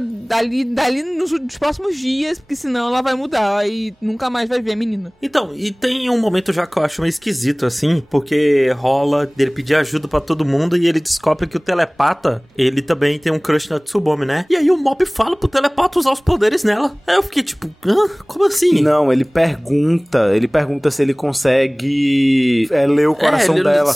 dali, dali nos, nos próximos dias, porque senão ela vai mudar e nunca mais vai ver a menina. Então, e tem um momento já que eu acho meio esquisito, assim, porque rola dele pedir ajuda pra todo mundo e ele descobre que o telepata, ele também tem um crush na Tsubomi, né? E aí o Mob fala pro telepata usar os poderes nela. Aí eu fiquei tipo, hã? Como assim? Não, ele pergunta, ele pergunta se ele consegue é, ler o coração ele- dela.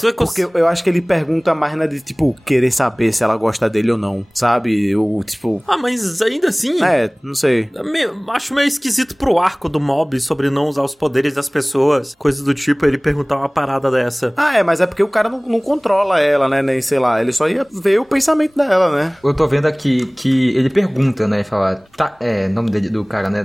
eu cons- Porque eu acho que ele pergunta mais na de, tipo, querer saber se ela gosta dele ou não, sabe? O, tipo... Ah, mas ainda assim... É, não sei. é meio- acho meio esquisito pro arco do Mob sobre não usar os poderes das pessoas, coisas do tipo, ele perguntar uma parada dessa. Ah, é, mas é porque o cara não, não controla ela, né? Nem sei lá. Ele só ia ver o pensamento dela, né? Eu tô vendo aqui que ele pergunta, né? Fala, tá, é, nome dele, do cara, né?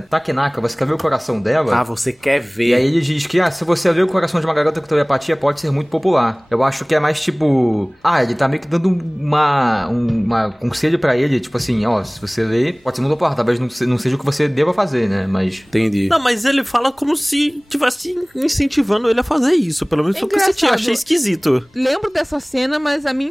Takenaka, você quer ver o coração dela? Ah, você quer ver. E aí ele diz que, ah, se você ler o coração de uma garota com telepatia, pode ser muito popular. Eu acho que é mais tipo... Ah, ele tá meio que dando uma... Um uma conselho pra ele, tipo assim, ó, se você ler, pode ser muito popular. Talvez não, se- não seja o que você deva fazer, né? Mas... Entendi. Não, mas ele fala como se tivesse incentivando ele a fazer isso. Pelo menos foi o que eu senti. Achei esquisito. Lembro dessa cena, mas a minha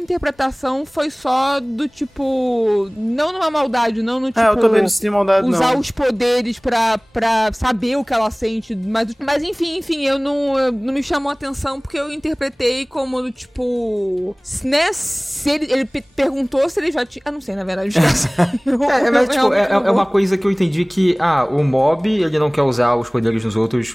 interpretação foi só do tipo. Não numa maldade, não no tipo. É, eu também não senti maldade, usar não. os poderes pra, pra saber o que ela sente. Mas, mas enfim, enfim, eu não, eu- não me chamou a atenção porque eu interpretei como do tipo. Né? Se ele, ele pe- perguntou se ele já tinha. Ah, não sei, na verdade. É, eu mas, tipo, é, realmente é- é uma coisa que eu entendi que, ah, o mob, ele não quer usar os poderes dos outros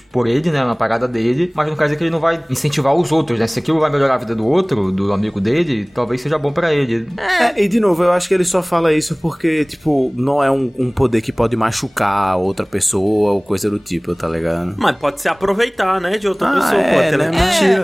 por ele, né, na parada dele, mas não quer dizer que ele não vai incentivar os outros, né, se aquilo vai melhorar a vida do outro, do amigo dele, talvez seja bom pra ele. É, e de novo, eu acho que ele só fala isso porque, tipo, não é um, um poder que pode machucar outra pessoa ou coisa do tipo, tá ligado? Mas pode se aproveitar, né, de outra Ah, pessoa. é, pô, né.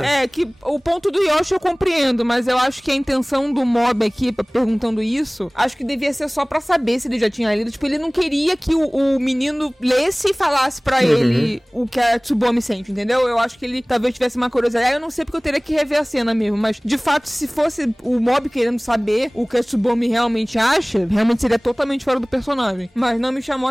É, é, que o ponto do Yoshi eu compreendo, mas eu acho que a intenção do Mob aqui, perguntando isso, acho que devia ser só pra saber se ele já tinha lido. Tipo, ele não queria que o, o menino lesse e falasse pra ele o que a Tsubomi sente, entendeu? Eu acho que ele talvez tivesse uma curiosidade. Ah, Eu não sei porque eu teria que rever a cena mesmo, mas de fato, se fosse o Mob querendo saber o que a Tsubomi realmente acha, realmente seria totalmente fora do personagem. Mas não me chamou a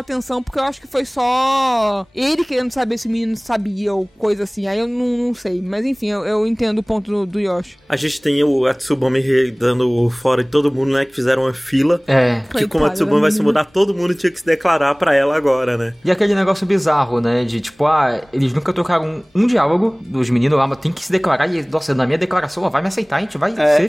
atenção porque eu acho que foi só ele querendo saber se o menino sabia ou coisa assim. Aí eu não, não sei. Mas enfim, eu, eu entendo o ponto do, do Yoshi. A gente tem o Atsubomi dando fora de todo mundo, né, que fizeram uma fila. É. Que como a da vai se mudar, todo mundo tinha que se declarar pra ela agora, né? E aquele negócio bizarro, né? De tipo, ah, eles nunca trocaram um, um diálogo dos meninos lá, mas tem que se declarar. E, nossa, na minha declaração ela vai me aceitar, a gente vai É. ser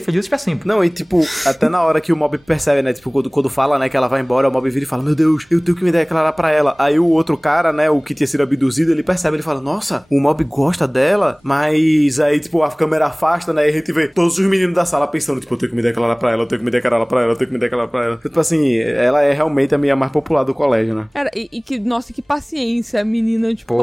felizes pra sempre. Não, e tipo, até na hora que o mob percebe, né? Tipo, quando, quando fala, né, que ela vai embora, o mob vira e fala: Meu Deus, eu tenho que me declarar pra ela. Aí o outro cara, né, o que tinha sido abduzido, ele percebe, ele fala: Nossa, o mob gosta dela, mas aí, tipo, a câmera afasta, né? E a gente vê todos os meninos da sala pensando: Tipo, eu tenho que me declarar pra ela, eu tenho que me declarar pra ela, eu tenho que me declarar pra ela. Tipo assim, ela é realmente a minha mais popular do colégio, né? Cara, e, e que, nossa, que paciência, a menina, tipo, Pô.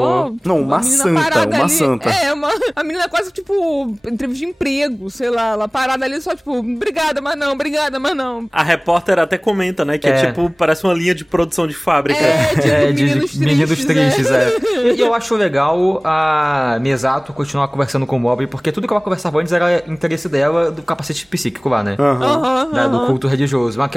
ó, Não, a uma menina santa, uma ali- santa. É, uma, a menina quase, tipo, entrevista de emprego, sei lá, ela parada ali só, tipo, obrigada, mas não, obrigada, mas não. A repórter até comenta, né, que é, É. tipo, parece uma linha de produção de fábrica. É, tipo, É, de- meninos de- meninos tristes, tristes, é. E eu acho legal a Mesato continuar conversando com o Mob, porque tudo que ela conversava antes era interesse dela do capacete psíquico lá, né? Aham, Da- do aham. culto religioso. Mas que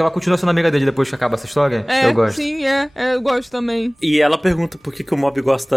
ela continua sendo amiga dele depois que acaba essa história. É, eu gosto. sim, é, é, eu gosto também. E ela pergunta por que, que o Mob gosta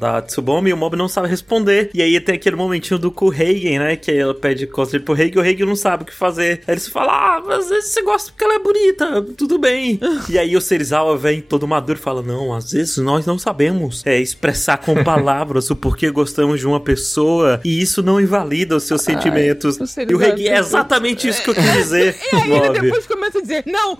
da Tsubomi e o Mob não sabe responder. E aí tem aquele momentinho do Kuheigen, né? Que ela pede conselho pro Heigen e o Heigen não sabe o que fazer. Aí eles falam, ah, mas às vezes você gosta porque ela é bonita, tudo bem. e aí o Serizawa vem todo maduro e fala, não, às vezes nós não sabemos é, expressar com palavras o porquê gostamos de uma pessoa e isso não invalida os seus sentimentos. o E o Heigen, é exatamente isso que eu quis dizer, E aí ele depois começa a dizer, não,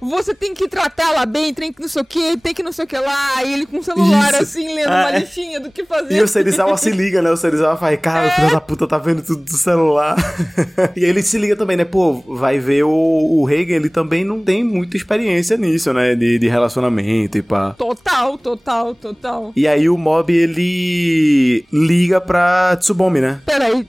você tem que tratar ela bem, tem que não sei o que, tem que não sei o que lá. Aí ele com o celular, Isso. assim, lendo Ah, uma é. listinha do que fazer. E o Serizawa se liga, né? O Serizawa faz, cara, o filho da puta tá vendo tudo do celular. e ele se liga também, né? Pô, vai ver o, o Reagan, ele também não tem muita experiência nisso, né? De, de relacionamento e pá. Total, total, total. E aí o Mob, ele liga pra Tsubomi, né? Peraí,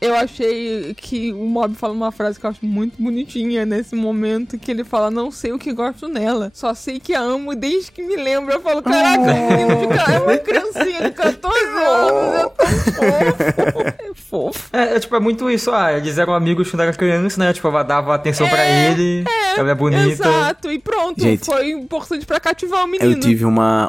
eu achei que o Mob fala uma frase que eu acho muito bonitinha nesse momento, que ele fala, não sei o que gosto nela. Só sei que a amo desde que me lembro. Eu falo, caraca, menino de ca- é uma criancinha de 14 anos, é tão fofo. É fofo. É, é, tipo, é muito isso. Ah, eles eram amigos quando era criança, né? Tipo, ela dava atenção pra ele, ela é bonita. Exato, e pronto. Gente, foi importante pra cativar o menino. Eu tive uma,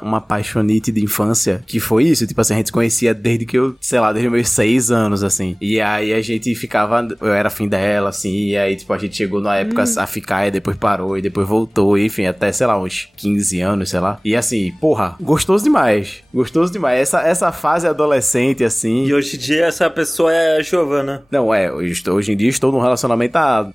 uma paixonite de infância que foi isso. Tipo assim, a gente se conhecia desde que eu, sei lá, desde meus seis anos, assim. E aí a gente ficava. Eu era fim dela, assim. E aí, tipo, a gente chegou na época a ficar e depois parou e depois voltou. E, enfim, até, sei lá, uns 15 anos, sei lá. E assim, porra, gostoso demais. Gostoso demais. Essa, essa fase adolescente, assim. E hoje em dia essa pessoa é a Giovanna. Não, é, estou- hoje em dia estou num relacionamento há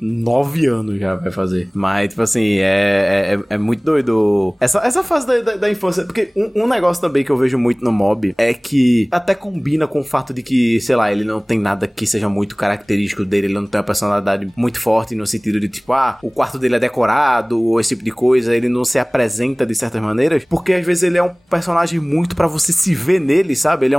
nove anos já vai fazer. Mas, tipo assim, é, é, é muito doido. Essa, essa fase da, da, da infância. Porque um, um negócio também que eu vejo muito no mob é que até combina com o fato de que, sei lá, ele não tem nada que seja muito característico dele, ele não tem uma personalidade muito forte no sentido de, tipo, ah, o quarto dele é decorado, ou esse tipo de coisa, ele não se apresenta de certas maneiras, porque às vezes ele é um personagem muito pra você se ver nele, sabe? Ele é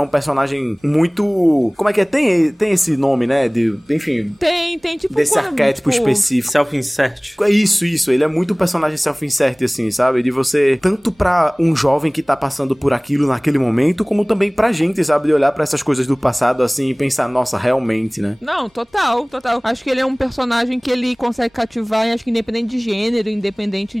um personagem muito. Como é que é? Tem, tem esse nome, né? De, enfim, Tem, tem tipo. desse quando, arquétipo tipo, específico. Self-insert. É isso, isso. Ele é muito personagem self-insert, assim, sabe? De você, tanto pra um jovem que tá passando por aquilo naquele momento, como também pra gente, sabe? De olhar pra essas coisas do passado, assim, e pensar, nossa, realmente, né? Não, total, total. Acho que ele é um personagem que ele consegue cativar, e acho que independente de gênero, independente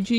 de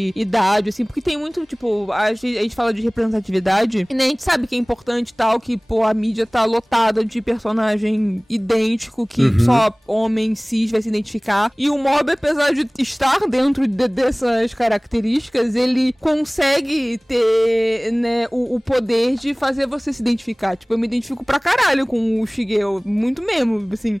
idade, assim, porque tem muito, tipo, a gente, a gente fala de representatividade, e nem a gente sabe que é importante e tal, que, pô, a mídia tá lotada de personagem idêntico, que só homem cis vai se identificar. E o Mob, apesar de estar dentro de- dessas características, ele consegue ter, né, o, o poder de fazer você se identificar. Tipo, eu me identifico pra caralho com o Shigeo, muito mesmo, assim.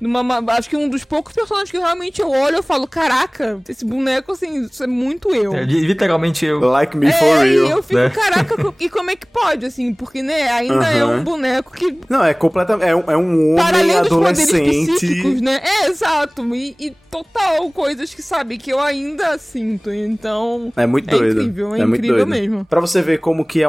Numa, uma- acho que um dos poucos personagens que realmente eu olho, eu falo, caraca, esse boneco, assim, isso é muito eu. É, li- literalmente eu. Like me É, for e real. eu fico, né? caraca, e como é que pode, assim? Porque, né, ainda é Aham. um boneco que Não, é completamente. É um, é um para homem além dos poderes adolescente. né? É, exato. E, e total coisas que, sabe, que eu ainda sinto. Então. É muito É doido. incrível, é muito incrível doido. mesmo. Pra você ver como que é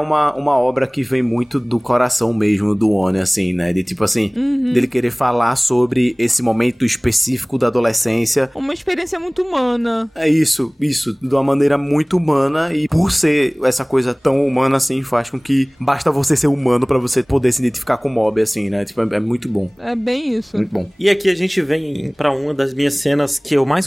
uma, uma obra que vem muito do coração mesmo do Oni, assim, né? De tipo assim, Uhum. dele querer falar sobre esse momento específico da adolescência. Uma experiência muito humana. É isso, isso, de uma maneira muito humana e por ser essa coisa tão humana assim, faz com que basta você ser humano pra você poder se identificar com o mob, assim, né? Tipo, é, é muito bom. É bem isso. Muito bom. E aqui a gente vem pra uma das minhas cenas que eu mais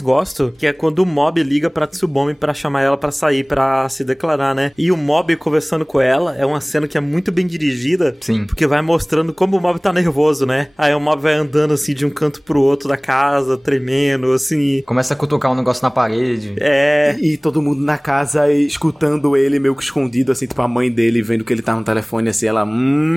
gosto, que é quando o Mob liga pra Tsubomi pra chamar ela pra sair pra se declarar, né? E o Mob conversando com ela é uma cena que é muito bem dirigida, Sim. porque vai mostrando como o Mob tá nervoso, né? Aí o Mob vai andando assim de um canto pro outro da casa, tremendo, assim. Começa a cutucar um negócio na parede. É. E todo mundo na casa e escutando ele meio que escondido, assim, tipo a mãe dele vendo que ele tá no telefone, assim, ela. Hum.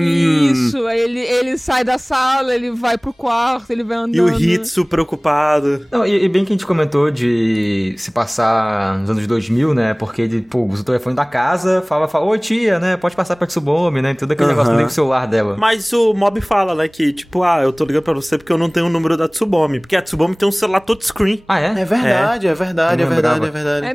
Isso, aí ele, ele sai da sala, ele vai pro quarto, ele vai andando. E o Hitsu preocupado. Não, e, e bem que a gente comentou de se passar nos anos 2000, né? Porque ele, pô, usa o telefone da casa, fala, fala, oi tia, né? Pode passar pra Tsubomi, né? Tudo aquele Aham. negócio do celular dela. Mas o Mob fala, né, que tipo, ah, eu tô ligando pra você porque eu não tenho o número da Tsubomi. Porque a Tsubomi tem um celular touchscreen. Ah, é? É verdade, é, verdade, é verdade, é verdade. É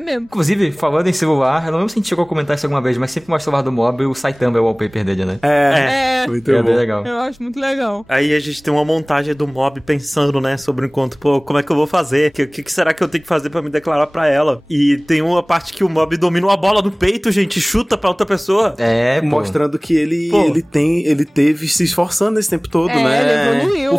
mesmo. Inclusive, falando em celular, eu não lembro se a gente chegou a comentar isso alguma vez, mas sempre mostra o celular do Mob o Saitama é o wallpaper dele, né? É, É, muito é bom. bem legal. eu acho muito legal. Aí a gente tem uma montagem do Mob pensando, né, sobre o encontro. Pô, como é que eu vou fazer? O que, que, que será que eu tenho que fazer pra me declarar pra ela? E tem uma parte que o Mob domina uma bola no peito, gente, e chuta pra outra pessoa. É, pô. Mostrando que ele, Pô. ele tem, ele teve se esforçando esse tempo todo, é, né? ele evoluiu, o é.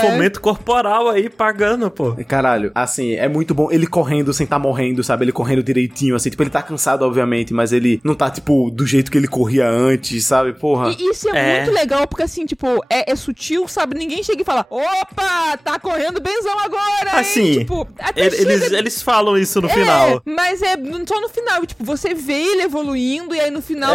fomento corporal aí pagando, pô. Caralho, assim, é muito bom ele correndo sem tá morrendo, sabe? Ele correndo direitinho, assim, tipo, ele tá cansado, obviamente, mas ele não tá, tipo, do jeito que ele corria antes, sabe? Porra. E isso é, É. muito legal, porque assim, tipo, é, é sutil, sabe? Ninguém chega e fala, opa, tá correndo benzão agora, hein? Assim, Tipo, até Ele- chega... Eles, eles falam isso no É, final. mas é só no final, tipo, você vê ele evoluindo e aí no final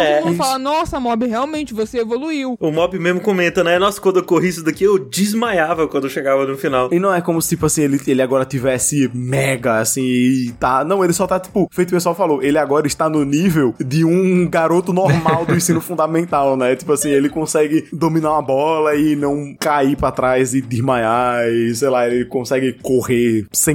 É. todo mundo fala, nossa, Mob, realmente, você evoluiu. O Mob mesmo comenta, né? Nossa, quando eu corri isso daqui, eu desmaiava quando eu chegava no final. E não é como se, tipo assim, ele, ele agora tivesse mega, assim, e tá. Não, ele só tá, tipo, feito o pessoal falou, ele agora está no nível de um garoto normal do ensino fundamental, né? Tipo assim, ele consegue dominar uma bola e não cair pra trás e desmaiar, e sei lá, ele consegue correr 100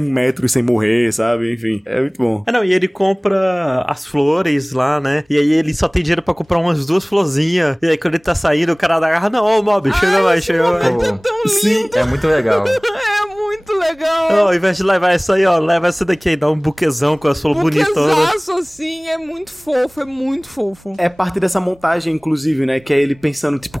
metros sem morrer, sabe? Enfim, é muito bom. Ah, não, e ele compra as flores lá, né? E aí ele só tem dinheiro pra comprar umas duas florzinhas. E aí quando ele tá saindo, o cara agarra, não, ô Mob, chega Ai, mais, chega mais. é tão lindo, Sim, É muito legal. é muito legal. Não, ao invés de levar essa aí, ó, leva essa daqui aí, dá um buquezão com as flores bonitonas. Buquezaço, assim, é muito fofo, é muito fofo. É parte dessa montagem, inclusive, né? Que é ele pensando, tipo,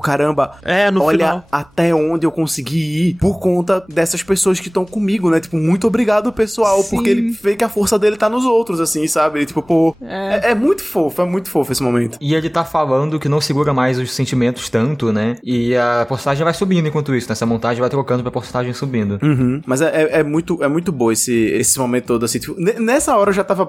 caramba, É, no olha final. até onde eu consegui ir por conta dessas pessoas que estão comigo, né? Tipo, muito obrigado, pessoal, Sim. porque ele vê que a força dele tá nos outros, assim, sabe? Ele, tipo, pô. É. é muito fofo, é muito fofo esse momento. E ele tá falando que não segura mais os sentimentos tanto, né? E a porcentagem vai subindo enquanto isso, né? Essa montagem vai trocando pra porcentagem subindo. Uhum. Mas é, é, é muito, é muito bom esse, esse momento todo, assim. Tipo, ne- nessa hora eu já tava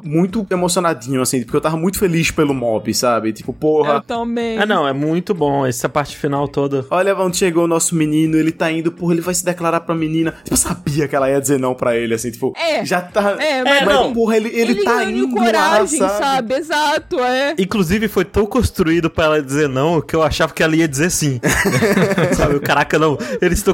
muito emocionadinho, assim, porque eu tava muito feliz pelo mob, sabe? Tipo, Eu porra. também. Ah, não, é muito bom essa parte final toda. Olha onde chegou o nosso menino, ele tá indo, porra, ele vai se declarar pra menina. Tipo, eu sabia que ela ia dizer não pra ele, assim, tipo, É. já tá. É, mas- não. porra, ele, ele, tá ganhou indo coragem, lá, sabe? sabe? Exato, é. Inclusive, foi tão construído pra ela dizer não que eu achava que ela ia dizer sim. Sabe? Caraca, não. Eles estão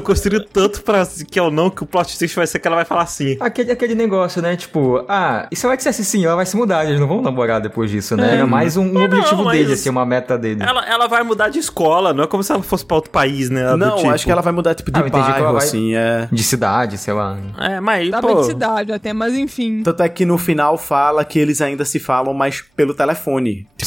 construindo tanto pra que é o não que o plot twist vai ser que ela vai falar sim. Aquele, aquele negócio, né? Tipo, ah, e se ela dissesse sim, ela vai se mudar, eles não vão namorar depois disso, né? Era mais um, um É, objetivo não, dele, assim, uma meta dele. Ela, ela vai mudar de escola, não é como se ela fosse pra outro país, né? Não, tipo. acho que ela vai mudar, tipo, de Ah, bairro, assim, é. De cidade, sei lá. É, mas, Dá pô... pra cidade até, mas enfim. Tanto é que no final fala que eles ainda se falam, mas pelo telefone. Tipo,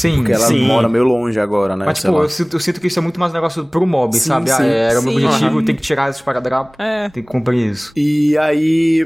Sim, porque ela sim. mora meio longe agora, né? Mas, tipo, eu sinto, eu sinto que isso é muito mais um negócio pro mob, Sim, sabe? sim. ah, era o meu objetivo, tem que tirar esses paradrapos. É. Tem que cumprir isso. E aí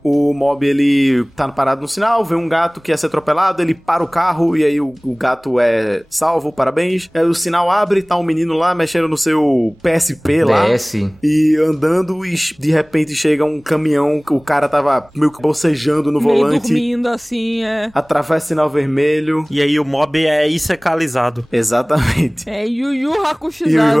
o mob ele tá parado no sinal, vê um gato que ia ser atropelado, ele para o carro e aí o, o gato é salvo, parabéns. Aí o sinal abre, tá um menino lá mexendo no seu PSP lá. DS. E andando e de repente chega um caminhão, que o cara tava meio que bocejando no Meio volante, dormindo assim, é. atravessa sinal vermelho. E aí o mob é isecalizado. Exatamente. É Yu Yu E o Hakushizado.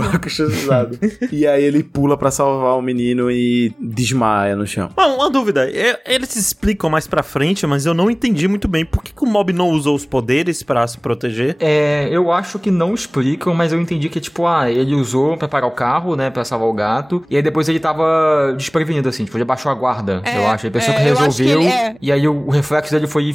Hakushizado. e aí ele pula pra salvar o menino e desmaia no chão. Bom, uma dúvida. é- Eles explicam mais pra frente, mas eu não entendi muito bem. Por que, que o mob não usou os poderes pra se proteger? É, eu acho que não explicam, mas eu entendi que, tipo, ah, ele usou pra parar o carro, né, pra salvar o gato, e aí depois ele tava desprevenido, assim, tipo, ele baixou a guarda, É, eu acho. Ele pensou é, que eu acho que resolveu, ele- é. e aí o, o reflexo dele foi ir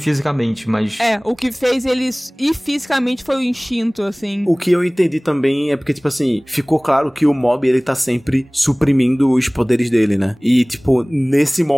fisicamente, mas... É, o que fez eles ir fisicamente foi o instinto, assim. O que eu entendi também é porque, tipo assim, ficou claro que o mob, ele tá sempre suprimindo os poderes dele, né? E, tipo, nesse momento,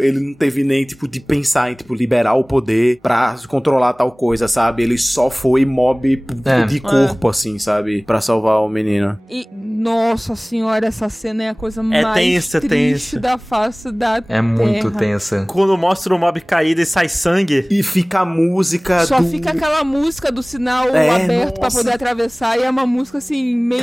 ele não teve nem, tipo, de pensar em, tipo, liberar o poder pra controlar tal coisa, sabe? Ele só foi mob p- É. de corpo, assim, sabe? Pra salvar o menino. E, nossa senhora, essa cena é a coisa É mais tensa, triste tensa. da face da É muito terra. tensa. Quando mostra o mob caído e sai sangue. E fica a música Só do... fica aquela música do sinal É, aberto pra nossa. poder atravessar e é uma música assim, meio.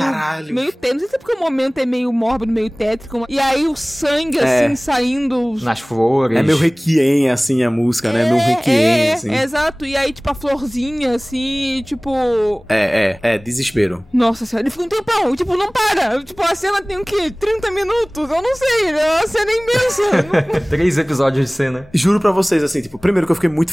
Caralho. Meio tenso. Não sei se é porque o momento é meio mórbido, meio tétrico. E aí o sangue, É. assim, saindo. Nas flores. É meio requiem, assim, a música, né? Meio requiem, é, assim. é, exato. E aí, tipo, a florzinha, assim, tipo. É, é, é, desespero. Nossa senhora, ele fica um tempão, tipo, não para. Tipo, a cena tem o quê? 30 minutos? Eu não sei, é uma cena imensa. Três episódios de cena. Juro pra vocês, assim, tipo, primeiro que eu fiquei muito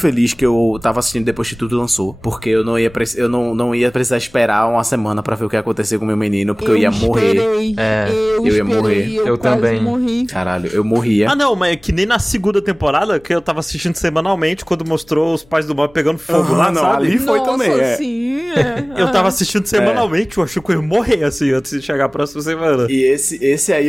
feliz que eu tava assistindo depois que tudo lançou. Porque eu não ia, eu não, não ia precisar esperar uma semana pra ver o que ia acontecer com o meu menino, porque eu, ia morrer. esperei, É, eu, eu ia esperei, morrer. Eu, Eu quase também. morri. Caralho, eu morria. Ah, não, mas é que nem na segunda temporada, que eu tava assistindo semanalmente, quando mostrou os pais do mob pegando fogo lá, não, sabe? ali foi Nossa, também, é. sim, é. Eu tava assistindo semanalmente, eu achei que eu ia morrer, assim, antes de chegar a próxima semana. E esse, esse aí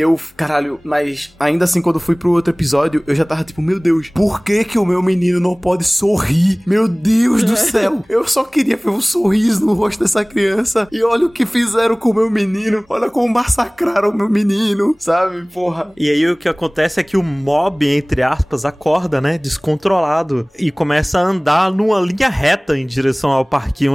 eu, caralho, mas ainda assim, quando eu fui pro outro episódio, eu já tava tipo, meu Deus, por que que o meu menino não pode sorrir? Meu Deus do céu, eu só queria ver um sorriso no rosto dessa criança. E olha o que fizeram com o meu menino, olha como massacraram o meu menino, sabe? Porra. E aí o que acontece é que o mob, entre aspas, acorda, né? Descontrolado. E começa a andar numa linha reta em direção ao parquinho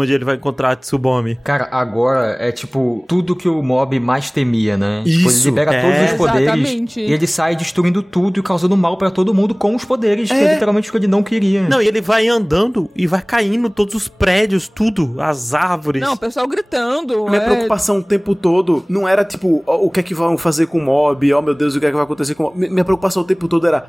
onde ele vai encontrar a Tsubomi. Cara, agora é tipo tudo que o mob mais temia, né? tipo, ele Isso, libera é. todos os poderes Exatamente. e ele sai destruindo tudo e causando mal pra todo mundo com os poderes, que É. é literalmente o que ele não queria. Não, e ele vai andando e vai caindo todos os prédios, tudo, as árvores. Não, o pessoal gritando. Minha é. preocupação o tempo todo não era tipo, o que é que vão fazer com o mob? Oh meu Deus, o que é que vai acontecer com o mob? Mi- Minha preocupação o tempo todo era,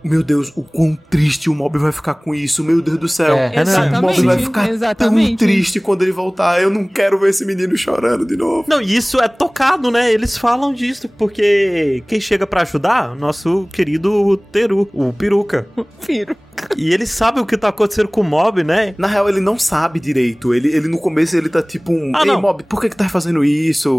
meu Deus, o quão triste o mob vai ficar com isso, meu Deus do céu. É, Exatamente, mob vai ficar exatamente. tão triste quando ele voltar. Eu não quero ver esse menino chorando de novo. Não, e isso é tocado, né? Eles falam disso, porque quem chega pra ajudar? Nosso querido Teru, o peruca. Firo. E ele sabe o que tá acontecendo com o mob, né? Na real, ele não sabe direito. Ele, ele no começo ele tá tipo um. Ah, Ei, não. Mob, por que que tá fazendo isso?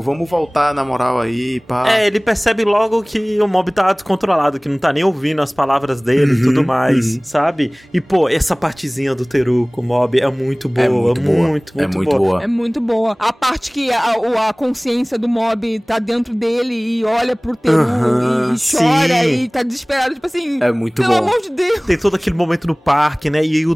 Vamos voltar na moral aí, pá. É, ele percebe logo que o mob tá descontrolado, que não tá nem ouvindo as palavras dele e tudo mais, sabe? E, pô, essa partezinha do Teru com o mob é muito boa, É muito boa. muito, muito, é muito boa. boa. É muito boa. A parte que a, a consciência do mob tá dentro dele e olha pro Teru Aham, e chora sim. e tá desesperado, tipo assim. É muito Pelo bom. amor de Deus. Tem todo aquele momento no parque, né? E aí o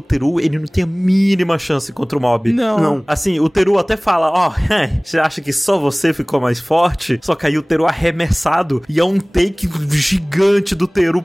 Teru, ele não tem a mínima chance contra o mob. Não. Não. Assim, o Teru até fala, ó, você acha que só você ficou mais forte? Só que aí o Teru arremessado e é um take gigante do Teru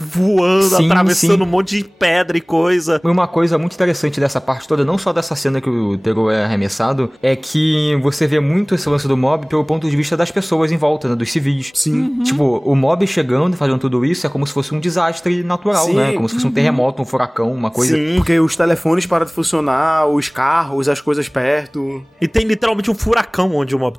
voando, Sim, atravessando sim. um monte de pedra e coisa. Uma coisa muito interessante dessa parte toda, não só dessa cena que o Teru é arremessado, é que você vê muito esse lance do mob pelo ponto de vista das pessoas em volta, né, dos civis. Sim. Tipo, o mob chegando e fazendo tudo isso é como se fosse um desastre natural, Sim. né? Como se fosse um terremoto, um furacão, uma coisa. Sim. Porque os telefones param de funcionar, os carros, as coisas perto. E tem literalmente um furacão onde o mob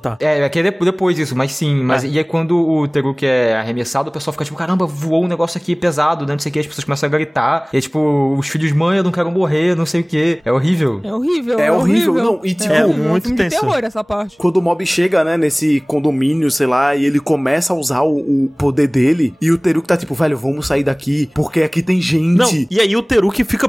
tá. É, é que é de- depois isso, mas sim. Mas É. e aí quando o Teru que é arremessado, o pessoal fica tipo, caramba, voou um negócio aqui pesado, né? Não sei o que, as pessoas começam a gritar. E é tipo, os filhos, mãe, eu não quero morrer, não sei o que. É horrível. É horrível. É horrível, não, e tipo, É um muito de tenso. terror essa parte. Quando o mob chega, né, nesse condomínio, sei lá, e ele começa a usar o, o poder dele, e o Teruki tá tipo, velho, vamos sair daqui, porque aqui tem gente. Não, e aí o Teru que fica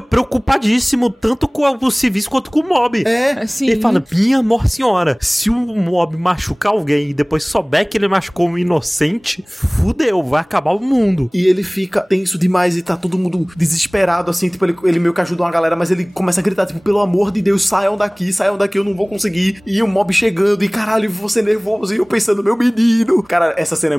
preocupadíssimo, tanto com os civis quanto com o mob. É. Assim, Ele fala, minha amor senhora, se o mob machucar alguém e depois souber que ele machucou um inocente, fudeu, vai acabar o mundo. E ele fica tenso demais e tá todo mundo desesperado, assim, tipo, ele, ele meio que ajuda uma galera, mas ele começa a gritar, tipo, pelo amor de Deus, saiam daqui, saiam daqui, eu não vou conseguir. E o mob chegando, e caralho, você nervoso, e eu pensando, meu menino. Cara, essa cena é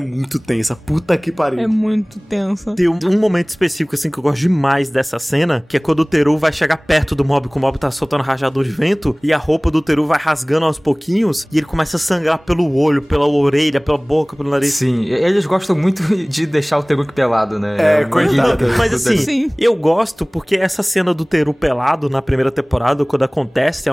muito tensa, puta que pariu. É muito tensa. Tem um, um momento específico, assim, que eu gosto demais dessa cena, que é quando o Teru vai chegar perto do mob, que o mob tá soltando rajador de vento, e a roupa do Teru vai rasgando aos pouquinhos, e ele começa a sangrar pelo olho, pela orelha, pela boca, pelo nariz. Sim, eles gostam muito de deixar o Teruki pelado, né? É, uma coitado. Mas assim, Sim. eu gosto porque essa cena do Teru pelado na primeira temporada, quando acontece, é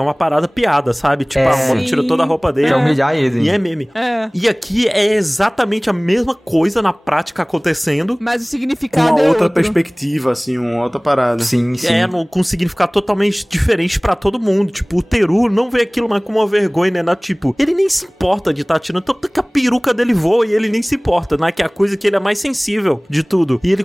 uma parada piada, sabe? Tipo, É. a mob tira toda a roupa dele. Quer humilhar ele. E é meme. É. E aqui é exatamente a mesma coisa na prática acontecendo. Mas o Com significado uma é outra outro. perspectiva, assim, uma outra parada. Sim, sim. É, no, com um significado totalmente diferente pra todo mundo. Tipo, o Teru não vê aquilo mais como uma vergonha, né? Na, tipo, ele nem se importa de estar tirando. Tanto que a peruca dele voa e ele nem se importa, né? Que é a coisa que ele é mais sensível de tudo. E ele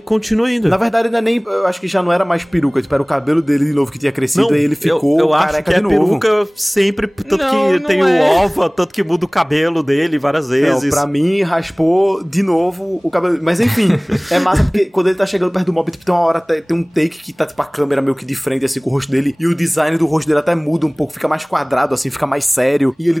continua indo. Na verdade, não é nem. Eu acho que já não era mais peruca, tipo, era o cabelo dele de novo que tinha crescido Não, e ele ficou eu, eu acho careca que é de novo. peruca sempre, tanto Não, que não tem é. o ova, tanto que muda o cabelo dele várias Não, vezes. pra mim, raspou de novo o cabelo. Mas enfim, é massa porque quando ele tá chegando perto do mob, tipo, tem uma hora, tem um take que tá, tipo, a câmera meio que de frente, assim, com o rosto dele. E o design do rosto dele até muda um pouco, fica mais quadrado, assim, fica mais sério. E ele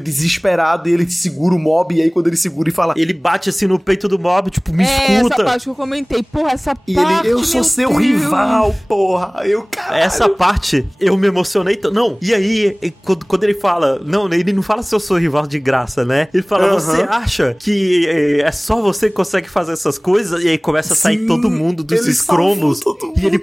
desesperado, e ele segura o mob. E aí, quando ele segura e fala. Ele bate assim no peito do mob, tipo, me É, essa escuta. parte que eu comentei. Porra, essa E parte. ele, eu sou seu Deus. rival, porra. Eu, caralho. Essa parte eu me emocionei. t- Não, e aí, e- quando, quando ele fala. Não, ele não fala se eu sou rival de graça, né? Ele fala, você acha que é, é só você que consegue fazer essas coisas? E aí começa a sair Sim, todo mundo dos escromos. salvou todo mundo. E ele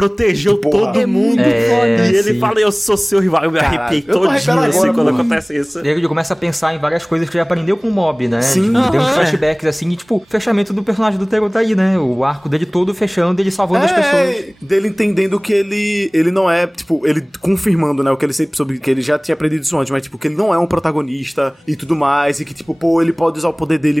protegeu Porra. todo É mundo. foda. E ele sim. fala, eu sou seu rival. Eu me Caralho, arrepiei todinho assim agora, quando porra. acontece isso. E aí ele começa a pensar em várias coisas que ele aprendeu com o Mob, né? Sim. Tipo, Tem uns flashbacks assim, e tipo, o fechamento do personagem do Teru tá aí, né? O arco dele todo fechando, ele salvando as pessoas. É, dele entendendo que ele ele não é, tipo, ele confirmando, né, o que ele sempre soube, que ele já tinha aprendido isso antes, mas, tipo, que ele não é um protagonista e tudo mais, e que, tipo, pô, ele pode usar o poder dele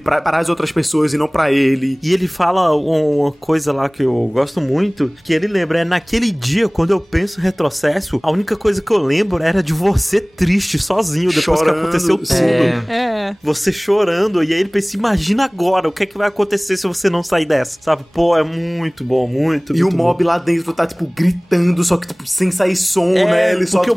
pra, para as outras pessoas e não pra ele. E ele fala uma coisa lá que eu gosto muito, que ele lembra, é naquele dia, quando eu penso em retrocesso, a única coisa que eu lembro era de você triste, sozinho, depois Chorando, que aconteceu tudo. É. É. Você chorando, e aí ele pensa, imagina agora, o que é que vai acontecer se você não sair dessa? Sabe? Pô, é muito bom, muito, E o muito mob lá dentro tá, tipo, gritando, só que, tipo, sem sair som, bom. né? É, Ele só. porque o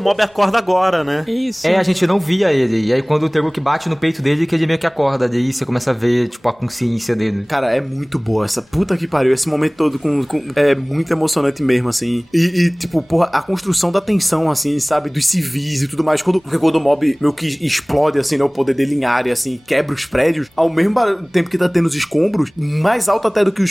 mob acorda agora, né? Isso. É, a gente não via ele. E aí quando o Teruki bate no peito dele, que ele meio que acorda. Daí você começa a ver, tipo, a consciência dele. Cara, é muito boa essa puta que pariu. Esse momento todo com, com- é muito emocionante mesmo, assim. E, e, tipo, porra, a construção da tensão, assim, sabe? Dos civis e tudo mais. Quando, porque quando o mob meio que explode, assim, né? O poder dele em área, assim, quebra os prédios, ao mesmo tempo que tá tendo os escombros, mais alto até do que os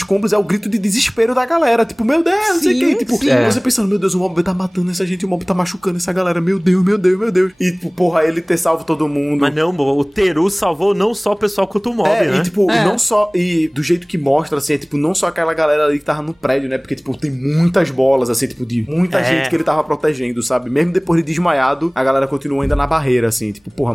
escombros é o grito de desespero da galera. Tipo, meu Deus, não sei o Sim, que. Tipo, sim. você pensando, meu Deus, o mob tá matando essa gente, o mob tá machucando essa galera, meu Deus, meu Deus, meu Deus. E, tipo, porra, ele ter salvo todo mundo. Mas não, o Teru salvou não só o pessoal quanto o mob, É, né? e tipo, É. não só. E do jeito que mostra, assim, é tipo, não só aquela galera ali que tava no prédio, né? Porque, tipo, tem muitas bolas, assim, tipo, de muita É. gente que ele tava protegendo, sabe? Mesmo depois de desmaiado, a galera continua ainda na barreira, assim. Tipo, porra,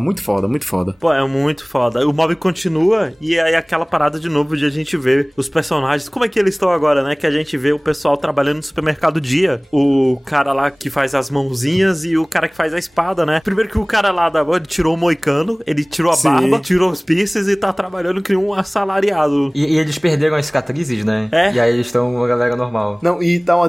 muito foda, muito foda. Pô, é muito foda. O mob continua e aí aquela parada de novo de a gente ver os personagens. Como é que eles estão agora, né? Que a gente vê o pessoal trabalhando no supermercado dia. O cara lá que faz as mãozinhas e o cara que faz a espada, né? Primeiro que o cara lá da ele tirou o moicano, ele tirou a Sim. barba, tirou os piercings e tá trabalhando que um assalariado. E, e eles perderam as cicatrizes, né? É. E aí eles estão uma galera normal. Não, e tá uma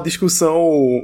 discussão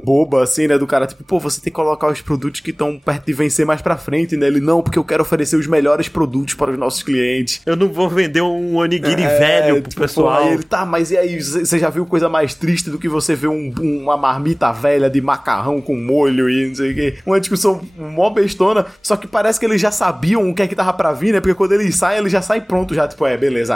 boba, assim, né? Do cara, tipo, pô, você tem que colocar os produtos que estão perto de vencer mais pra frente, né? Ele, não, porque eu quero oferecer os melhores produtos para os nossos clientes. Eu não vou vender um onigiri É, velho pro tipo, pessoal. pô, ele, tá, mas e aí, você já viu coisa mais triste do que você ver um- uma marmita velha de macarrão com molho e não sei o quê? Uma discussão mó bestona, só que parece que eles já sabiam o que é que tava pra vir, né? Porque quando eles saem, eles já saem pronto já, tipo, é, beleza,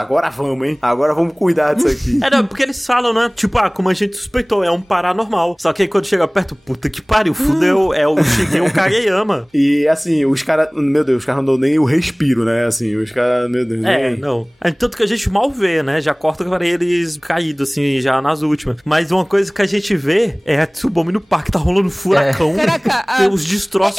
agora vamos, hein? Agora vamos cuidar disso aqui. É, não, porque eles falam, né? Tipo, ah, como a gente suspeitou, é um paranormal. Só que aí quando chega perto, puta que pariu, fudeu, é o Shigeo Kageyama. E assim, os caras, meu Deus, os caras não dão nem o respiro, né? Assim, os caras, meu Deus, É, nem- não. É, tanto que a gente mal vê, né? Já corta para eles caídos, assim, já nas últimas. Mas uma coisa que a gente vê é a Tsubomi no parque, tá rolando furacão. Caraca, a- tem os destroços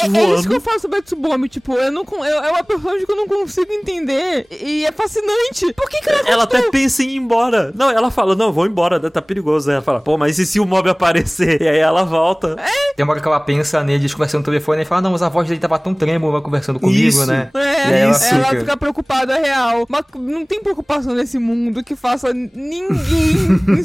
É, é isso que voando. eu falo sobre a Tsubomi, tipo, eu não, eu, é uma personagem que eu não consigo entender e é fascinante. Por que que ela Ela até pensa em ir embora. Não, ela fala, não, vou embora, né? Tá perigoso. Aí ela fala, pô, mas e se o mob aparecer? E aí ela volta. Tem uma hora que ela pensa neles conversando no telefone e fala, não, mas a voz dele tava tão trêmula conversando comigo, Isso. né? É, E aí ela ela, fica. preocupada real. Mas não tem preocupação nesse mundo que faça ninguém em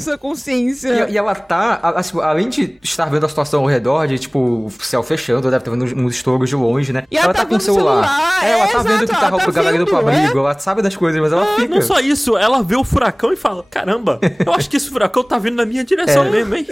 sua consciência. E, e ela tá, a- assim, além de estar vendo a situação ao redor, de tipo, o céu fechando, deve estar vendo uns, estouros de longe, né? E ela tá com o celular. celular, É, ela é, tá vendo que exato, tá ela tá a galera vendo, abrigo, ela sabe das coisas, mas ela fica. Não só isso, ela vê o furacão e fala, caramba, eu acho que esse furacão tá vindo na minha direção É. mesmo, hein?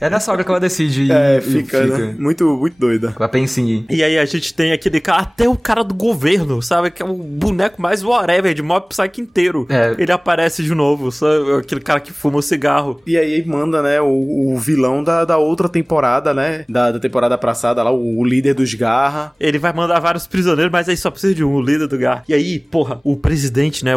É nessa hora que ela decide. É, ir- fica, né? Muito, muito doida. Ela pensa em ir. E aí a gente tem aquele cara, até o cara do governo, sabe? Que é o boneco mais whatever de Mob Psyche inteiro. É. Ele aparece de novo, sabe? Aquele cara que fuma o cigarro. E aí manda, né, o, o vilão da, da outra temporada, né? Da, da temporada passada lá, o, o líder dos Garra. Ele vai mandar vários prisioneiros, mas aí só precisa de um, o líder do lugar. E aí, porra, o presidente, né?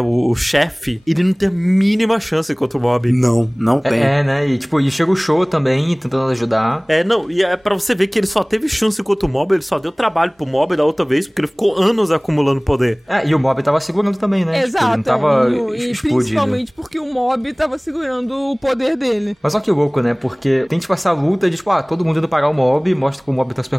O, o chefe, ele não tem a mínima chance contra o Mob. Não, não É, tem. é, né? E tipo, e chega o show também, tentando ajudar. É, não, e é pra você ver que ele só teve chance contra o Mob, ele só deu trabalho pro Mob da outra vez, porque ele ficou anos acumulando poder. É, e o Mob tava segurando também, né? Tipo, ele Exato, não tava no- e principalmente porque o mob tava segurando o poder dele. Mas olha que louco, né? Porque tem, tipo, essa luta de, tipo, ah, todo mundo indo parar o mob, mostra que o mob tá super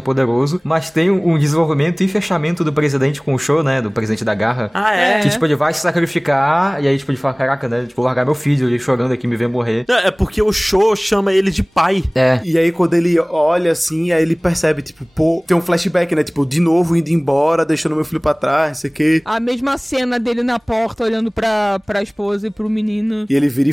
poderoso, mas tem um desenvolvimento e fechamento do presidente com o show, né? Do presidente da garra. Ah, é? Que, tipo, ele vai se sacrificar, e aí, tipo, ele fala, caraca, né? Tipo, vou largar meu filho, ele chorando aqui, me ver morrer. É, é porque o show chama ele de pai. É. E aí, quando ele olha assim, aí ele percebe, tipo, pô, tem um flashback, né? Tipo, de novo indo embora, deixando meu filho pra trás, não sei o quê. A mesma cena dele na porta, olhando pra, pra esposa e pro menino. E ele vira e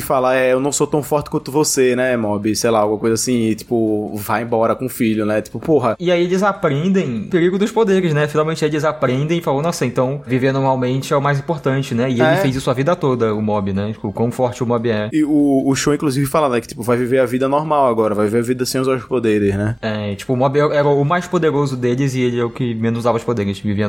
fala: É, eu não sou tão forte quanto você, né, Mob? Sei lá, alguma coisa assim, e, tipo, vai embora com o filho, né? Tipo, porra. E aí eles aprendem o perigo dos poderes, né? Finalmente eles aprendem e falam, nossa, então viver normalmente é o mais importante, né? E ele É. fez isso a vida toda, o mob, né? Tipo, quão forte o mob é. E o, o show, inclusive, fala, né? Que, tipo, vai viver a vida normal agora, vai viver a vida sem usar os poderes, né? É, tipo, o mob era o mais poderoso deles e ele é o que menos usava os poderes, vivia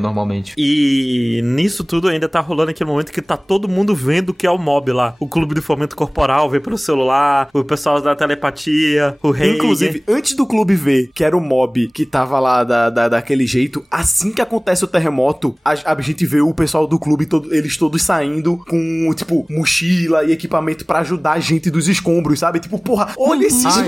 normalmente. E nisso tudo ainda tá rolando aquele momento que tá todo mundo vendo que é o mob lá. O clube de fomento corporal vê pelo celular, o pessoal da telepatia, o rei. Inclusive, antes do clube ver que era o mob que tava lá da, da- daquele jeito, assim que acontece o terremoto, a, a gente vê o pessoal do clube, todo- eles todos saindo com, tipo, mochila e equipamento pra ajudar a gente dos escombros, sabe? Tipo, porra, olha esses Ah,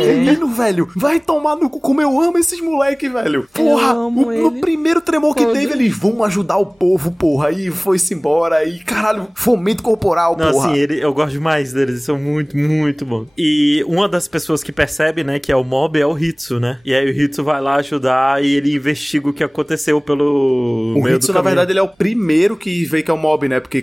é? Meninos, velho. Vai tomar no cu, como eu amo esses moleque, velho. Porra, o- no primeiro tremor que Todo. teve, eles vão ajudar o povo, porra. E foi-se embora. E caralho, fomento corporal, Não, porra. assim, ele, eu gosto demais deles, eles são muito, muito bons. E uma das pessoas que percebe, né, que é o mob é o Hitsu, né? E aí o Hitsu vai lá ajudar e ele investiga o que aconteceu pelo O meio Hitsu, do na verdade, ele é o primeiro que vê que é o mob, né? Porque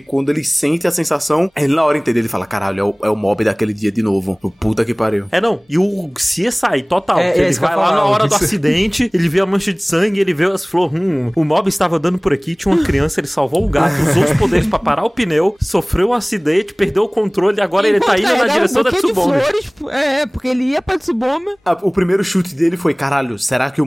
quando ele sente a sensação, ele na hora entende, ele fala, caralho, é o, é o mob daquele dia de novo. Puta que pariu. É, não. E o CSI, total. É, é ele vai lá na hora do acidente, ele vê a mancha de sangue, ele vê as flores. Hum, o mob estava andando por aqui, tinha uma criança, ele salvou o gato, usou os poderes pra parar o pneu, sofreu um acidente, perdeu o controle e agora ele tá indo na carregava direção um da Tsubame. flores, é, porque ele ia pra Tsubame. Ah, o primeiro chute dele foi, caralho, será que o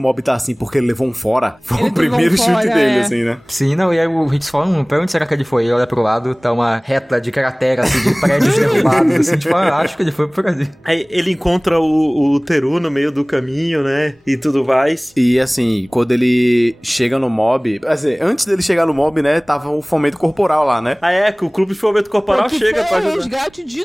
mob tá assim porque ele levou um fora? Foi Ele o primeiro um chute fora, dele, é. assim, né? Sim, não, e aí o Hits fala, hum, pra onde será que ele foi? Ele olha pro lado, tá uma reta de cratera, assim, de prédios derrubados, assim, tipo, ah, acho que ele foi por ali. Aí ele encontra o, o Teru no meio do caminho, né? E tudo mais. E assim, quando ele chega no mob, assim, antes dele chegar no mob, né, tava o fomento corporal lá, né? Ah, é, que o clube de fomento corporal Porque chega pra ajudar. resgate de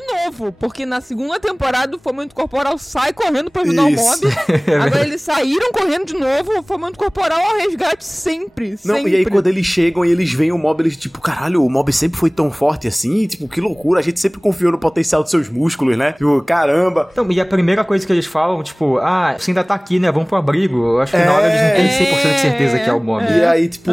novo, porque na segunda temporada o Fomento Corporal sai correndo pra ajudar Isso. o mob. Agora eles saíram correndo de novo, o Fomento Corporal ao resgate sempre, Não, sempre. e aí quando eles chegam e eles veem o mob, eles tipo, caralho, o mob sempre foi tão forte assim, tipo, que loucura, a gente sempre confiou no potencial dos seus músculos, né? Tipo, caramba. Então, e a primeira coisa que eles falam, tipo, ah, você ainda tá aqui, né? Vamos pro abrigo. Eu acho que na hora eles não têm 100% de certeza que é o mob. E aí, tipo,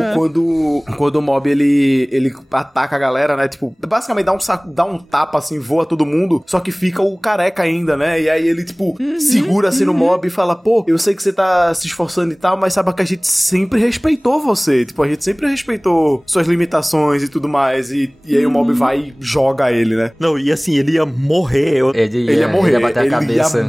quando, quando o mob ele, ele ataca a galera, né? Tipo, basicamente dá um, saco, dá um tapa assim, voa todo mundo, só que fica o careca ainda, né? E aí ele, tipo, segura assim no mob e fala: pô, eu sei que você tá se esforçando e tal, mas sabe que a gente sempre respeitou você. Tipo, a gente sempre respeitou suas limitações e tudo mais. E, e aí o mob vai e joga ele, né? Não, e assim, ele ia morrer. Eu- Ele, Ele ia morrer, Ele ia bater a ele cabeça. ia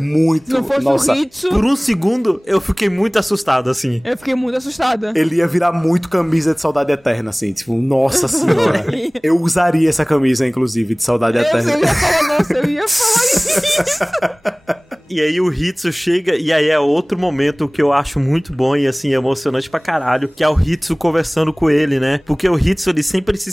muito. Não fosse Nossa, o Hitsu, Por um segundo, eu fiquei muito assustado, assim. eu fiquei muito assustada. Ele ia virar muito camisa de saudade eterna, assim, tipo, nossa senhora. eu usaria essa camisa, inclusive, de saudade Eu, eterna. eu ia falar, nossa, eu ia falar isso. E aí o Hitsu chega, e aí é outro momento que eu acho muito bom e assim, emocionante pra caralho, que é o Hitsu conversando com ele, né? Porque o Hitsu, ele sempre se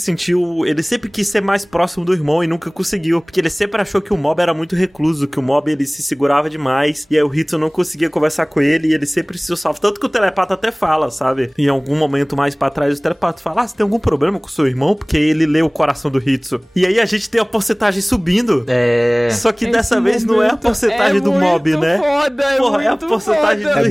sentiu. Ele sempre quis ser mais próximo do irmão e nunca conseguiu. Porque ele sempre achou que o mob era muito recluso, que o mob ele se segurava demais. E aí o Hitsu não conseguia conversar com ele e ele sempre se salva. Tanto que o telepata até fala, sabe? Em algum momento mais pra trás, o telepata fala: Ah, você tem algum problema com o seu irmão? Porque ele lê o coração do Hitsu. E aí a gente tem a porcentagem subindo. É. Só que Esse dessa vez não é a momento porcentagem é do mob, muito né? Foda, é Porra, é a muito porcentagem foda. do É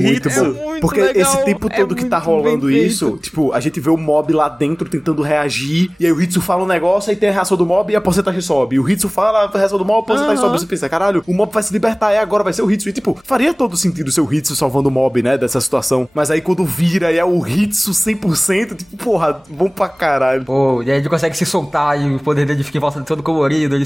muito muito Porque legal, esse tempo é todo que tá rolando feito. isso, tipo, a gente vê o mob lá dentro tentando reagir, e aí o Hitsu fala um negócio, aí tem a reação do mob e a porcentagem sobe. E o Hitsu fala a reação do mob, a porcentagem Aham. sobe. Você pensa, caralho, o mob vai se libertar, é agora, vai ser o Hitsu. E tipo, faria todo sentido ser o Hitsu salvando o mob, né, dessa situação. Mas aí quando vira e é o Hitsu 100%, tipo, porra, bom pra caralho. Pô, e aí ele consegue se soltar e o poder dele fica em volta de todo colorido, ele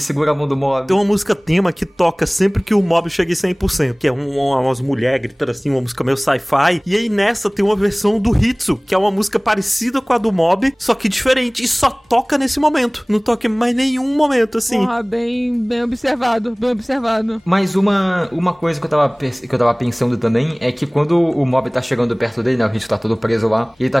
segura a mão do mob. Tem uma música tema que toca sempre que o mob chega em 100%, que é um, uma- umas mulheres gritando assim, uma música meio sci-fi. E aí nessa tem uma versão do Hitsu, que é uma música parecida com a do mob, só que diferente. E só toca nesse momento. Não toca em mais nenhum momento, assim. Porra, bem, bem observado, bem observado. Mas uma, uma coisa que eu, tava, que eu tava pensando também é que quando o mob tá chegando perto dele, né? O Hitsu tá todo preso lá, e ele tá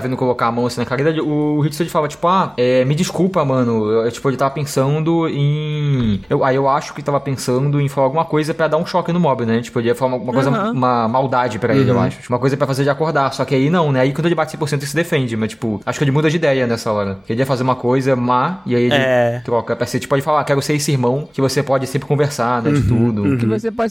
vindo colocar a mão assim na cara dele, o Hitsu ele fala, tipo, ah, é, me desculpa, mano. Eu, tipo, ele tava pensando em. Eu, aí eu acho que tava pensando em falar alguma coisa pra dar um choque no mob, né? Tipo, ele ia falar uma, uma coisa, Aham. uma maldade pra ele, eu acho. Tipo, Uma coisa pra fazer ele acordar. Só que aí não, né? Aí quando ele bate 100% ele se defende, mas tipo, acho que ele muda de ideia nessa hora. Ele ia fazer uma coisa má, e aí ele É. troca pra ser, tipo, pode falar, ah, quero ser esse irmão que você pode sempre conversar, né? De tudo. Que você pode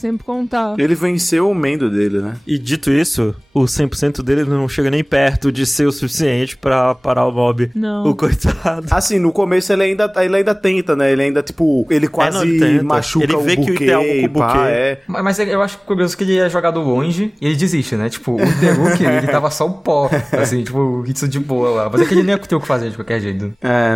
sempre contar. Ele venceu o mendo dele, né? E dito isso, o 100% dele não chega nem perto de ser o suficiente pra parar o mob. Não. O coitado. Assim, no começo ele ainda, ele ainda tenta, né? Ele ainda, tipo, ele quase não, ele machuca Ele vê o que buquê, tem algo com o pá, buquê. é. Mas mas eu acho curioso que ele é jogado longe e ele desiste, né? Tipo, o Teruki, ele tava só o pó, assim, tipo, o Hitsu de boa lá. Mas é que ele nem ter o que fazer de qualquer jeito. É,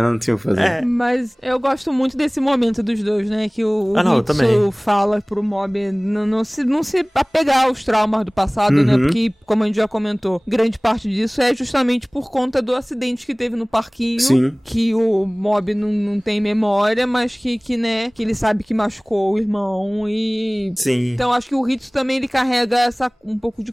não tinha o que fazer. É. Mas eu gosto muito desse momento dos dois, né? Que o, o Ah, não, eu Hitsu fala pro mob não, não se, não se apegar aos traumas do passado, né? Uhum. Porque, como a gente já comentou, grande parte disso é justamente por conta do acidente que teve no parquinho. Sim. Que o mob não, não tem memória, mas que, que, né, que ele sabe que machucou o irmão e... Sim. Então acho que o Hitsu também ele carrega essa um pouco de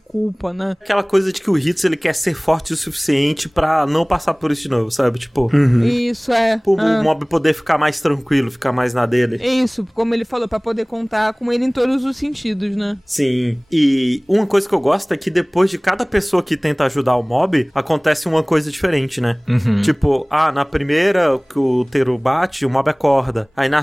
culpa, né? Aquela coisa de que o Hitsu ele quer ser forte o suficiente pra não passar por isso de novo, sabe? Tipo, Isso é. pro ah. o mob poder ficar mais tranquilo, ficar mais na dele. Isso, como ele falou, pra poder contar com ele em todos os sentidos, né? Sim. E uma coisa que eu gosto é que depois de cada pessoa que tenta ajudar o mob, acontece uma coisa diferente, né? Tipo, ah, na primeira que o Teru bate, o mob acorda. Aí na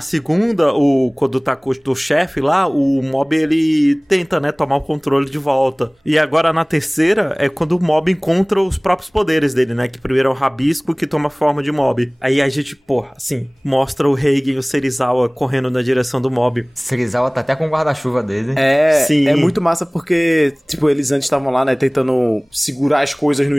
segunda, o quando tá com o chefe lá, o mob ele e tenta, né, tomar o controle de volta. E agora na terceira é quando o mob encontra os próprios poderes dele, né? Que primeiro é o rabisco que toma forma de mob. Aí a gente, porra, assim, mostra o Reigen e o Serizawa correndo na direção do mob. Serizawa tá até com o guarda-chuva dele. É, Sim. é muito massa porque, tipo, eles antes estavam lá, né, tentando segurar as coisas no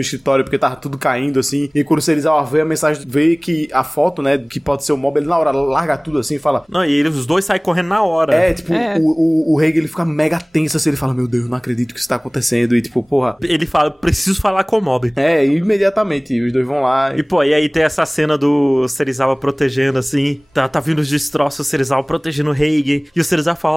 escritório porque tava tudo caindo, assim. E quando o Serizawa vê a mensagem, vê que a foto, né, que pode ser o mob, ele na hora larga tudo assim e fala. Não, e eles, os dois saem correndo na hora. É, tipo, É. o, o, o Reagan, ele fica mega tenso assim, ele fala, meu Deus, não acredito que isso tá acontecendo. E tipo, porra. Ele fala, preciso falar com o mob. É, imediatamente, e os dois vão lá. E, pô, e aí tem essa cena do Serizawa protegendo, assim, tá, tá vindo os destroços, o Serizawa protegendo o Reigen, e o Serizawa fala,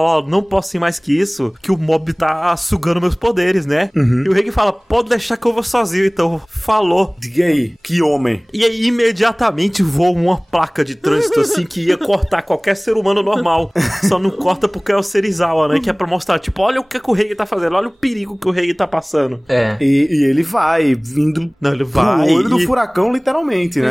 ó, não posso ir mais que isso, que o mob tá sugando meus poderes, né? E o Reigen fala, pode deixar que eu vou sozinho, então, falou. Diga aí, que homem. E aí, imediatamente, voa uma placa de trânsito, assim, que ia cortar qualquer ser humano normal. Só não corta porque é o Serizawa, né? Que é pra mostrar, tipo, olha o que, que o Reigen tá fazendo, olha o perigo que o Reigen tá passando. É. E, e ele vai, vindo Não, ele pro vai olho do e- furacão, literalmente, né?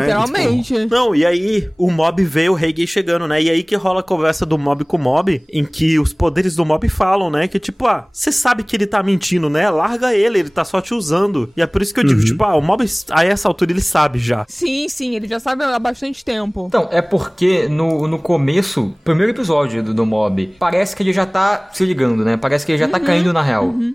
Literalmente. Não, e aí o mob vê o Reagan chegando, né? E aí que rola a conversa do mob com o mob, em que os poderes do mob falam, né? Que tipo, ah, você sabe que ele tá mentindo, né? Larga ele, ele tá só te usando. E é por isso que eu digo, tipo, ah, o mob, a essa altura, ele sabe já. Sim, sim, ele já sabe há bastante tempo. Então, é porque no, no começo, primeiro episódio do, do Mob, parece que ele já tá se ligando, né? Parece que ele já tá caindo na real.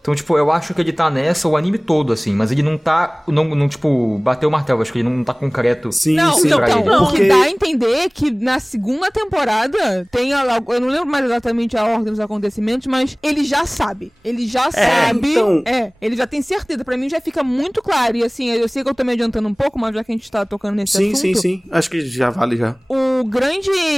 Então, tipo, eu acho que ele tá nessa o anime todo, assim, mas ele não tá, não, não tipo, bateu o martelo, acho que ele não tá concreto. Sim, não, sim. então, pra ele. o Porque- que dá a entender é que na segunda temporada tem eu não lembro mais exatamente a ordem dos acontecimentos, mas ele já sabe. Ele já sabe. então- É, ele já tem certeza. Pra mim já fica muito claro. E assim, eu sei que eu tô me adiantando um pouco, mas já que a gente tá tocando nesse Sim, assunto. sim, sim. Acho que já vale já. O grande,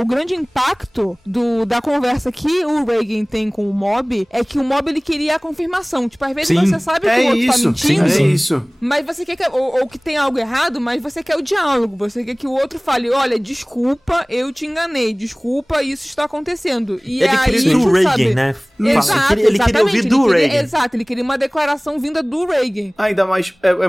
o grande impacto do, da conversa que o Reagan tem com o Mob é que o Mob ele queria a confirmação. Tipo, às vezes Sim. você sabe que É o outro tá isso, mentindo. é sim. isso. Mas você quer que. Ou, ou que tem algo errado, mas você quer o diálogo. Você quer que o outro fale: olha, desculpa, eu te enganei. Desculpa, isso está acontecendo. E ele aí, queria do sabe? Reagan, né? Exato, ele, queria, ele queria ouvir do ele queria- Reagan. Exato, ele queria uma declaração vinda do Reagan. Ainda mais, é, é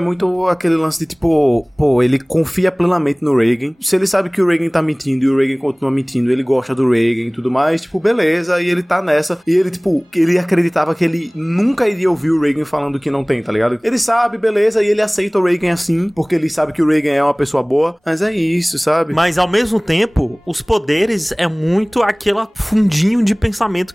muito aquele lance de tipo, pô, ele confia plenamente no Reagan. Se ele sabe que o Reagan tá mentindo e o Reagan continua mentindo, ele gosta do Reagan e tudo mais, tipo, beleza, e ele tá nessa. E ele, tipo, ele acreditava que ele nunca iria ouvir o Reagan falando que não tem, tá ligado? Ele sabe, beleza, e ele aceita o Reagan assim, porque ele sabe que o Reagan é uma pessoa boa, mas é isso, sabe? Mas ao mesmo tempo, os poderes é muito aquela fundinho de pensamento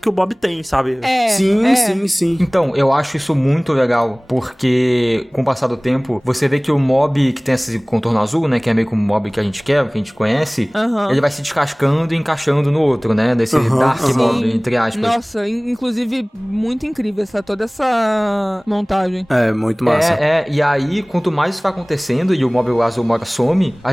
que o Bob tem, sabe? É. sim, é. sim, sim. Então, eu acho isso muito legal, porque com o passar do tempo, você vê que o mob que tem esse contorno azul, né, que é meio que um mob que a gente quer, que a gente conhece, Aham. ele vai se descascando e encaixando no outro, né, desse Aham, dark aham. mob, entre aspas. Nossa, in- inclusive, muito incrível essa, toda essa montagem. É, muito massa. É, é, e aí, quanto mais isso vai acontecendo e o mob azul mora some, a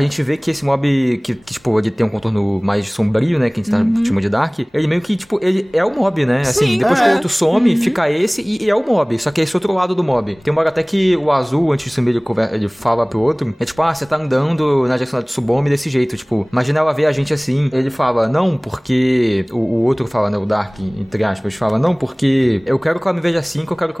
gente vê que esse mob que, que, tipo, ele tem um contorno mais sombrio, né, que a gente tá chama de Dark, ele meio que, tipo, ele é o mob, né? Assim, Sim, depois é. que o outro some, fica esse e, e é o mob, só que é esse outro lado do mob. Tem uma hora até que o azul, antes de sumir, ele, ele fala pro outro, é tipo, ah, você tá andando na direção da Tsubome desse jeito, tipo, imagina ela ver a gente assim, ele fala, não, porque, o, o outro fala, né, o Dark, entre aspas, fala, não, porque eu quero que ela me veja assim, que eu quero que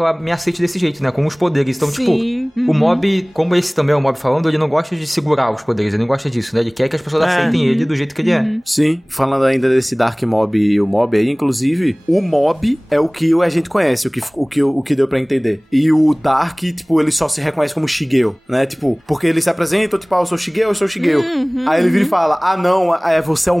ela me aceite desse jeito, né, com os poderes. Então, tipo, Sim, o mob, como esse também é o mob falando, ele não gosta de segurar os poderes, ele não gosta disso, né? Ele quer que as pessoas É. aceitem ele do jeito que ele é. Sim, falando ainda desse Dark Mob e o Mob aí, inclusive, o Mob é o que a gente conhece, o que, o que, o que deu pra entender. E o Dark, tipo, ele só se reconhece como Shigeo, né? Tipo, porque ele se apresenta, tipo, ah, eu sou Shigeo, eu sou Shigeo. aí ele vira e fala, ah, não, é, você é o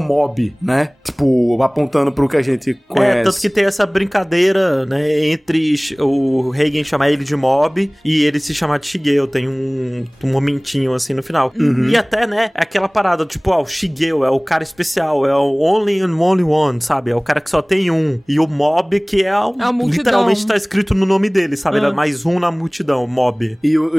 Mob, né? Tipo, apontando pro que a gente conhece. É, tanto que tem essa brincadeira, né, entre o Reagan chamar ele de Mob e ele se chamar de Shigeo. Tem um, um momentinho assim no final. E até, né, é aquela parada, tipo, ó, o Shigeo é o cara especial, é o only and only one, sabe? É o cara que só tem um. E o Mob que é o, literalmente tá escrito no nome dele, sabe? Ele é Ah. mais um na multidão, Mob. E o,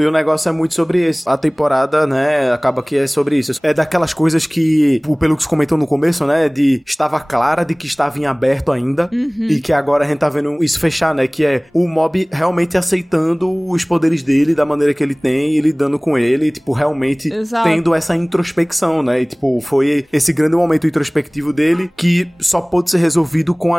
e o negócio é muito sobre isso. A temporada, né, acaba que é sobre isso. É daquelas coisas que, pelo que você comentou no começo, né, de estava clara de que estava em aberto ainda e que agora a gente tá vendo isso fechar, né, que é o mob realmente aceitando os poderes dele da maneira que ele tem e lidando com ele, e, tipo, realmente Exato. tendo essa introspecção, né, e, tipo, foi esse grande momento introspectivo dele que só pôde ser resolvido com a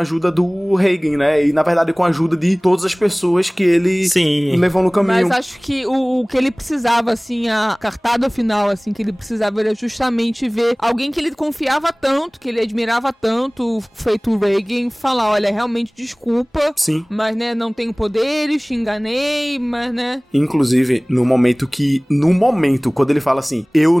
ajuda do Reagan, né, e na verdade com a ajuda de todas as pessoas que ele Sim. levou no caminho. Mas acho que o, o que ele precisava, assim, a cartada final, assim, que ele precisava era justamente ver alguém que ele confiava tanto, que ele admirava tanto, feito o Reagan, falar, olha, realmente desculpa, Sim. mas, né, não tenho poderes, te enganei, mas, né... Inclusive, no momento que. No momento, quando ele fala assim, eu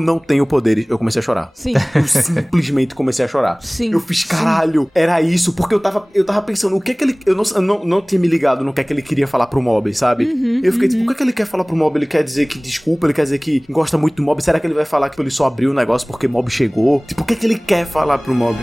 não tenho poderes, eu comecei a chorar. Sim, Eu simplesmente comecei a chorar. Sim, Eu fiz, caralho, era isso, porque eu tava, eu tava pensando, o que é que ele. Eu não, não, não tinha me ligado no que é que ele queria falar pro mob, sabe? Uhum, eu fiquei tipo, o que é que ele quer falar pro mob? Ele quer dizer que desculpa, ele quer dizer que gosta muito do mob. Será que ele vai falar que ele só abriu o negócio porque mob chegou? Tipo, o que é que ele quer falar pro mob?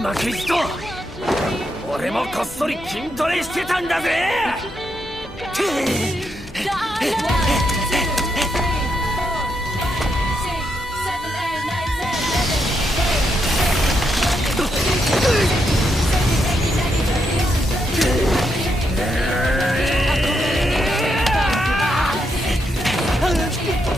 負けじと俺もこっそり筋トレしてたんだぜ「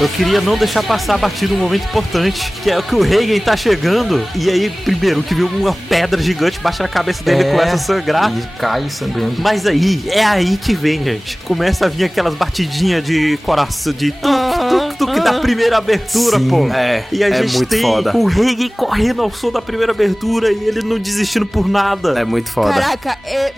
Eu queria não deixar passar batido um momento importante, que é o que o Reagan tá chegando, e aí, primeiro, que viu uma pedra gigante baixa na cabeça dele e começa a sangrar. É, E cai sangrando. Mas aí, é aí que vem, gente. Começa a vir aquelas batidinhas de coração, de tuc, tuc, tuc, da primeira abertura, Sim. pô. É, E a é gente muito tem foda. o Reagan correndo ao som da primeira abertura e ele não desistindo por nada. É muito foda. Caraca, é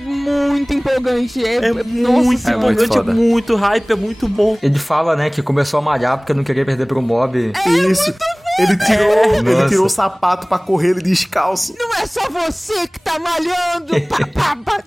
muito empolgante. É, É muito senhora. muito empolgante, é foda. muito hype, é muito bom. Ele fala, né, que começou a malhar porque não queria perder pro mob. Isso. Ele tirou, ele Nossa. tirou o sapato pra correr ele descalço. Não é só você que tá malhando.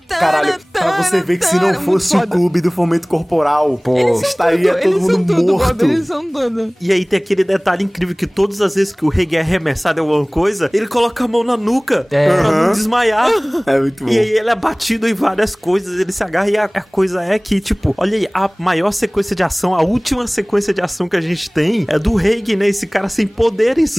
Caralho, pra você ver que se não tana, fosse o clube do fomento corporal, pô, estaria tudo, todo eles mundo tudo, morto. Bob, eles são tudo. E aí tem aquele detalhe incrível que todas as vezes que o Reagan é arremessado em alguma coisa, ele coloca a mão na nuca É. pra não desmaiar. É muito bom. E aí ele é batido em várias coisas, ele se agarra e a, a coisa é que, tipo, olha aí, a maior sequência de ação, a última sequência de ação que a gente tem é do Reagan, né? Esse cara sem poderes.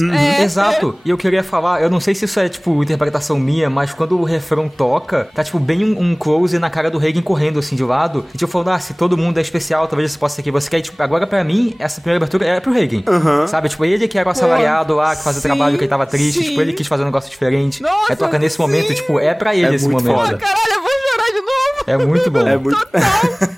É, Exato. E eu queria falar, eu não sei se isso é, tipo, interpretação minha, mas quando o refrão toca, tá, tipo, bem um, um close na cara do Reagan correndo, assim, de lado. E, tipo, falando, ah, se todo mundo é especial, talvez isso possa ser aqui. Você quer, tipo, agora pra mim, essa primeira abertura é pro Reagan. Sabe? Tipo, ele que era o assalariado lá, que fazia sim, trabalho que ele tava triste. sim. Tipo, ele quis fazer um negócio diferente. Nossa, Aí toca nesse momento, sim. tipo, é pra ele É esse muito momento. foda. Caralho, eu vou chorar de novo. É muito bom. É muito.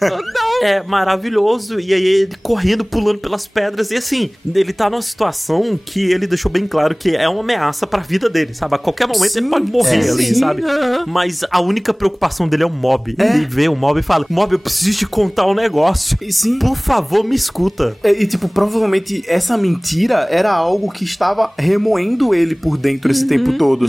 Total. É maravilhoso. E aí ele correndo, pulando pelas pedras. E assim, ele tá numa situação que ele deixou bem claro que é uma ameaça pra vida dele, sabe? A qualquer momento ele pode morrer É, ali, sim, sabe? Mas a única preocupação dele é o mob. Ele vê o mob e fala: Mob, eu preciso te contar um negócio. E sim. Por favor, me escuta. E, e, tipo, provavelmente essa mentira era algo que estava remoendo ele por dentro esse tempo todo,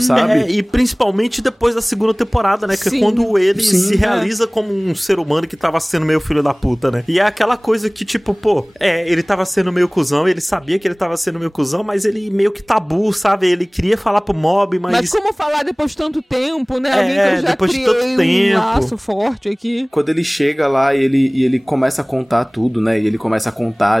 sabe? É, e principalmente depois da segunda temporada, né? Que é Sim. quando ele Sim. se realiza como um ser humano que tava sendo meio filho da puta, né? E é aquela coisa que, tipo, pô, é, ele tava sendo meio cuzão, ele sabia que ele tava sendo meio cuzão, mas ele meio que tabu, sabe? Ele queria falar pro mob, mas. Mas como falar depois de tanto tempo, né? É, Alguém depois de tanto um tempo. laço forte aqui. Quando ele chega lá e ele, e ele começa a contar tudo, né? E ele começa a contar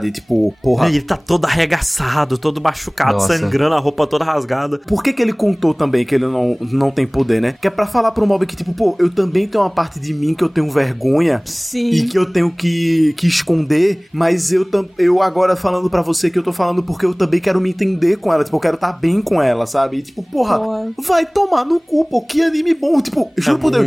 de tipo, porra, Ele tá todo arregaçado, todo machucado, Nossa. sangrando, a roupa toda rasgada. Por que, que ele contou também que ele não, não tem poder, né? Que é pra falar pro mob que, tipo, pô, eu também tenho uma parte de mim que eu tenho vergonha Sim. e que eu tenho que, que esconder, mas eu, tam- eu agora falando pra você que eu tô falando porque eu também quero me entender com ela, tipo, eu quero estar bem com ela, sabe? E, tipo, porra, Porra. vai tomar no cu, pô, que anime bom. Tipo, juro É por Deus,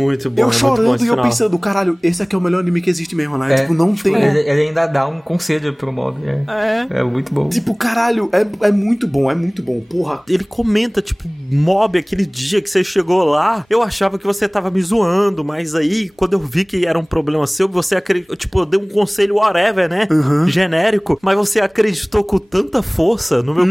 muito bom, é eu muito bom chorando esse e eu pensando, caralho, esse aqui é o melhor anime que existe mesmo, né? É, tipo, não tipo, tem. Ele, ele ainda dá um conselho pro mob. É, É. é muito bom. Tipo, caralho, é, é muito bom, é muito bom, porra. Ele comenta, tipo, mob, aquele dia que você chegou lá, eu achava que você tava me zoando, mas aí, quando eu vi que era um problema seu, você acreditou, tipo, eu dei um conselho whatever, né? Genérico, mas você acreditou com tanta força no meu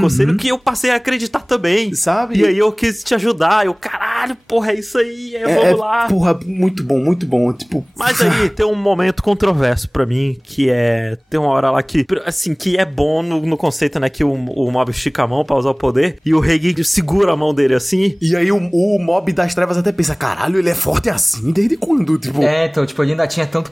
conselho que eu passei a acreditar também. Sabe? E aí eu quis te ajudar, eu, caralho, porra, é isso aí, é, É, vamos é, lá. porra, muito bom, muito bom. Tipo, Mas aí tem um momento controverso pra mim, que é. Tem uma hora lá que. Assim, que é bom no, no conceito, né? Que o, o mob estica a mão pra usar o poder. E o Rei segura a mão dele assim. E aí o, o mob das trevas até pensa, caralho, ele é forte assim? Desde quando? Tipo, É, então, tipo, ele ainda tinha tanto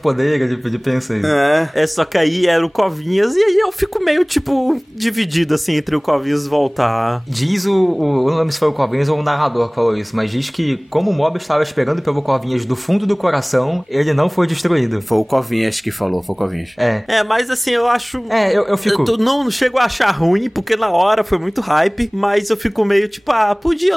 poder, tipo, de pensar isso. é. É, só que aí era o Covinhas. E aí eu fico meio, tipo, dividido, assim, entre o Covinhas voltar. Diz o, o. Eu não lembro se foi o Corvinhas ou o narrador que falou isso, mas diz que, como o mob estava esperando pelo Corvinhas do fundo do coração, ele não foi destruído. Foi o Covinhas que falou, foi o Covinhas. É. É, mas assim, eu acho. É, eu, eu fico. Eu não, não chego a achar ruim, porque na hora foi muito hype, mas eu fico meio tipo, ah, podia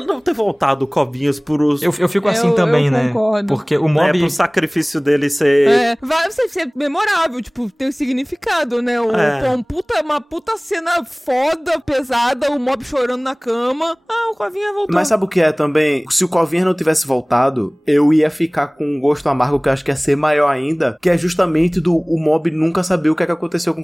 não ter voltado o Covinhas por os. Eu, eu fico Eu- assim eu também, né? concordo. Porque o né, mob. pro sacrifício dele ser. É, vai ser, ser memorável, tipo, tem um significado, né? O, É. pô, um puta, uma puta cena foda, pesada, o mob chorando na cama. Ah, o Covinha voltou. Mas sabe o que é também? Se o Covinhas não tivesse voltado, eu ia ficar com um gosto amargo que eu acho que ia ser maior ainda, que é justamente do o mob nunca saber o que, é que aconteceu com o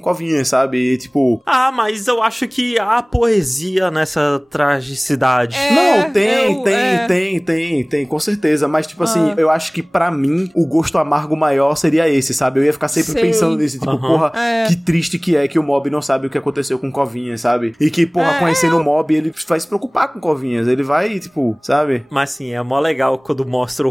Covinhas, sabe? E, tipo, Ah, mas eu acho que há poesia nessa tragicidade. É, não, tem, eu- tem, é. tem, tem, tem, com certeza. Mas, tipo assim, Ah. eu acho que pra mim, o gosto amargo maior seria esse, sabe? Eu ia ficar sempre Sei. pensando nisso. Tipo, Aham. porra, É. que triste que é que o mob não sabe o que aconteceu com o Covinhas, sabe? E que, porra, É, conhecendo o mob, ele vai se preocupar com o Covinhas. Ele vai, tipo, sabe? Mas sim, é mó legal quando mostra o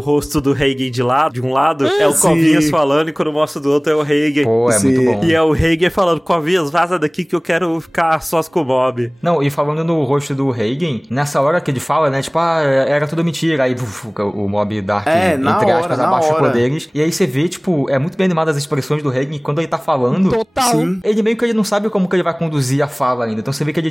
rosto do Hagen de lado, de um lado, é o sim. Covinhas falando, e quando mostra do outro é o Hagen. Pô, é Sim. muito bom. E é o Hagen falando, Covinhas, vaza daqui que eu quero ficar sós com o Bob. Não, e falando no rosto do Hagen, nessa hora que ele fala, né, tipo, ah, era tudo mentira, aí uf, o mob Dark, É, entre hora, aspas, abaixa os hora. poderes, e aí você vê, tipo, é muito bem animado as expressões do Hagen, e quando ele tá falando, Total. Sim. ele meio que ele não sabe como que ele vai conduzir a fala ainda, então você vê que ele,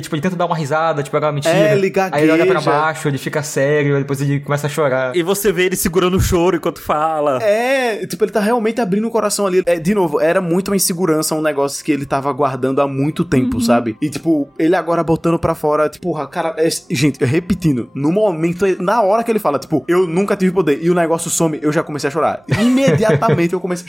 tipo, ele tenta dar uma risada, tipo, era uma mentira, É, ele aí ele olha pra gagueja. baixo, ele fica sério, aí depois ele começa a chorar. E você vê ele segurando o choro enquanto fala. É, tipo, ele tá realmente abrindo o coração ali. É, de novo, era muito uma insegurança, um negócio que ele tava guardando há muito tempo, sabe? E, tipo, ele agora botando pra fora, tipo, porra, cara, é- gente, repetindo, no momento, na hora que ele fala, tipo, eu nunca tive poder, e o negócio some, eu já comecei a chorar. Imediatamente eu comecei a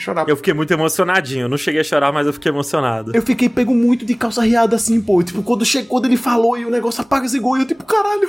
chorar. Eu fiquei muito emocionadinho. Eu não cheguei a chorar, mas eu fiquei emocionado. Eu fiquei pego muito de calça riada assim, pô. Tipo, quando chegou, quando ele falou e o negócio apagou, e eu, tipo, caralho!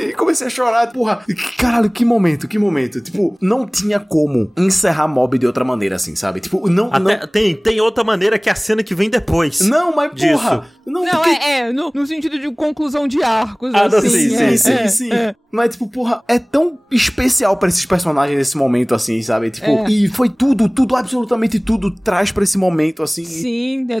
Comecei a chorar, porra. Caralho, que momento, que momento. Tipo, não tinha como encerrar mob de outra maneira, assim, sabe? Tipo, não. Até, tem, tem outra maneira que é a cena que vem depois. não, não, mas disso. porra. Não, Não, porque... é, é no, no sentido de conclusão de arcos, Ah, assim. sim, é, Sim, sim, é, sim. é. Mas, tipo, porra, é tão especial pra esses personagens nesse momento, assim, sabe? Tipo, É. e foi tudo, tudo, absolutamente tudo traz pra esse momento, assim. Sim, é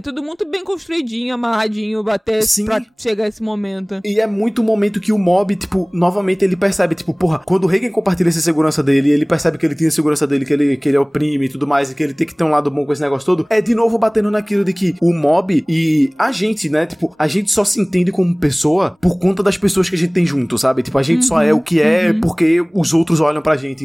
tudo muito bem construidinho, amarradinho, bater Sim. pra chegar esse momento. E é muito o momento que o mob, tipo, novamente ele percebe, tipo, porra, quando o Reagan compartilha essa segurança dele, ele percebe que ele tem a segurança dele, que ele, que ele oprime e tudo mais, e que ele tem que ter um lado bom com esse negócio todo, é de novo batendo naquilo de que o mob e a gente, né, tipo, a gente só se entende como pessoa por conta das pessoas que a gente tem junto, sabe? Tipo, a gente só é o que é porque os outros olham pra gente.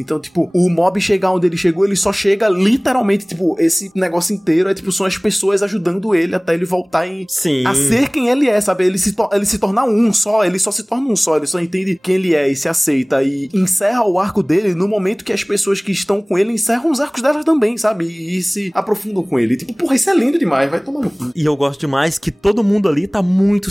Então, tipo, o mob chegar onde ele chegou, ele só chega literalmente, tipo, esse negócio inteiro é, tipo, são as pessoas ajudando ele até ele voltar em, Sim. a ser quem ele é, sabe? Ele se, ele se torna um só, ele só se torna um só, ele só entende quem ele é e se aceita e encerra o arco dele no momento que as pessoas que estão com ele encerram os arcos delas também, sabe? E, se aprofundam com ele. Tipo, porra, isso é lindo demais, vai tomar no cu. E eu gosto demais que todo mundo ali tá muito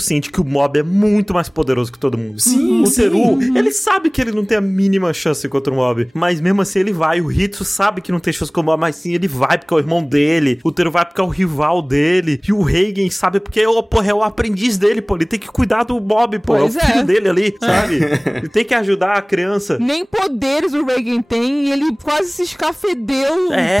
ciente que o mob é muito mais poderoso que todo mundo. Sim, o sim. Teru, ele sabe que ele não tem a mínima chance contra o mob. Mas mesmo assim ele vai. O Hitsu sabe que não tem chance contra o mob, mas sim ele vai porque é o irmão dele. O Teru vai porque é o rival dele. E o Reigen sabe porque oh, porra, é o aprendiz dele, pô. Ele tem que cuidar do mob, pô. Pois é o filho é. dele ali, sabe? ele tem que ajudar a criança. Nem poderes o Reagan tem e ele quase se escafedeu É,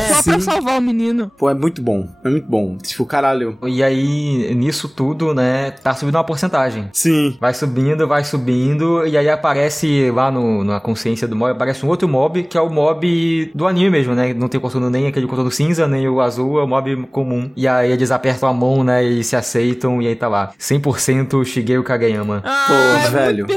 só pra sim. salvar o menino. Pô, é muito bom, é muito bom. Tipo, caralho. E aí, nisso tudo, né, tá subindo uma porcentagem. Sim. Vai subindo, vai subindo, e aí aparece lá no, na consciência do mob, aparece um outro mob, que é o mob do anime mesmo, né? Não tem contorno nem aquele contorno cinza, nem o azul, é o mob comum. E aí eles apertam a mão, né, e se aceitam, e aí tá lá. 100% Shigeo Kageyama. Ah, Pô, é velho. muito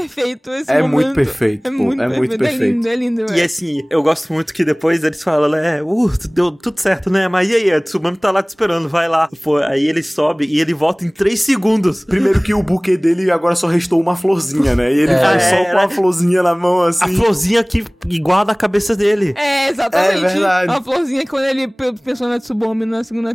perfeito esse É momento. muito perfeito, É pô, muito é muito perfeito. É perfeito. lindo, é lindo. E é. assim, eu gosto muito que depois eles falam, né? Uh, deu tudo certo, né? Mas e aí, a Tsumami tá lá te esperando, vai lá. Pô, aí ele sobe e ele volta em 3 segundos. Primeiro que o buquê dele agora só restou uma florzinha, né? E ele vai É, só com era- a florzinha na mão, assim. A florzinha que guarda a cabeça dele. É, exatamente. É verdade. A florzinha que quando ele pe- pensou na Tsubomi na segunda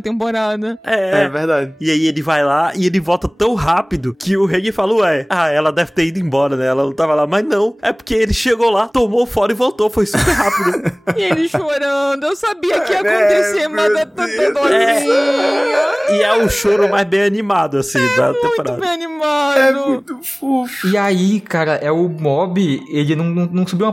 temporada. É. É verdade. E aí ele vai lá e ele volta tão rápido que o Rei fala, ué, ah, ela deve ter ido embora, né? Ela não tava lá. Mas não, é porque ele chegou lá, tomou fora e voltou. Foi super rápido. E ele chorando. Eu sabia que ia É, acontecer, mas meu é tanta Deus. dozinha. e é o choro mais bem animado, assim, da Muito temporada. bem animado. É muito fofo. E aí, cara, é o mob, ele não, não, não subiu uma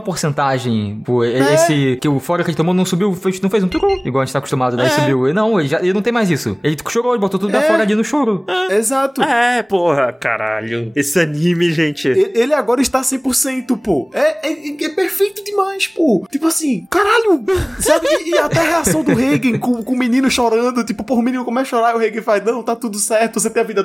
porcentagem. Pô, É. esse que o fora que ele tomou não subiu, fez- não fez um tucu, igual a gente tá acostumado, né? É. Subiu. Não, ele, já, ele não tem mais isso. Ele chorou, ele botou tudo pra É. fora ali no choro. Exato. É, porra, caralho. Esse anime, gente. Ele agora está 100%, pô. É, é, é perfeito demais, pô. Tipo assim, caralho. Sabe? E, até a reação do Reagan com, com o menino chorando. Tipo, pô, o menino começa a chorar e o Reagan faz, não, tá tudo certo, você tem a vida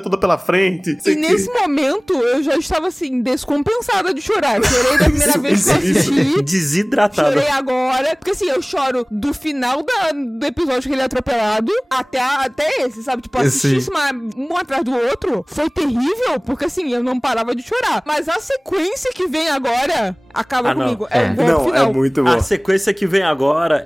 toda pela frente. E que- nesse momento eu já estava assim, descompensada de chorar. Chorei da primeira vez que eu assisti. Desidratada. Chorei agora, porque assim, eu choro do final da- do episódio que ele é atropelado até, a- até esse, sabe? Tipo, assistir uma- um atrás do outro foi terrível, porque assim, eu não parava de chorar. Mas a sequência que vem agora acaba Ah, comigo. É, É. bom Não, final. é muito bom. A sequência que vem agora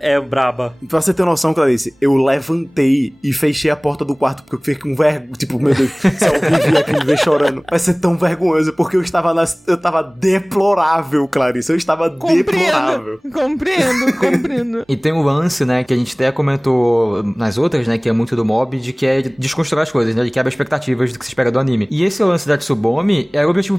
é braba. Pra você ter noção, Clarice, eu levantei e fechei a porta do quarto porque eu fiquei com vergonha. Tipo, meu Deus, se alguém vir aqui me ver chorando, vai ser tão vergonhoso porque eu estava nas, eu estava deplorável, Clarice. Eu estava deplorável. Compreendo, compreendo, compreendo. E tem o lance, né, que a gente até comentou nas outras, né, que é muito do mob, de que é desconstruir as coisas, né, de quebra expectativas do que se espera do anime. E esse lance da Tsubomi era o objetivo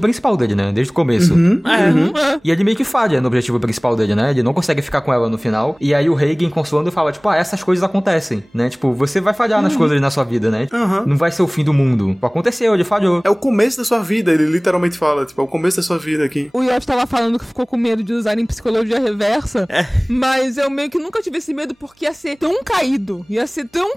principal dele, né, desde o começo. É. E ele meio que falha no objetivo principal dele, né? Ele não consegue ficar com ela no final. E aí o Reagan consolando fala, tipo, ah, essas coisas acontecem, né? Tipo, você vai falhar nas coisas na sua vida, né? Não vai ser o fim do mundo. Tipo, Aconteceu, ele falhou. É o começo da sua vida, ele literalmente fala, tipo, é o começo da sua vida aqui. O Yoshi tava falando que ficou com medo de usarem psicologia reversa, É. mas eu meio que nunca tive esse medo porque ia ser tão caído. Ia ser tão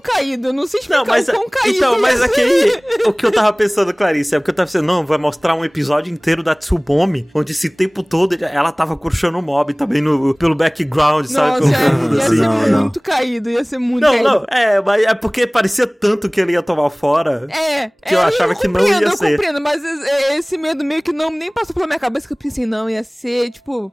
caído. Eu não sei explicar Não, mas, o quão caído então, mas aquele. O que eu tava pensando, Clarice, é porque eu tava pensando, não, vai mostrar um episódio inteiro da Tsubomi, onde esse tempo todo ele- ela tava curtindo o mob também no, pelo background, sabe? Nossa, Pelo fundo, ia assim. ser Não, não. muito caído, ia ser muito Não, caído. não, é, mas é porque parecia tanto que ele ia tomar fora. É, Que eu é, achava que não compreendo, ia eu ser. compreendo, mas é, esse medo meio que não nem passou pela minha cabeça que eu pensei, não, ia ser tipo,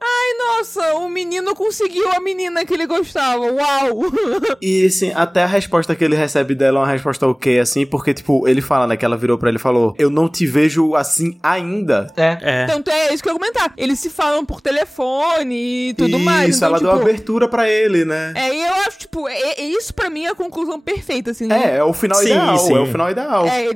ai, nossa, o menino conseguiu a menina que ele gostava, uau! E assim, até a resposta que ele recebe dela é uma resposta ok, assim, porque, tipo, ele fala, né, que ela virou pra ele e falou, eu não te vejo assim ainda. É. É. Tanto é isso que eu ia comentar. Eles se falam por telefone e tudo Isso, mais. Então, ela tipo, deu abertura pra ele, né? É, e eu acho, tipo, é, é isso pra mim é a conclusão perfeita, assim. É, é o final Sim, ideal, sim. é o final ideal. É, ele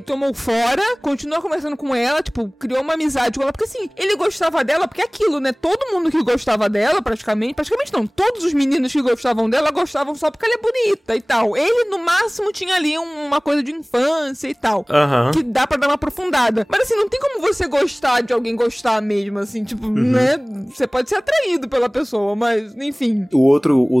tomou fora, continuou conversando com ela, tipo, criou uma amizade com ela, porque assim, ele gostava dela, porque é aquilo, né? Todo mundo que gostava dela, praticamente, praticamente não, todos os meninos que gostavam dela gostavam só porque ela é bonita e tal. Ele, no máximo, tinha ali um- uma coisa de infância e tal. Aham. Que dá pra dar uma aprofundada. Mas assim, não tem como você gostar de alguém gostar mesmo, assim, tipo, Uhum. né? Você pode ser atraído pela pessoa, mas, enfim. O outro, o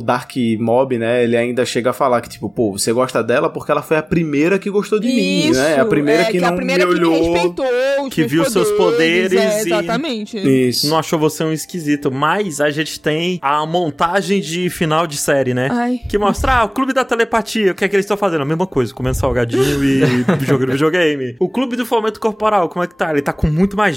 Dark Mob, né, ele ainda chega a falar que, tipo, pô, você gosta dela porque ela foi a primeira que gostou de mim, né? A primeira é, que, não a primeira me que me olhou. respeitou, os que viu seus poderes é, e- Exatamente. Isso. Não achou você um esquisito, mas a gente tem a montagem de final de série, né? Ai. Que mostra, ah, o clube da telepatia, o que é que eles estão fazendo? A mesma coisa, comendo salgadinho e jogando videogame. O clube do fomento corporal, como é que tá? Ele tá com muito mais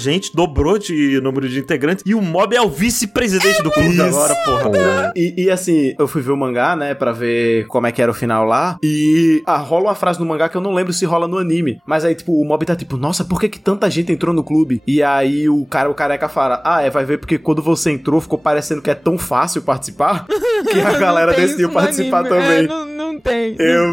gente, dobrou de número de integrantes, e o Mob é o vice-presidente do clube agora, porra. E, e, assim, eu fui ver o mangá, né, pra ver como é que era o final lá. E ah, rola uma frase no mangá que eu não lembro se rola no anime. Mas aí, tipo, o mob tá tipo, nossa, por que, que tanta gente entrou no clube? E aí o cara, o careca fala, ah, é, vai ver porque quando você entrou ficou parecendo que é tão fácil participar que a galera Não decidiu participar anime. também. É, não, não tem. não Eu,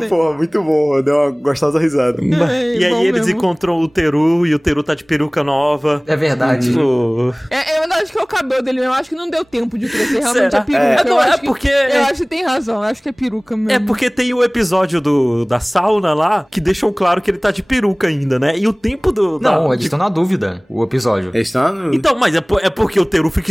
tem. porra, muito bom. Eu dei uma gostosa risada. É, E aí eles mesmo. encontram o Teru, e o Teru tá de peruca nova. É verdade. Tipo, É, eu acho que é o cabelo dele, eu acho que não deu tempo de crescer realmente Será? a peruca. É. Eu Não, é acho que- porque- Eu acho que tem razão, eu acho que é peruca mesmo. É porque tem o episódio do, da sauna lá que deixam claro que ele tá de peruca ainda, né? E o tempo do. da- Não, eles de- estão na dúvida, o episódio. Eles estão... Então, mas é, por- é porque o Teru fica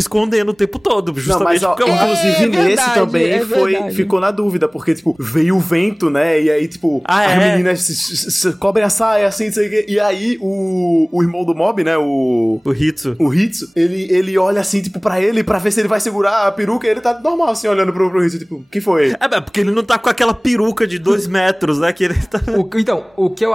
escondendo o tempo todo, Não, justamente mas ó, porque é inclusive É nesse verdade, também é foi, verdade. ficou na dúvida, porque, tipo, veio o vento, né? E aí, tipo, Ah, as é? meninas se, se- se cobrem a saia, assim, não sei o quê. E aí o, o irmão do mob, né? O. o Hitsu. O Hitsu, ele, ele olha assim, tipo, pra ele, pra ver se ele vai segurar a peruca, e ele tá normal, assim, olhando pro, pro Rizzo, tipo, que foi? É, porque ele não tá com aquela peruca de dois metros, né? Que ele tá. O- então, o que eu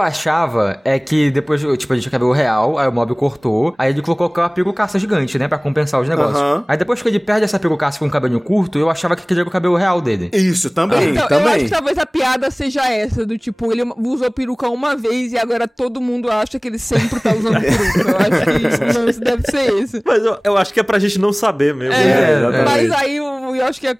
achava é que depois, tipo, a gente tinha cabelo real, aí o mob cortou, aí ele colocou aquela perucaça gigante, né, pra compensar os negócios. Aham. Aí depois que ele perde essa perucaça com o cabelinho curto, eu achava que aquele era o cabelo real dele. Isso, também, Então, eu também. acho que talvez a piada seja essa, do tipo, ele usou peruca uma vez e agora todo mundo acha que ele sempre tá usando peruca. Eu acho que o lance deve ser esse. Mas eu, eu acho que é pra gente não saber mesmo. É, exatamente. Mas aí eu, eu acho que ia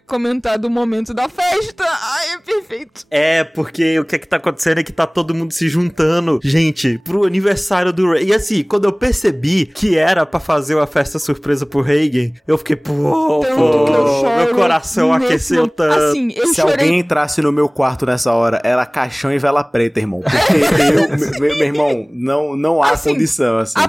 comentar do momento da festa. Ai, é perfeito. É, porque o que é que tá acontecendo é que tá todo mundo se juntando, gente, pro aniversário do Ray. E assim, quando eu percebi que era pra fazer uma festa surpresa pro Reagan, eu fiquei, pô, Tanto pô, choro. meu coração nesse aqueceu momento. tanto. Assim, eu Se chorei. alguém entrasse no meu quarto nessa hora, era caixão e vela preta, irmão. Porque eu, meu, meu irmão, não, não há Assim, condição, assim. A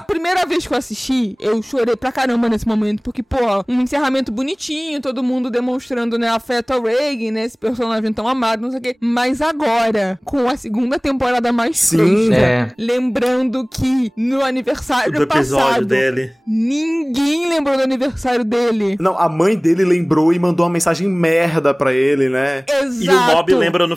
primeira vez que eu assisti, eu chorei pra caramba nesse momento, porque, pô, um encerramento bonitinho, todo mundo demonstrando, né, afeto ao Reagan, né, esse personagem tão amado, não sei o quê. Mas agora, com a segunda temporada mais Sim. fresca, É. lembrando que no aniversário do episódio passado, dele. ninguém lembrou do aniversário dele. Não, a mãe dele lembrou e mandou uma mensagem merda pra ele, né? Exato. E o Mob lembra no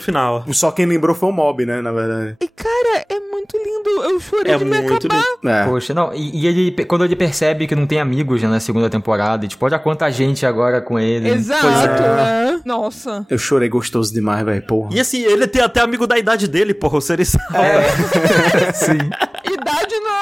final. Só quem lembrou foi o Mob, né, na verdade. E, cara, é muito lindo. Eu chorei É de me acabar. É. Poxa, não, e, e ele, quando ele percebe que não tem amigos né, na segunda temporada, e tipo, olha quanta gente agora com ele. Exato, é. né? Nossa. Eu chorei gostoso demais, velho, porra. E assim, ele tem até amigo da idade dele, porra, o Serizawa. Sim. Idade na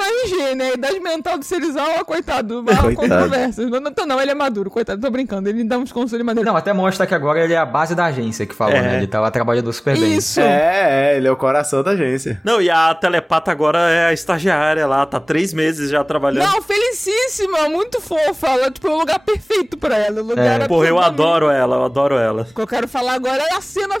RG, né? Idade mental do Serizawa, coitado. Coitado. controvérsias. Não, não, não, ele é maduro, coitado. Tô brincando. Ele dá uns conselhos maneiros. Não, até mostra que agora ele é a base da agência que falou, É. né? Ele tá lá trabalhando super bem. Isso. É, é, ele é o coração da agência. Não, e a telepata agora é a estagiária lá, tá três meses já trabalhando. Não, felicíssima, muito fofa. Ela, tipo, é o lugar perfeito pra ela. O lugar É. Porra, eu adoro ela, eu adoro ela. O que eu quero falar agora é a cena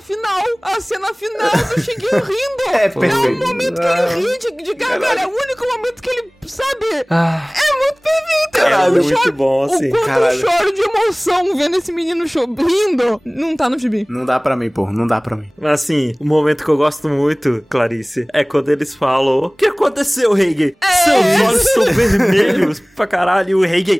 final. A cena final do Shigeo rindo. É É o perfeito. momento que ele ri de, de gargalhar. É o único momento que ele, sabe... Ah, É muito perfeito. É Eu muito choro- bom, assim. O quanto caralho. eu choro de emoção vendo esse menino rindo. Não tá no gibi. Não dá pra mim, pô, não dá pra mim. Mas assim, o momento que eu gosto muito, Clarice, é quando eles falam: O que aconteceu, Reagan? Seus olhos estão vermelhos pra caralho. E o Reagan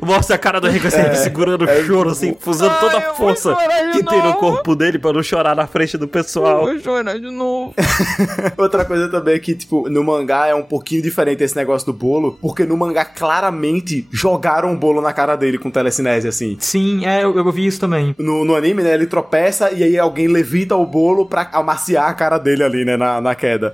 mostra a cara do Reagan assim, segurando o choro, assim, usando toda eu a vou força que tem no corpo dele pra não chorar na frente do Eu pessoal. vou chorar de novo. Outra coisa também é que, tipo, no mangá é um pouquinho diferente esse negócio do bolo, porque no mangá claramente jogaram um bolo na cara dele com telecinese, assim. sim, é, eu, eu vi isso também. No, no anime, né, ele tropeça e aí alguém levita o bolo pra amaciar a cara dele ali, né, na, na queda.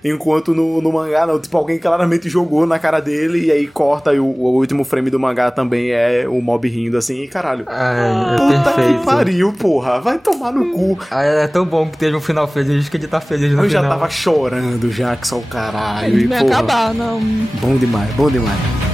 Enquanto no, no mangá, não, tipo, alguém claramente jogou na cara dele e aí corta e o, o último frame do mangá também é o mob rindo, assim, e caralho. Ai, é Puta perfeito. que pariu, porra. Vai tomar no cu. Ah, é tão bom que teve um final feliz que ele tá feliz no Eu já final. tava chorando já, que só o caralho. E, porra, acabar, não. Bom demais, bom demais.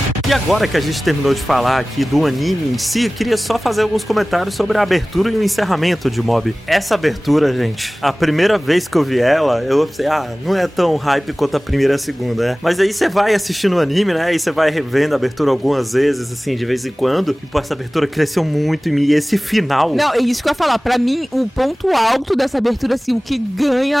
E agora que a gente terminou de falar aqui do anime em si, queria só fazer alguns comentários sobre a abertura e o encerramento de Mob. Essa abertura, gente, a primeira vez que eu vi ela, eu pensei, ah, não é tão hype quanto a primeira e a segunda, né? Mas aí você vai assistindo o anime, né? E você vai revendo a abertura algumas vezes, assim, de vez em quando. E pô, essa abertura cresceu muito em mim. E esse final. Não, é isso que eu ia falar. Pra mim, o ponto alto dessa abertura, assim, o que ganha a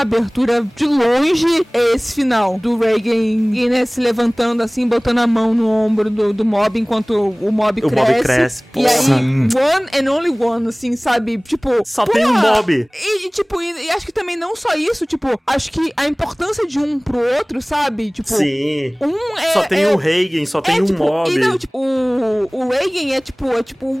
abertura de longe é esse final. Do Reagan, né, se levantando, assim, botando a mão no ombro do, do mob enquanto o mob O cresce. mob cresce, E aí, Sim. one and only one, assim, sabe? Tipo. Só porra! tem um mob. E, e, tipo, e, e acho que também não só isso, tipo, acho que a importância de um pro outro, sabe? Tipo, Sim. um é. Só tem é, o Reagan, só tem é, um tipo, mob. E não, tipo, o, o Reagan é tipo, é tipo o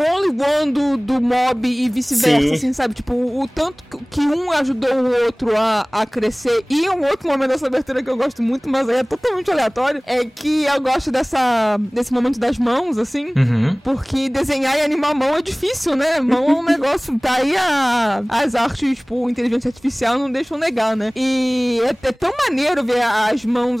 only one do, do mob e vice-versa, Sim. assim, sabe? Tipo, o, o tanto que- que um ajudou o outro a, a crescer. E um outro momento dessa abertura que eu gosto muito, mas aí é totalmente aleatório, é que eu gosto dessa, desse momento das mãos, assim. Uhum. Porque desenhar e animar mão é difícil, né? Mão é um negócio. Tá aí a, as artes, tipo, inteligência artificial não deixam negar, né? E é, é tão maneiro ver as mãos,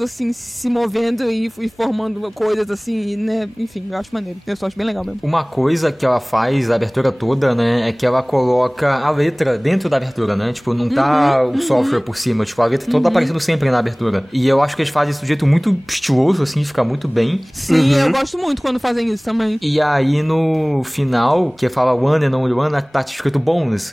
assim, se movendo e, e formando coisas, assim, né? Enfim, eu acho maneiro. Eu só acho bem legal mesmo. Uma coisa que ela faz a abertura toda, né, é que ela coloca a letra dentro da abertura, né? Tipo, não tá Uhum, o software por cima, tipo, a letra toda aparecendo sempre na abertura. E eu acho que eles fazem isso de um jeito muito estiloso, assim, fica muito bem. Sim, Uhum. Eu gosto muito quando fazem isso também. E aí no final, que fala One and Only One, tá escrito Bones,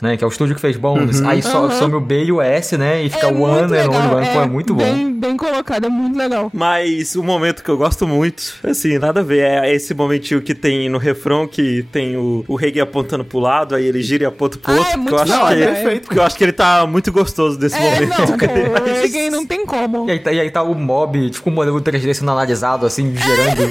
né? Que é o estúdio que fez Bones. Aí só Uhum. some o B e o S, né? E fica é One and Only One. Pô, é muito bom. Bem, bem colocado, é muito legal. Mas o momento que eu gosto muito, assim, nada a ver, é esse momentinho que tem no refrão que tem o, o Reagan apontando pro lado, aí ele gira e aponta pro Ah, outro. é muito eu acho que, é. perfeito. Porque eu acho que ele tá muito gostoso desse É, momento. não, pô, o Reagan não tem como. E aí, tá, e aí tá o mob, tipo um modelo 3D sendo analisado, assim, gerando.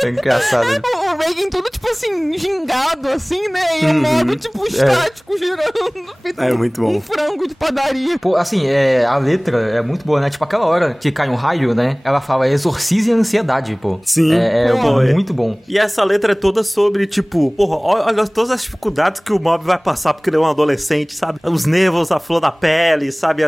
é engraçado. O Reagan todo, assim, gingado, assim, né? E Uhum. o modo, tipo, estático, girando. feito É um- muito bom. Um frango de padaria. Pô, assim, é, a letra é muito boa, né? Tipo, aquela hora que cai um raio, né? Ela fala exorcize a ansiedade, pô. Sim. É, é Pô, é. muito bom. E essa letra é toda sobre, tipo, porra, olha todas as dificuldades que o mob vai passar porque ele é um adolescente, sabe? Os nervos, a flor da pele, sabe? A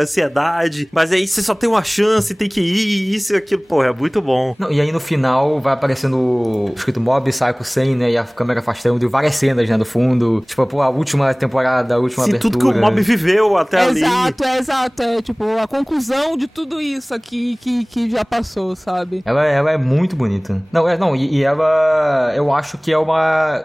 ansiedade. Mas aí você só tem uma chance, tem que ir, isso e aquilo. Porra, é muito bom. Não, e aí no final vai aparecendo o escrito Mob Psycho 100, né? E a câmera afastando e várias cenas, né? Do fundo. Tipo, pô, a última temporada, a última Sim, abertura. tudo que o mob viveu até ali. Exato, é exato. É tipo a conclusão de tudo isso aqui que, que já passou, sabe? Ela, ela é muito bonita. Não, é, não, e, e ela. Eu acho que é uma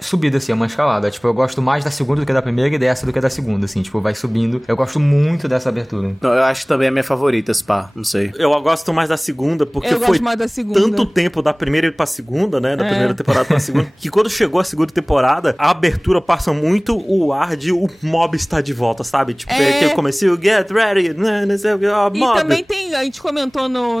subida, assim, é uma escalada. Tipo, eu gosto mais da segunda do que da primeira e dessa do que da segunda, assim. Tipo, vai subindo. Eu gosto muito dessa abertura. Não, eu acho que também é a minha favorita, Spa. Não sei. Eu gosto mais da segunda, porque Eu foi gosto mais da segunda. tanto tempo da primeira pra segunda, né? Da É. primeira temporada pra segunda, que quando chegou a segunda temporada, a abertura passa muito o ar de o mob está de volta, sabe? Tipo, É. que eu comecei o get ready, né, não sei o que, ó, E mob. também tem, a gente comentou no,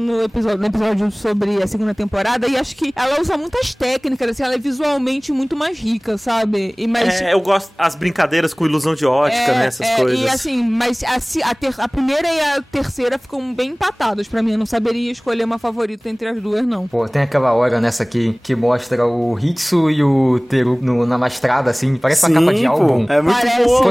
no, episódio, no episódio sobre a segunda temporada, e acho que ela usa muitas técnicas, assim, ela é visualmente muito mais rica, sabe? E mas É, eu gosto as brincadeiras com ilusão de ótica, né? Essas é, coisas. E assim, mas a, a, ter- a primeira e a terceira ficam bem empatadas pra mim. Eu não saberia escolher uma favorita entre as duas, não. Pô, tem aquela hora nessa aqui que mostra o Hitsu e o Teru no, na estrada, assim. Parece uma capa de pô, álbum. É muito Parece, boa. Pô,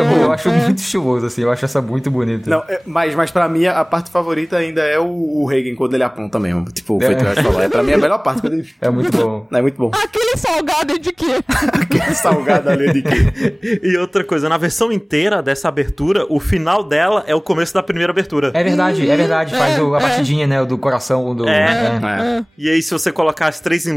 é. eu acho muito estiloso, assim. Eu acho essa muito bonita. Não, é- mas, mas pra mim a parte favorita ainda é o, o Reagan quando ele aponta mesmo. Tipo, foi o que eu falou. É pra mim a melhor parte quando ele. É muito bom. É muito bom. Aquele salgado é de quê? Aquele salgado ali de quê? E outra coisa, na versão inteira dessa abertura, o final dela é o começo da primeira abertura. É verdade, é verdade. Faz É, o- a é. batidinha, né? Do coração do. É. É. E aí, se você colocar as três em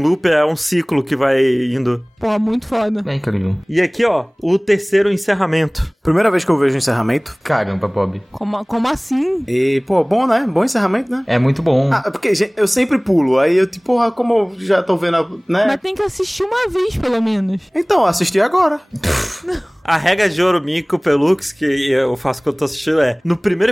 loop, é um ciclo que vai indo. Pô, muito foda. É incrível. E aqui, ó, o terceiro encerramento. Primeira vez que eu vejo o encerramento. Caramba, Bob. Como, como assim? E, pô, bom, né? Bom encerramento, né? É muito bom. Ah, porque gente, eu sempre pulo. Aí eu, tipo, porra, como eu já tô vendo, a- né? Mas tem que assistir uma vez, pelo menos. Então, assisti agora. A regra de ouro minha com o Pelux, que eu faço quando eu tô assistindo, é no primeiro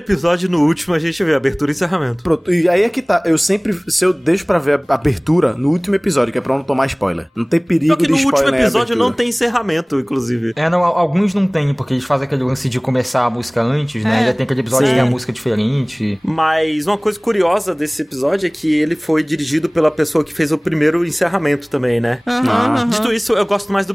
episódio e no último a gente vê abertura e encerramento. Pronto, e aí é que tá. Eu sempre, se eu deixo pra ver a abertura no último episódio, que é pra não tomar spoiler. Não tem perigo Só que de no spoiler. último em episódio não tem encerramento, inclusive. É, não, alguns não tem, porque eles fazem aquele lance de começar a música antes, né? É. Já tem aquele episódio Sim. que tem a música diferente. Mas uma coisa curiosa desse episódio é que ele foi dirigido pela pessoa que fez o primeiro encerramento também, né? Aham, Ah. Dito isso, eu gosto mais do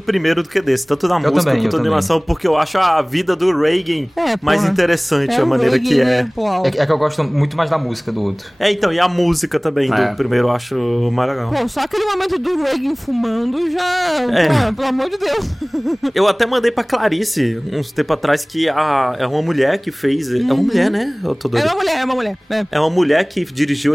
primeiro do que desse, tanto da música também, quanto da também. Porque eu acho a vida do Reagan É, mais interessante, É a maneira Reagan, que é. né? É, que- é que eu gosto muito mais da música do outro. É, então, e a música também É. do primeiro eu acho mais legal. Pô, só aquele momento do Reagan fumando já. É. Pô, pelo amor de Deus. Eu até mandei pra Clarice uns tempo atrás que a, é uma mulher que fez. É uma mulher, né? Eu tô É doido. uma mulher, é uma mulher. É. É uma mulher que dirigiu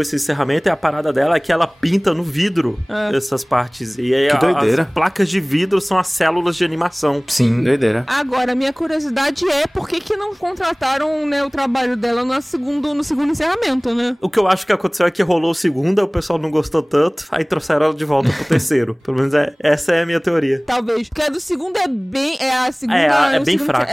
esse encerramento e a parada dela é que ela pinta no vidro É. essas partes. E aí Que a- doideira. as placas de vidro são as células de animação. Sim. Doideira. Agora, minha curiosidade é por que, que não contrataram né, o trabalho dela no segundo, no segundo encerramento, né? O que eu acho que aconteceu é que rolou o segundo, o pessoal não gostou tanto, aí trouxeram ela de volta pro terceiro. Pelo menos é, essa é a minha teoria. Talvez. Porque a do segundo é bem. É a segunda. É, a- é bem segundo fraca,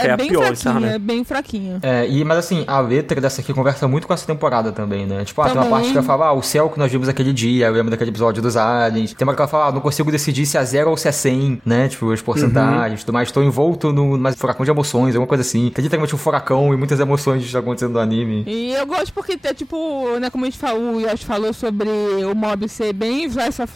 é a bem pior encerramento. É bem fraquinha. É, e, mas assim, a letra dessa aqui conversa muito com essa temporada também, né? Tipo, ah, tem uma parte que ela fala, ah, o céu que nós vimos aquele dia, eu lembro daquele episódio dos aliens. Tem uma que ela fala, ah, não consigo decidir se é zero ou se é 100, né? Tipo, as porcentagens, tudo mais. Tô envolto no mais furacão de emoções, alguma coisa assim. Tem literalmente um furacão e muitas emoções estão acontecendo no anime. E eu gosto porque é tipo, né, como a gente falou, o Yoshi falou sobre o mob ser bem slice of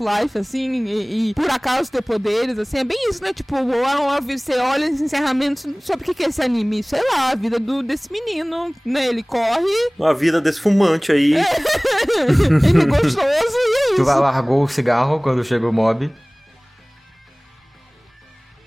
life, assim, e, e por acaso ter poderes, assim, é bem isso, né? Tipo, você olha esse encerramento, sobre o que que é esse anime? Sei lá, a vida do, desse menino, né? Ele corre, Uma vida desse fumante aí. ele é gostoso e é Tu isso. vai- largou o cigarro quando chega o mob.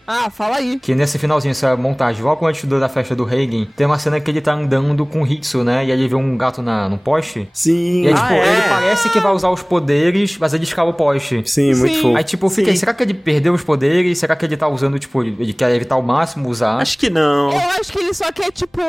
Ah, fala aí. Que nesse finalzinho, essa montagem, logo antes do- da festa do Reagan, tem uma cena que ele tá andando com o Hitsu, né? E aí ele vê um gato na, no poste. Sim, E aí, Ah, tipo, é? ele parece que vai usar os poderes, mas ele escala o poste. sim, muito Sim. fofo. Aí, tipo, fica aí, será que ele perdeu os poderes? Será que ele tá usando, tipo, ele quer evitar ao máximo usar? Acho que não. Eu acho que ele só quer, tipo,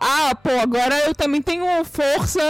ah, pô, agora eu também tenho força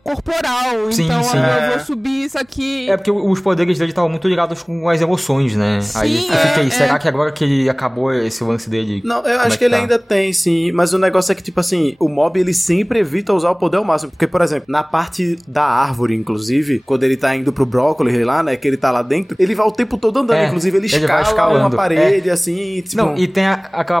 corporal. Sim, então sim. eu É. vou subir isso aqui. É porque os poderes dele estavam muito ligados com as emoções, né? aí Sim, eu fiquei, é, será é. que agora que ele acabou esse lance dele? Não, eu como acho é que ele tá? ainda tem, sim. Mas o negócio é que, tipo assim, o mob ele sempre evita usar o poder ao máximo. Porque, por exemplo, na parte da árvore, inclusive, quando ele tá indo pro brócolis lá, né? Que ele tá lá dentro, ele vai o tempo todo andando. É, inclusive, ele ele escala uma parede, assim, tipo. Não, e tem a- aquela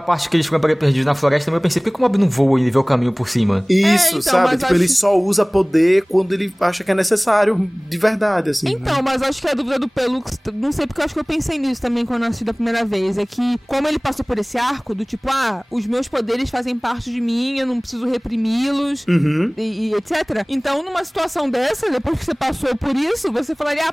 parte que eles ficam perdidos na floresta, mas eu pensei, por que que o mob não voa e ele vê o caminho por cima? Isso, É, então, sabe? Tipo, ele acho- só usa poder quando ele acha que é necessário de verdade, assim. Então, mas acho que a dúvida do Pelux, não sei porque eu acho que eu pensei nisso também quando eu assisti da primeira vez, é que como ele passou por esse arco do tipo, ah, os meus poderes fazem parte de mim, eu não preciso reprimi-los Uhum. e, e etc. Então, numa situação dessa, depois que você passou por isso, você falaria, ah,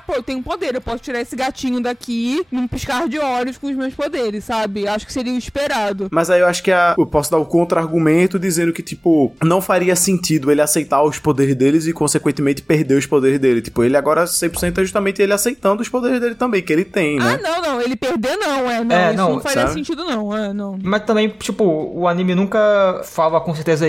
pô, eu tenho poder, eu posso tirar esse gatinho daqui num piscar de olhos com os meus poderes, sabe? Acho que seria o esperado. Mas aí eu acho que a- eu posso dar o contra-argumento dizendo que, tipo, não faria sentido ele aceitar os poderes deles e, consequentemente, perder os poderes dele. Tipo, ele agora 100% é justamente ele aceitando os poderes dele também, que ele tem, Ah, né? não, não, ele perder não, é, não, É, isso não, não, faria sabe? sentido não, é, não. Mas também, tipo, o anime nunca fala com certeza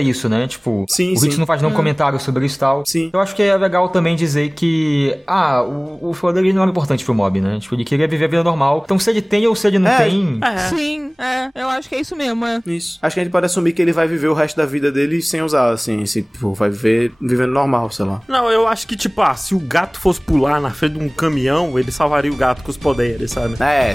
isso, né? Tipo, Sim, o. Hits não faz nenhum comentário sobre isso e tal. Sim. Eu acho que é legal também dizer que, ah, o, o poder não era importante pro mob, né? Tipo, ele queria viver a vida normal. Então, se ele tem ou se ele não É, tem. É. Sim, é, eu acho que é isso mesmo, é. Isso. Acho que a gente pode assumir que ele vai viver o resto da vida dele sem usar, assim, assim tipo, vai viver vivendo normal, sei lá. Não, eu acho que, tipo, ah, se o gato fosse pular na frente de um caminhão, ele salvaria o gato com os poderes, sabe? É,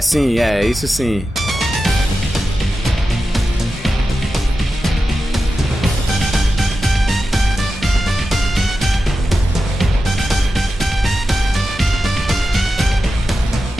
sim, é, isso sim.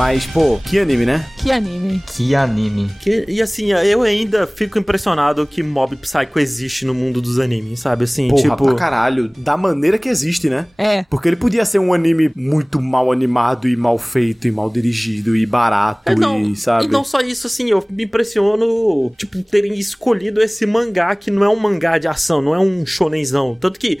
Mas, pô, que anime, né? Que anime. Que anime. Que- e assim, eu ainda fico impressionado que Mob Psycho existe no mundo dos animes, sabe? Assim, Porra, tipo. pra caralho. Da maneira que existe, né? É. Porque ele podia ser um anime muito mal animado e mal feito e mal dirigido e barato É, não, e, sabe? e não só isso, assim, eu me impressiono, tipo, terem escolhido esse mangá que não é um mangá de ação, não é um shonenzão. Tanto que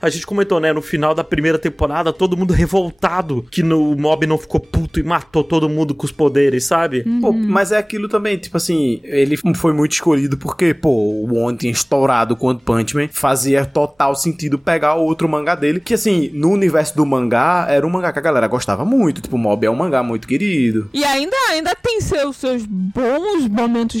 a gente comentou, né, no final da primeira temporada, todo mundo revoltado que no o mob não ficou puto e matou todo mundo com os poderes, sabe? Pô, mas é aquilo também, tipo assim, ele foi muito escolhido porque, pô, o One tinha estourado com One Punch Man, fazia total sentido pegar outro mangá dele, que assim, no universo do mangá, era um mangá que a galera gostava muito, tipo, Mob é um mangá muito querido. E ainda, ainda tem seus, seus bons momentos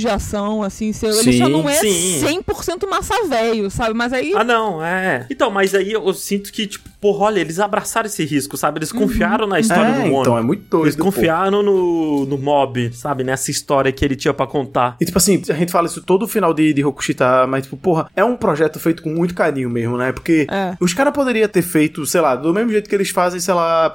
de ação, assim, seu, ele só Sim, não é sim. 100% massa velho, sabe? Mas aí. Ah, não, é. Então, mas aí eu sinto que, tipo, porra, olha, eles abraçaram esse risco, sabe? Eles confiaram na história É, do One. então, é muito doido, Eles pô. confiaram no, no mob, sabe? Nessa história que ele tinha pra contar. E tipo assim, a gente fala isso todo final de, de Rokushita, mas tipo, porra, é um projeto feito com muito carinho mesmo, né? Porque É. os caras poderiam ter feito, sei lá, do mesmo jeito que eles fazem, sei lá,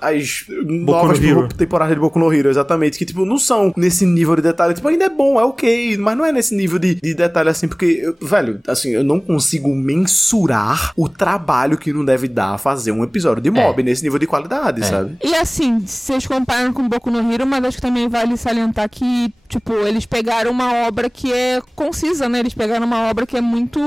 as novas no temporadas de Boku no Hero, exatamente, que tipo, não são nesse nível de detalhe, tipo, ainda é bom, é ok, mas não é nesse nível de, de detalhe assim, porque, eu- velho, assim, eu não consigo mensurar o trabalho que não deve dar fazer um episódio de mob nesse nível de qualidade, sabe? E assim, se vocês comparam com Boku no Hero, mas acho que também vale salientar que, tipo, eles pegaram uma obra que é concisa, né? Eles pegaram uma obra que é muito.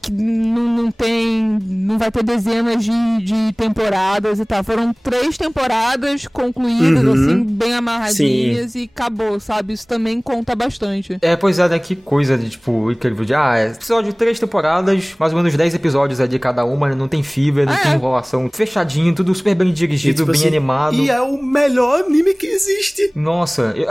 que não, não tem. não vai ter dezenas de, de temporadas e tal. Foram três temporadas concluídas, Uhum. assim, bem amarradinhas e acabou, sabe? Isso também conta bastante. É, pois é, né? Que coisa de, tipo, incrível de, ah, é episódio de três temporadas, mais ou menos 10 episódios ali cada uma, né? não tem fibra, não É. tem enrolação, fechadinho, tudo super bem E, dirigido, tipo bem assim, animado. E é o melhor anime que existe. Nossa, eu-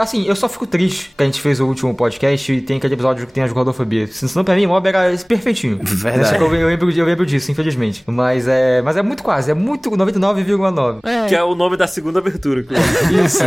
assim, eu só fico triste que a gente fez o último podcast e tem aquele episódio que tem a gordofobia. Senão pra mim, Mob era perfeitinho. Verdade. Eu, eu lembro, eu lembro disso, infelizmente. Mas é, mas é muito quase, é muito 99,9. É. Que é o nome da segunda abertura. que eu- Isso.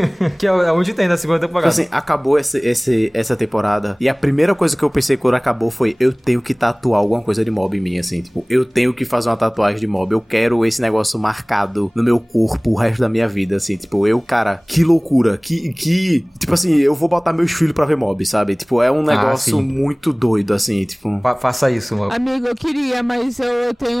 que é onde tem na segunda Tipo temporada. assim, acabou esse, esse- essa temporada. E a primeira coisa que eu pensei quando acabou foi: eu tenho que tatuar alguma coisa de mob em mim, assim. Tipo, eu tenho que fazer uma tatuagem de mob. Eu quero esse negócio marcado no meu corpo o resto da minha vida, assim. Tipo, eu, cara, que loucura. Que, que tipo assim, eu vou botar meus filhos pra ver mob, sabe? Tipo, é um negócio sim. muito doido, assim, tipo... Fa- faça isso, mano. Amigo, eu queria, mas eu, eu tenho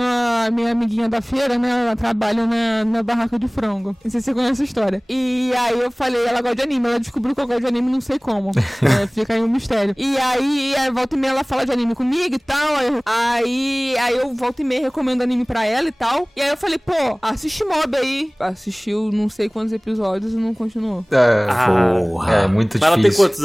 a minha amiguinha da feira, né? Ela trabalha na, na barraca de frango. Não sei se você conhece a história. E aí eu falei, ela gosta de anime. Ela descobriu que eu gosto de anime, não sei como. É, fica aí um mistério. E aí, aí, volta e meia, ela fala de anime comigo e tal. Aí, aí, aí eu volta e meia recomendo anime pra ela e tal. E aí eu falei, pô, assiste Mob aí. Assistiu não sei quantos episódios e não continuou. É, Ah, Porra. é muito Mas ela tem difícil. quantos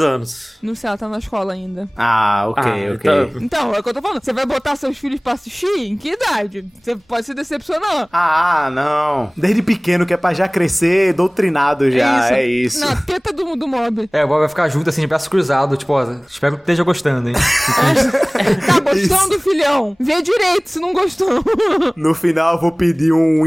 anos? Não sei, ela tá na escola ainda. Ah, ok, Ah, ok. então- Então, é o que eu tô falando. Você vai botar seus filhos pra assistir? Em que idade? Você pode se decepcionar. Ah, não. Desde pequeno, que é pra já crescer doutrinado já, é isso. Na teta do, do mob. É, o Bob vai ficar junto, assim, de braço cruzado, tipo, ó, espero que esteja gostando, hein? Tá gostando, filhão? Vê direito se não gostou. No final eu vou pedir um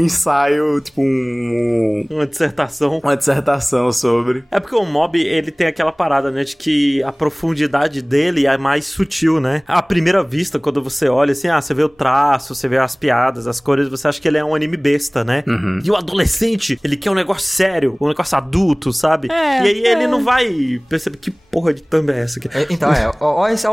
ensaio, tipo um... Uma dissertação. Uma dissertação sobre... É porque o mob, ele tem aquela parada, né, de que a profundidade dele é mais sutil, né? À primeira vista, quando você olha assim, ah, você vê o traço, você vê as piadas, as cores, você acha que ele é um anime besta, né? E o adolescente, ele quer um negócio sério, um negócio adulto, sabe? É, e aí ele é. não vai perceber que porra de thumb é essa aqui. É, então, é, ó, ó, esse- ó,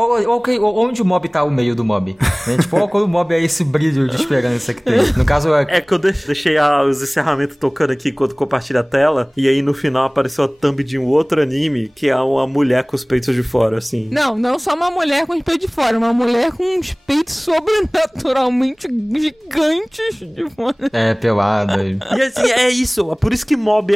ó, ok, ó, onde o mob tá o meio do mob? Né? Tipo, ó, quando o mob é esse brilho de esperança que tem. No caso, é, É que eu deix- deixei a- os encerramentos tocando aqui quando compartilha a tela, e aí no final apareceu a thumb de um outro anime, que é uma mulher com os peitos de fora, assim. Não, não só uma mulher com os peitos de fora, uma mulher com uns peitos sobrenaturalmente gigantes de fora. é pelada. e- E assim, é isso. Por isso que Mob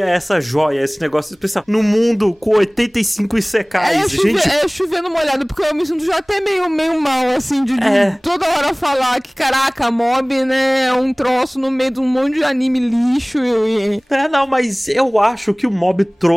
é essa joia, esse negócio especial. No mundo com 85 É, ICKs, chover, gente. é chovendo molhado, porque eu me sinto já até meio, meio mal, assim, de, de É. toda hora falar que, caraca, mob, né, é um troço no meio de um monte de anime lixo e... É, não, mas eu acho que o Mob trouxe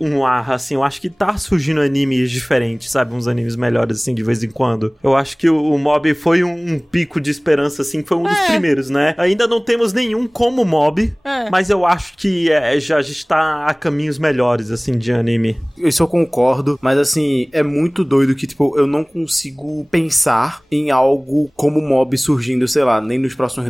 um ar, assim. Eu acho que tá surgindo animes diferentes, sabe? Uns animes melhores, assim, de vez em quando. Eu acho que o, o Mob foi um, um pico de esperança, assim. Foi um dos É. primeiros, né? Ainda não temos nenhum como Mob, É. mas eu acho que é, já a gente tá a caminhos melhores, assim, de anime. Isso eu concordo, mas assim, é muito doido que, tipo, eu não consigo pensar em algo como mob surgindo, sei lá, nem nos próximos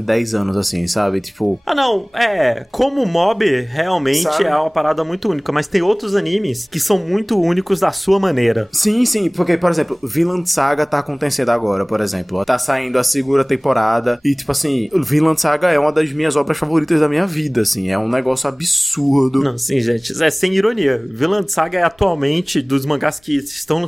10 anos, assim, sabe? Tipo, Ah, não, é. Como Mob realmente Sabe? é uma parada muito única, mas tem outros animes que são muito únicos da sua maneira. Sim, sim, porque, por exemplo, Vinland Saga tá acontecendo agora, por exemplo. Tá saindo a segunda temporada e, tipo assim, Vinland Saga é uma das minhas obras favoritas da minha vida, assim. É um negócio absurdo. Não, sim, gente, é sem ironia. Vinland Saga é atualmente, dos mangás que estão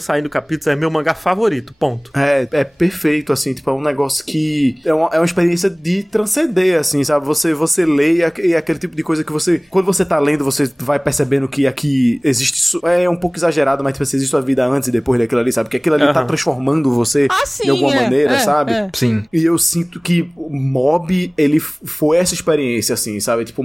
saindo capítulos, é meu mangá favorito, ponto. É, é perfeito, assim, tipo, é um negócio que é uma, é uma experiência de transcender, assim, sabe? Você, você lê e é aquele tipo de coisa que você, quando você tá lendo, você vai percebendo que aqui existe, su- é um pouco exagerado, mas tipo, assim, existe sua vida antes e depois daquilo ali, sabe? Que aquilo ali tá Aham. transformando você Ah, sim, de alguma é, maneira, é, sabe? é. Sim. E eu sinto que o Mob, ele foi essa experiência, assim, sabe? Tipo, o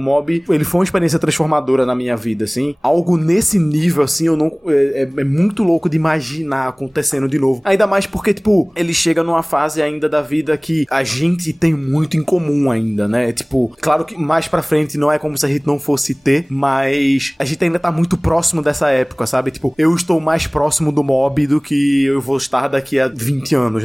Mob, ele foi uma experiência transformadora na minha vida, assim. Algo nesse nível, assim, eu não. É, é- é muito louco de imaginar acontecendo de novo. Ainda mais porque, tipo, ele chega numa fase ainda da vida que a gente tem muito em comum ainda, né? Tipo, claro que mais pra frente não é como se a gente não fosse ter, mas a gente ainda tá muito próximo dessa época, sabe? Tipo, eu estou mais próximo do Mob do que eu vou estar daqui a 20 anos,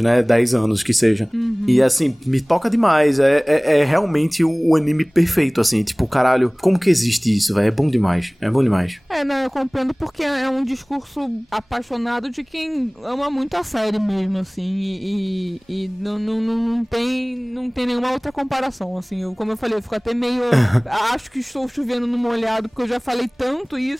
né? 10 anos que seja. E assim, me toca demais. É, é, é realmente o, o anime perfeito, assim. Tipo, caralho, como que existe isso, velho? É bom demais. É bom demais. É, não, eu compreendo porque é um discurso apaixonado de quem ama muito a série mesmo, assim, e, e, e não, não, não, não tem, não tem nenhuma outra comparação, assim, eu, como eu falei, eu fico até meio, acho que estou chovendo no molhado, porque eu já falei tanto isso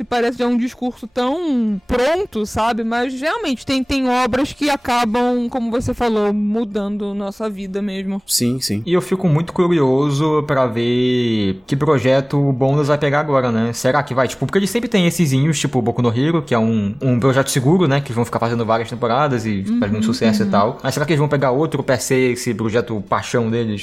e parece já um discurso tão pronto, sabe, mas realmente tem, tem obras que acabam, como você falou, mudando nossa vida mesmo. Sim, sim. E eu fico muito curioso pra ver que projeto o Bonus vai pegar agora, né? Será que vai? Tipo, porque eles sempre têm essesinhos, tipo o Boku no Hero, que é um, um projeto seguro, né? Que vão ficar fazendo várias temporadas e faz muito sucesso e tal. Mas será que eles vão pegar outro ser esse projeto paixão deles?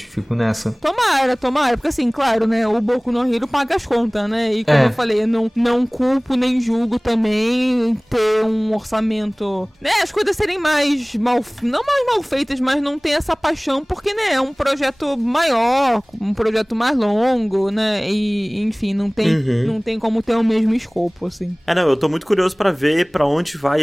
Fico nessa. Tomara, tomara, porque assim, claro, né, o Boku no Hero paga as contas, né, e como É. eu falei, não, não culpo nem julgo também ter um orçamento, né, as coisas serem mais mal, não mais mal feitas, mas não ter essa paixão, porque, né, é um projeto maior, um projeto mais longo, né, e, enfim, não tem, Uhum. não tem como ter o mesmo escopo. assim. É, não, eu tô muito curioso pra ver pra onde vai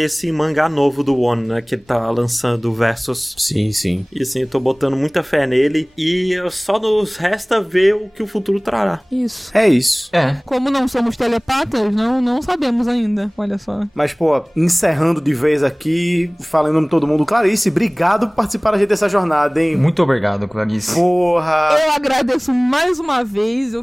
esse mangá novo do One, né? Que ele tá lançando Versus. Sim, sim. E assim, eu tô botando muita fé nele. E só nos resta ver o que o futuro trará. Isso. É isso. É. Como não somos telepatas, não, não sabemos ainda. Olha só. Mas, pô, encerrando de vez aqui, falando em nome de todo mundo, Clarice, obrigado por participar da gente dessa jornada, hein? Muito obrigado, Clarice. Porra! Eu agradeço mais uma vez, eu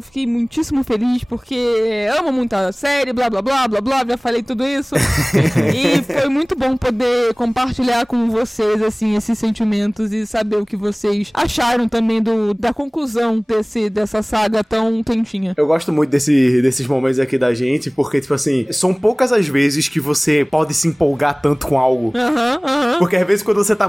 fiquei muitíssimo feliz porque amo muito a série, blá blá blá blá blá, já falei tudo isso. e foi muito bom poder compartilhar com vocês, assim, esses sentimentos e saber o que vocês acharam também do, da conclusão desse, dessa saga tão quentinha. Eu gosto muito desse, desses momentos aqui da gente, porque, tipo assim, são poucas as vezes que você pode se empolgar tanto com algo. Aham, aham. Porque às vezes quando você tá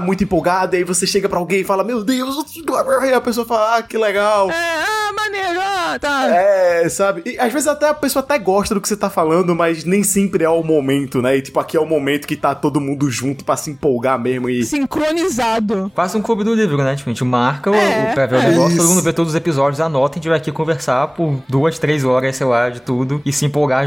muito empolgado, aí você chega pra alguém e fala, meu Deus, e a pessoa fala, ah, que legal. É, ah, maneiro, ah, tá. É, sabe? E às vezes até a pessoa até gosta do que você tá falando, mas nem sempre é o momento, né? E tipo, aqui é o momento que tá todo mundo junto pra se empolgar mesmo e. Sincronizado. Faça um clube do livro, né? Tipo, a gente marca o, É, o ver o é. negócio, todo mundo vê todos os episódios, anota, a gente vai aqui conversar por duas, três horas, sei lá, de tudo, e se empolgar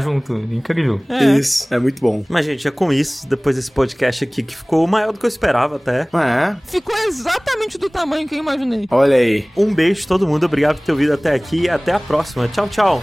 junto. Incrível. Isso, é muito bom. Mas, gente, é com isso, depois desse podcast aqui, que ficou maior do que eu esperava até. É, Ficou exatamente do tamanho que eu imaginei. olha aí. Um beijo todo mundo, obrigado por ter ouvido até aqui e até a próxima. Tchau, tchau.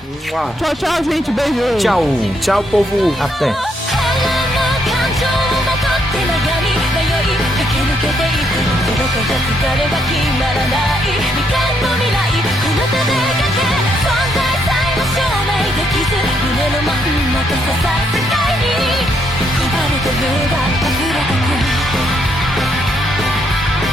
Tchau, tchau, gente. Beijo. Tchau. Tchau, povo. Até.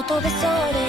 も飛べそうで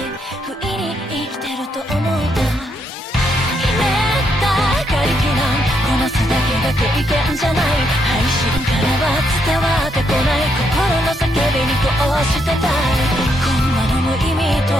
不意に生きてると思ったひねった明かりきなんこなすだけが経験じゃない配信からは伝わってこない心の叫びにこうしてたいこんなの無意味と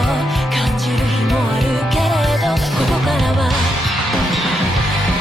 感じる日もあるけれどここからは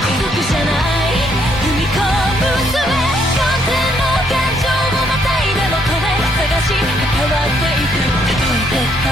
孤独じゃない踏み込む。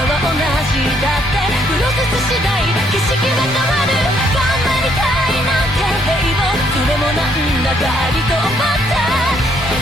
は同じだってプロセス次第景色が変わる頑張りたいなんて平凡それもなんだかありと思った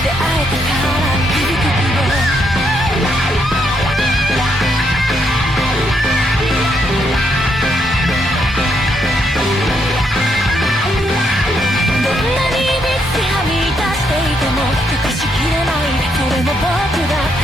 出会えたから響く希望どんなに道はみ出していても溶かしきれない。それも僕だ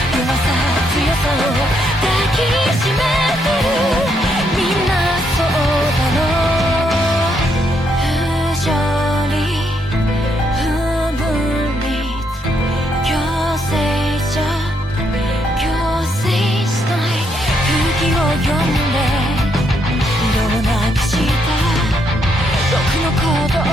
僕の行動は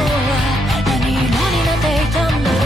何色になっていたんだ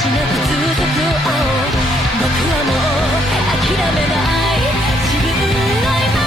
しなく続く青僕はもう諦めない自分の。今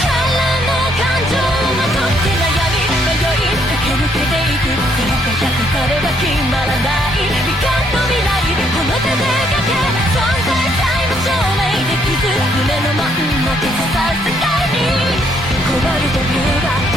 腹の感情をまとって悩み。迷い駆け抜けていく0か100かでは決まらない未完の未来この手でかけ存在さえも証明できず胸の真ん中刺さる世界にコバルトブル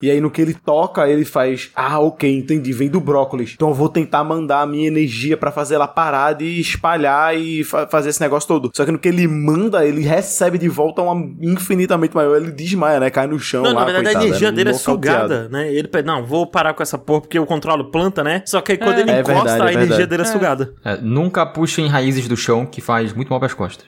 E aí no que ele toca, ele faz, ah, ok, entendi, vem do brócolis. Então eu vou tentar mandar a minha energia pra fazer ela parar de espalhar e fa- fazer esse negócio todo. Só que no que ele manda, ele recebe de volta uma infinitamente maior, ele desmaia, né? Cai no chão Não, lá, na verdade coitado, a energia dele é sugada, né? Ele pede, não, vou parar com essa porra porque eu controlo planta, né? Só que aí quando É. ele É encosta, verdade, é a energia verdade. dele é, sugada. É, nunca puxem raízes do chão, que faz muito mal pras costas.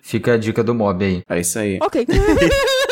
Fica a dica do mob aí. É isso aí. Ok.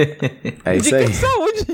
É isso Dica aí. de saúde.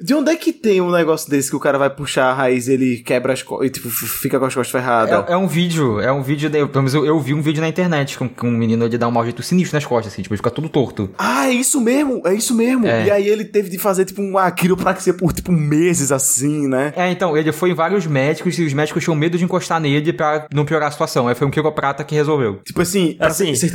De onde é que tem um negócio desse que o cara vai puxar a raiz e ele quebra as costas e tipo, fica com as costas ferradas? É, é um vídeo, é um vídeo, de, pelo menos eu, eu vi um vídeo na internet com, com um menino ele dá um mau jeito sinistro nas costas, assim, tipo, ele fica tudo torto. Ah, é isso mesmo, é isso mesmo. É. E aí ele teve de fazer tipo uma quiropraxia por tipo meses assim, né? É, então, ele foi em vários médicos e os médicos tinham medo de encostar nele pra não piorar a situação. Aí foi um quiroprata que resolveu. Tipo assim, Assim, vocês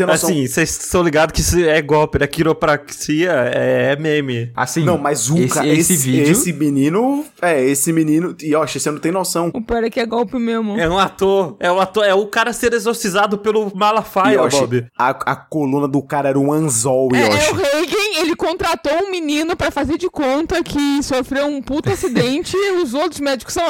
assim, vocês estão ligados que isso é golpe, né? Quiropraxia é, é meme. Assim, Não, mas o esse, ca- esse, esse, vídeo... esse menino, é, esse menino, e ó, você não tem noção. O pior é que é golpe mesmo. É um ator, é um ator, é o cara ser exorcizado pelo Malafaia, Yoshi, Bob. a, a coluna do cara era um anzol, É, é, Yoshi. o Reagan, ele contratou um menino pra fazer de conta que sofreu um puto acidente e os outros médicos são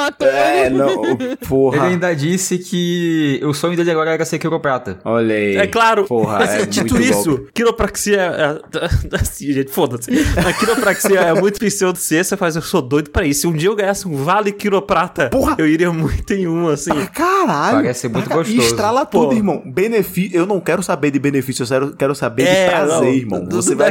atores. É, não, porra. Ele ainda disse que o sonho dele agora era ser quiroprata. Olha aí. É claro, Porra, mas, é dito muito isso, golpe. quiropraxia é, assim, gente, foda-se. A quiropraxia é muito pseudociência, mas eu sou doido pra isso. Se um dia eu ganhasse um vale quiroprata, Porra! eu iria muito em um, assim. Ah, caralho. Parece muito Pra- gostoso. Estrala Pô. tudo, irmão. Benefício. Eu não quero saber de benefício, eu quero, quero saber É, de prazer, não, irmão. Você vai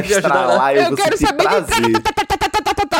estralar e eu, Eu vou quero sentir saber de prazer.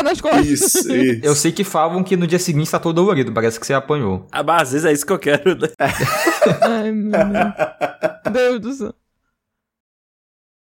nas costas. Isso, isso. Eu sei que falam que no dia seguinte tá todo dolorido, parece que você apanhou. Ah, mas às vezes é isso que eu quero. né? Ai, meu Deus. Deus do céu.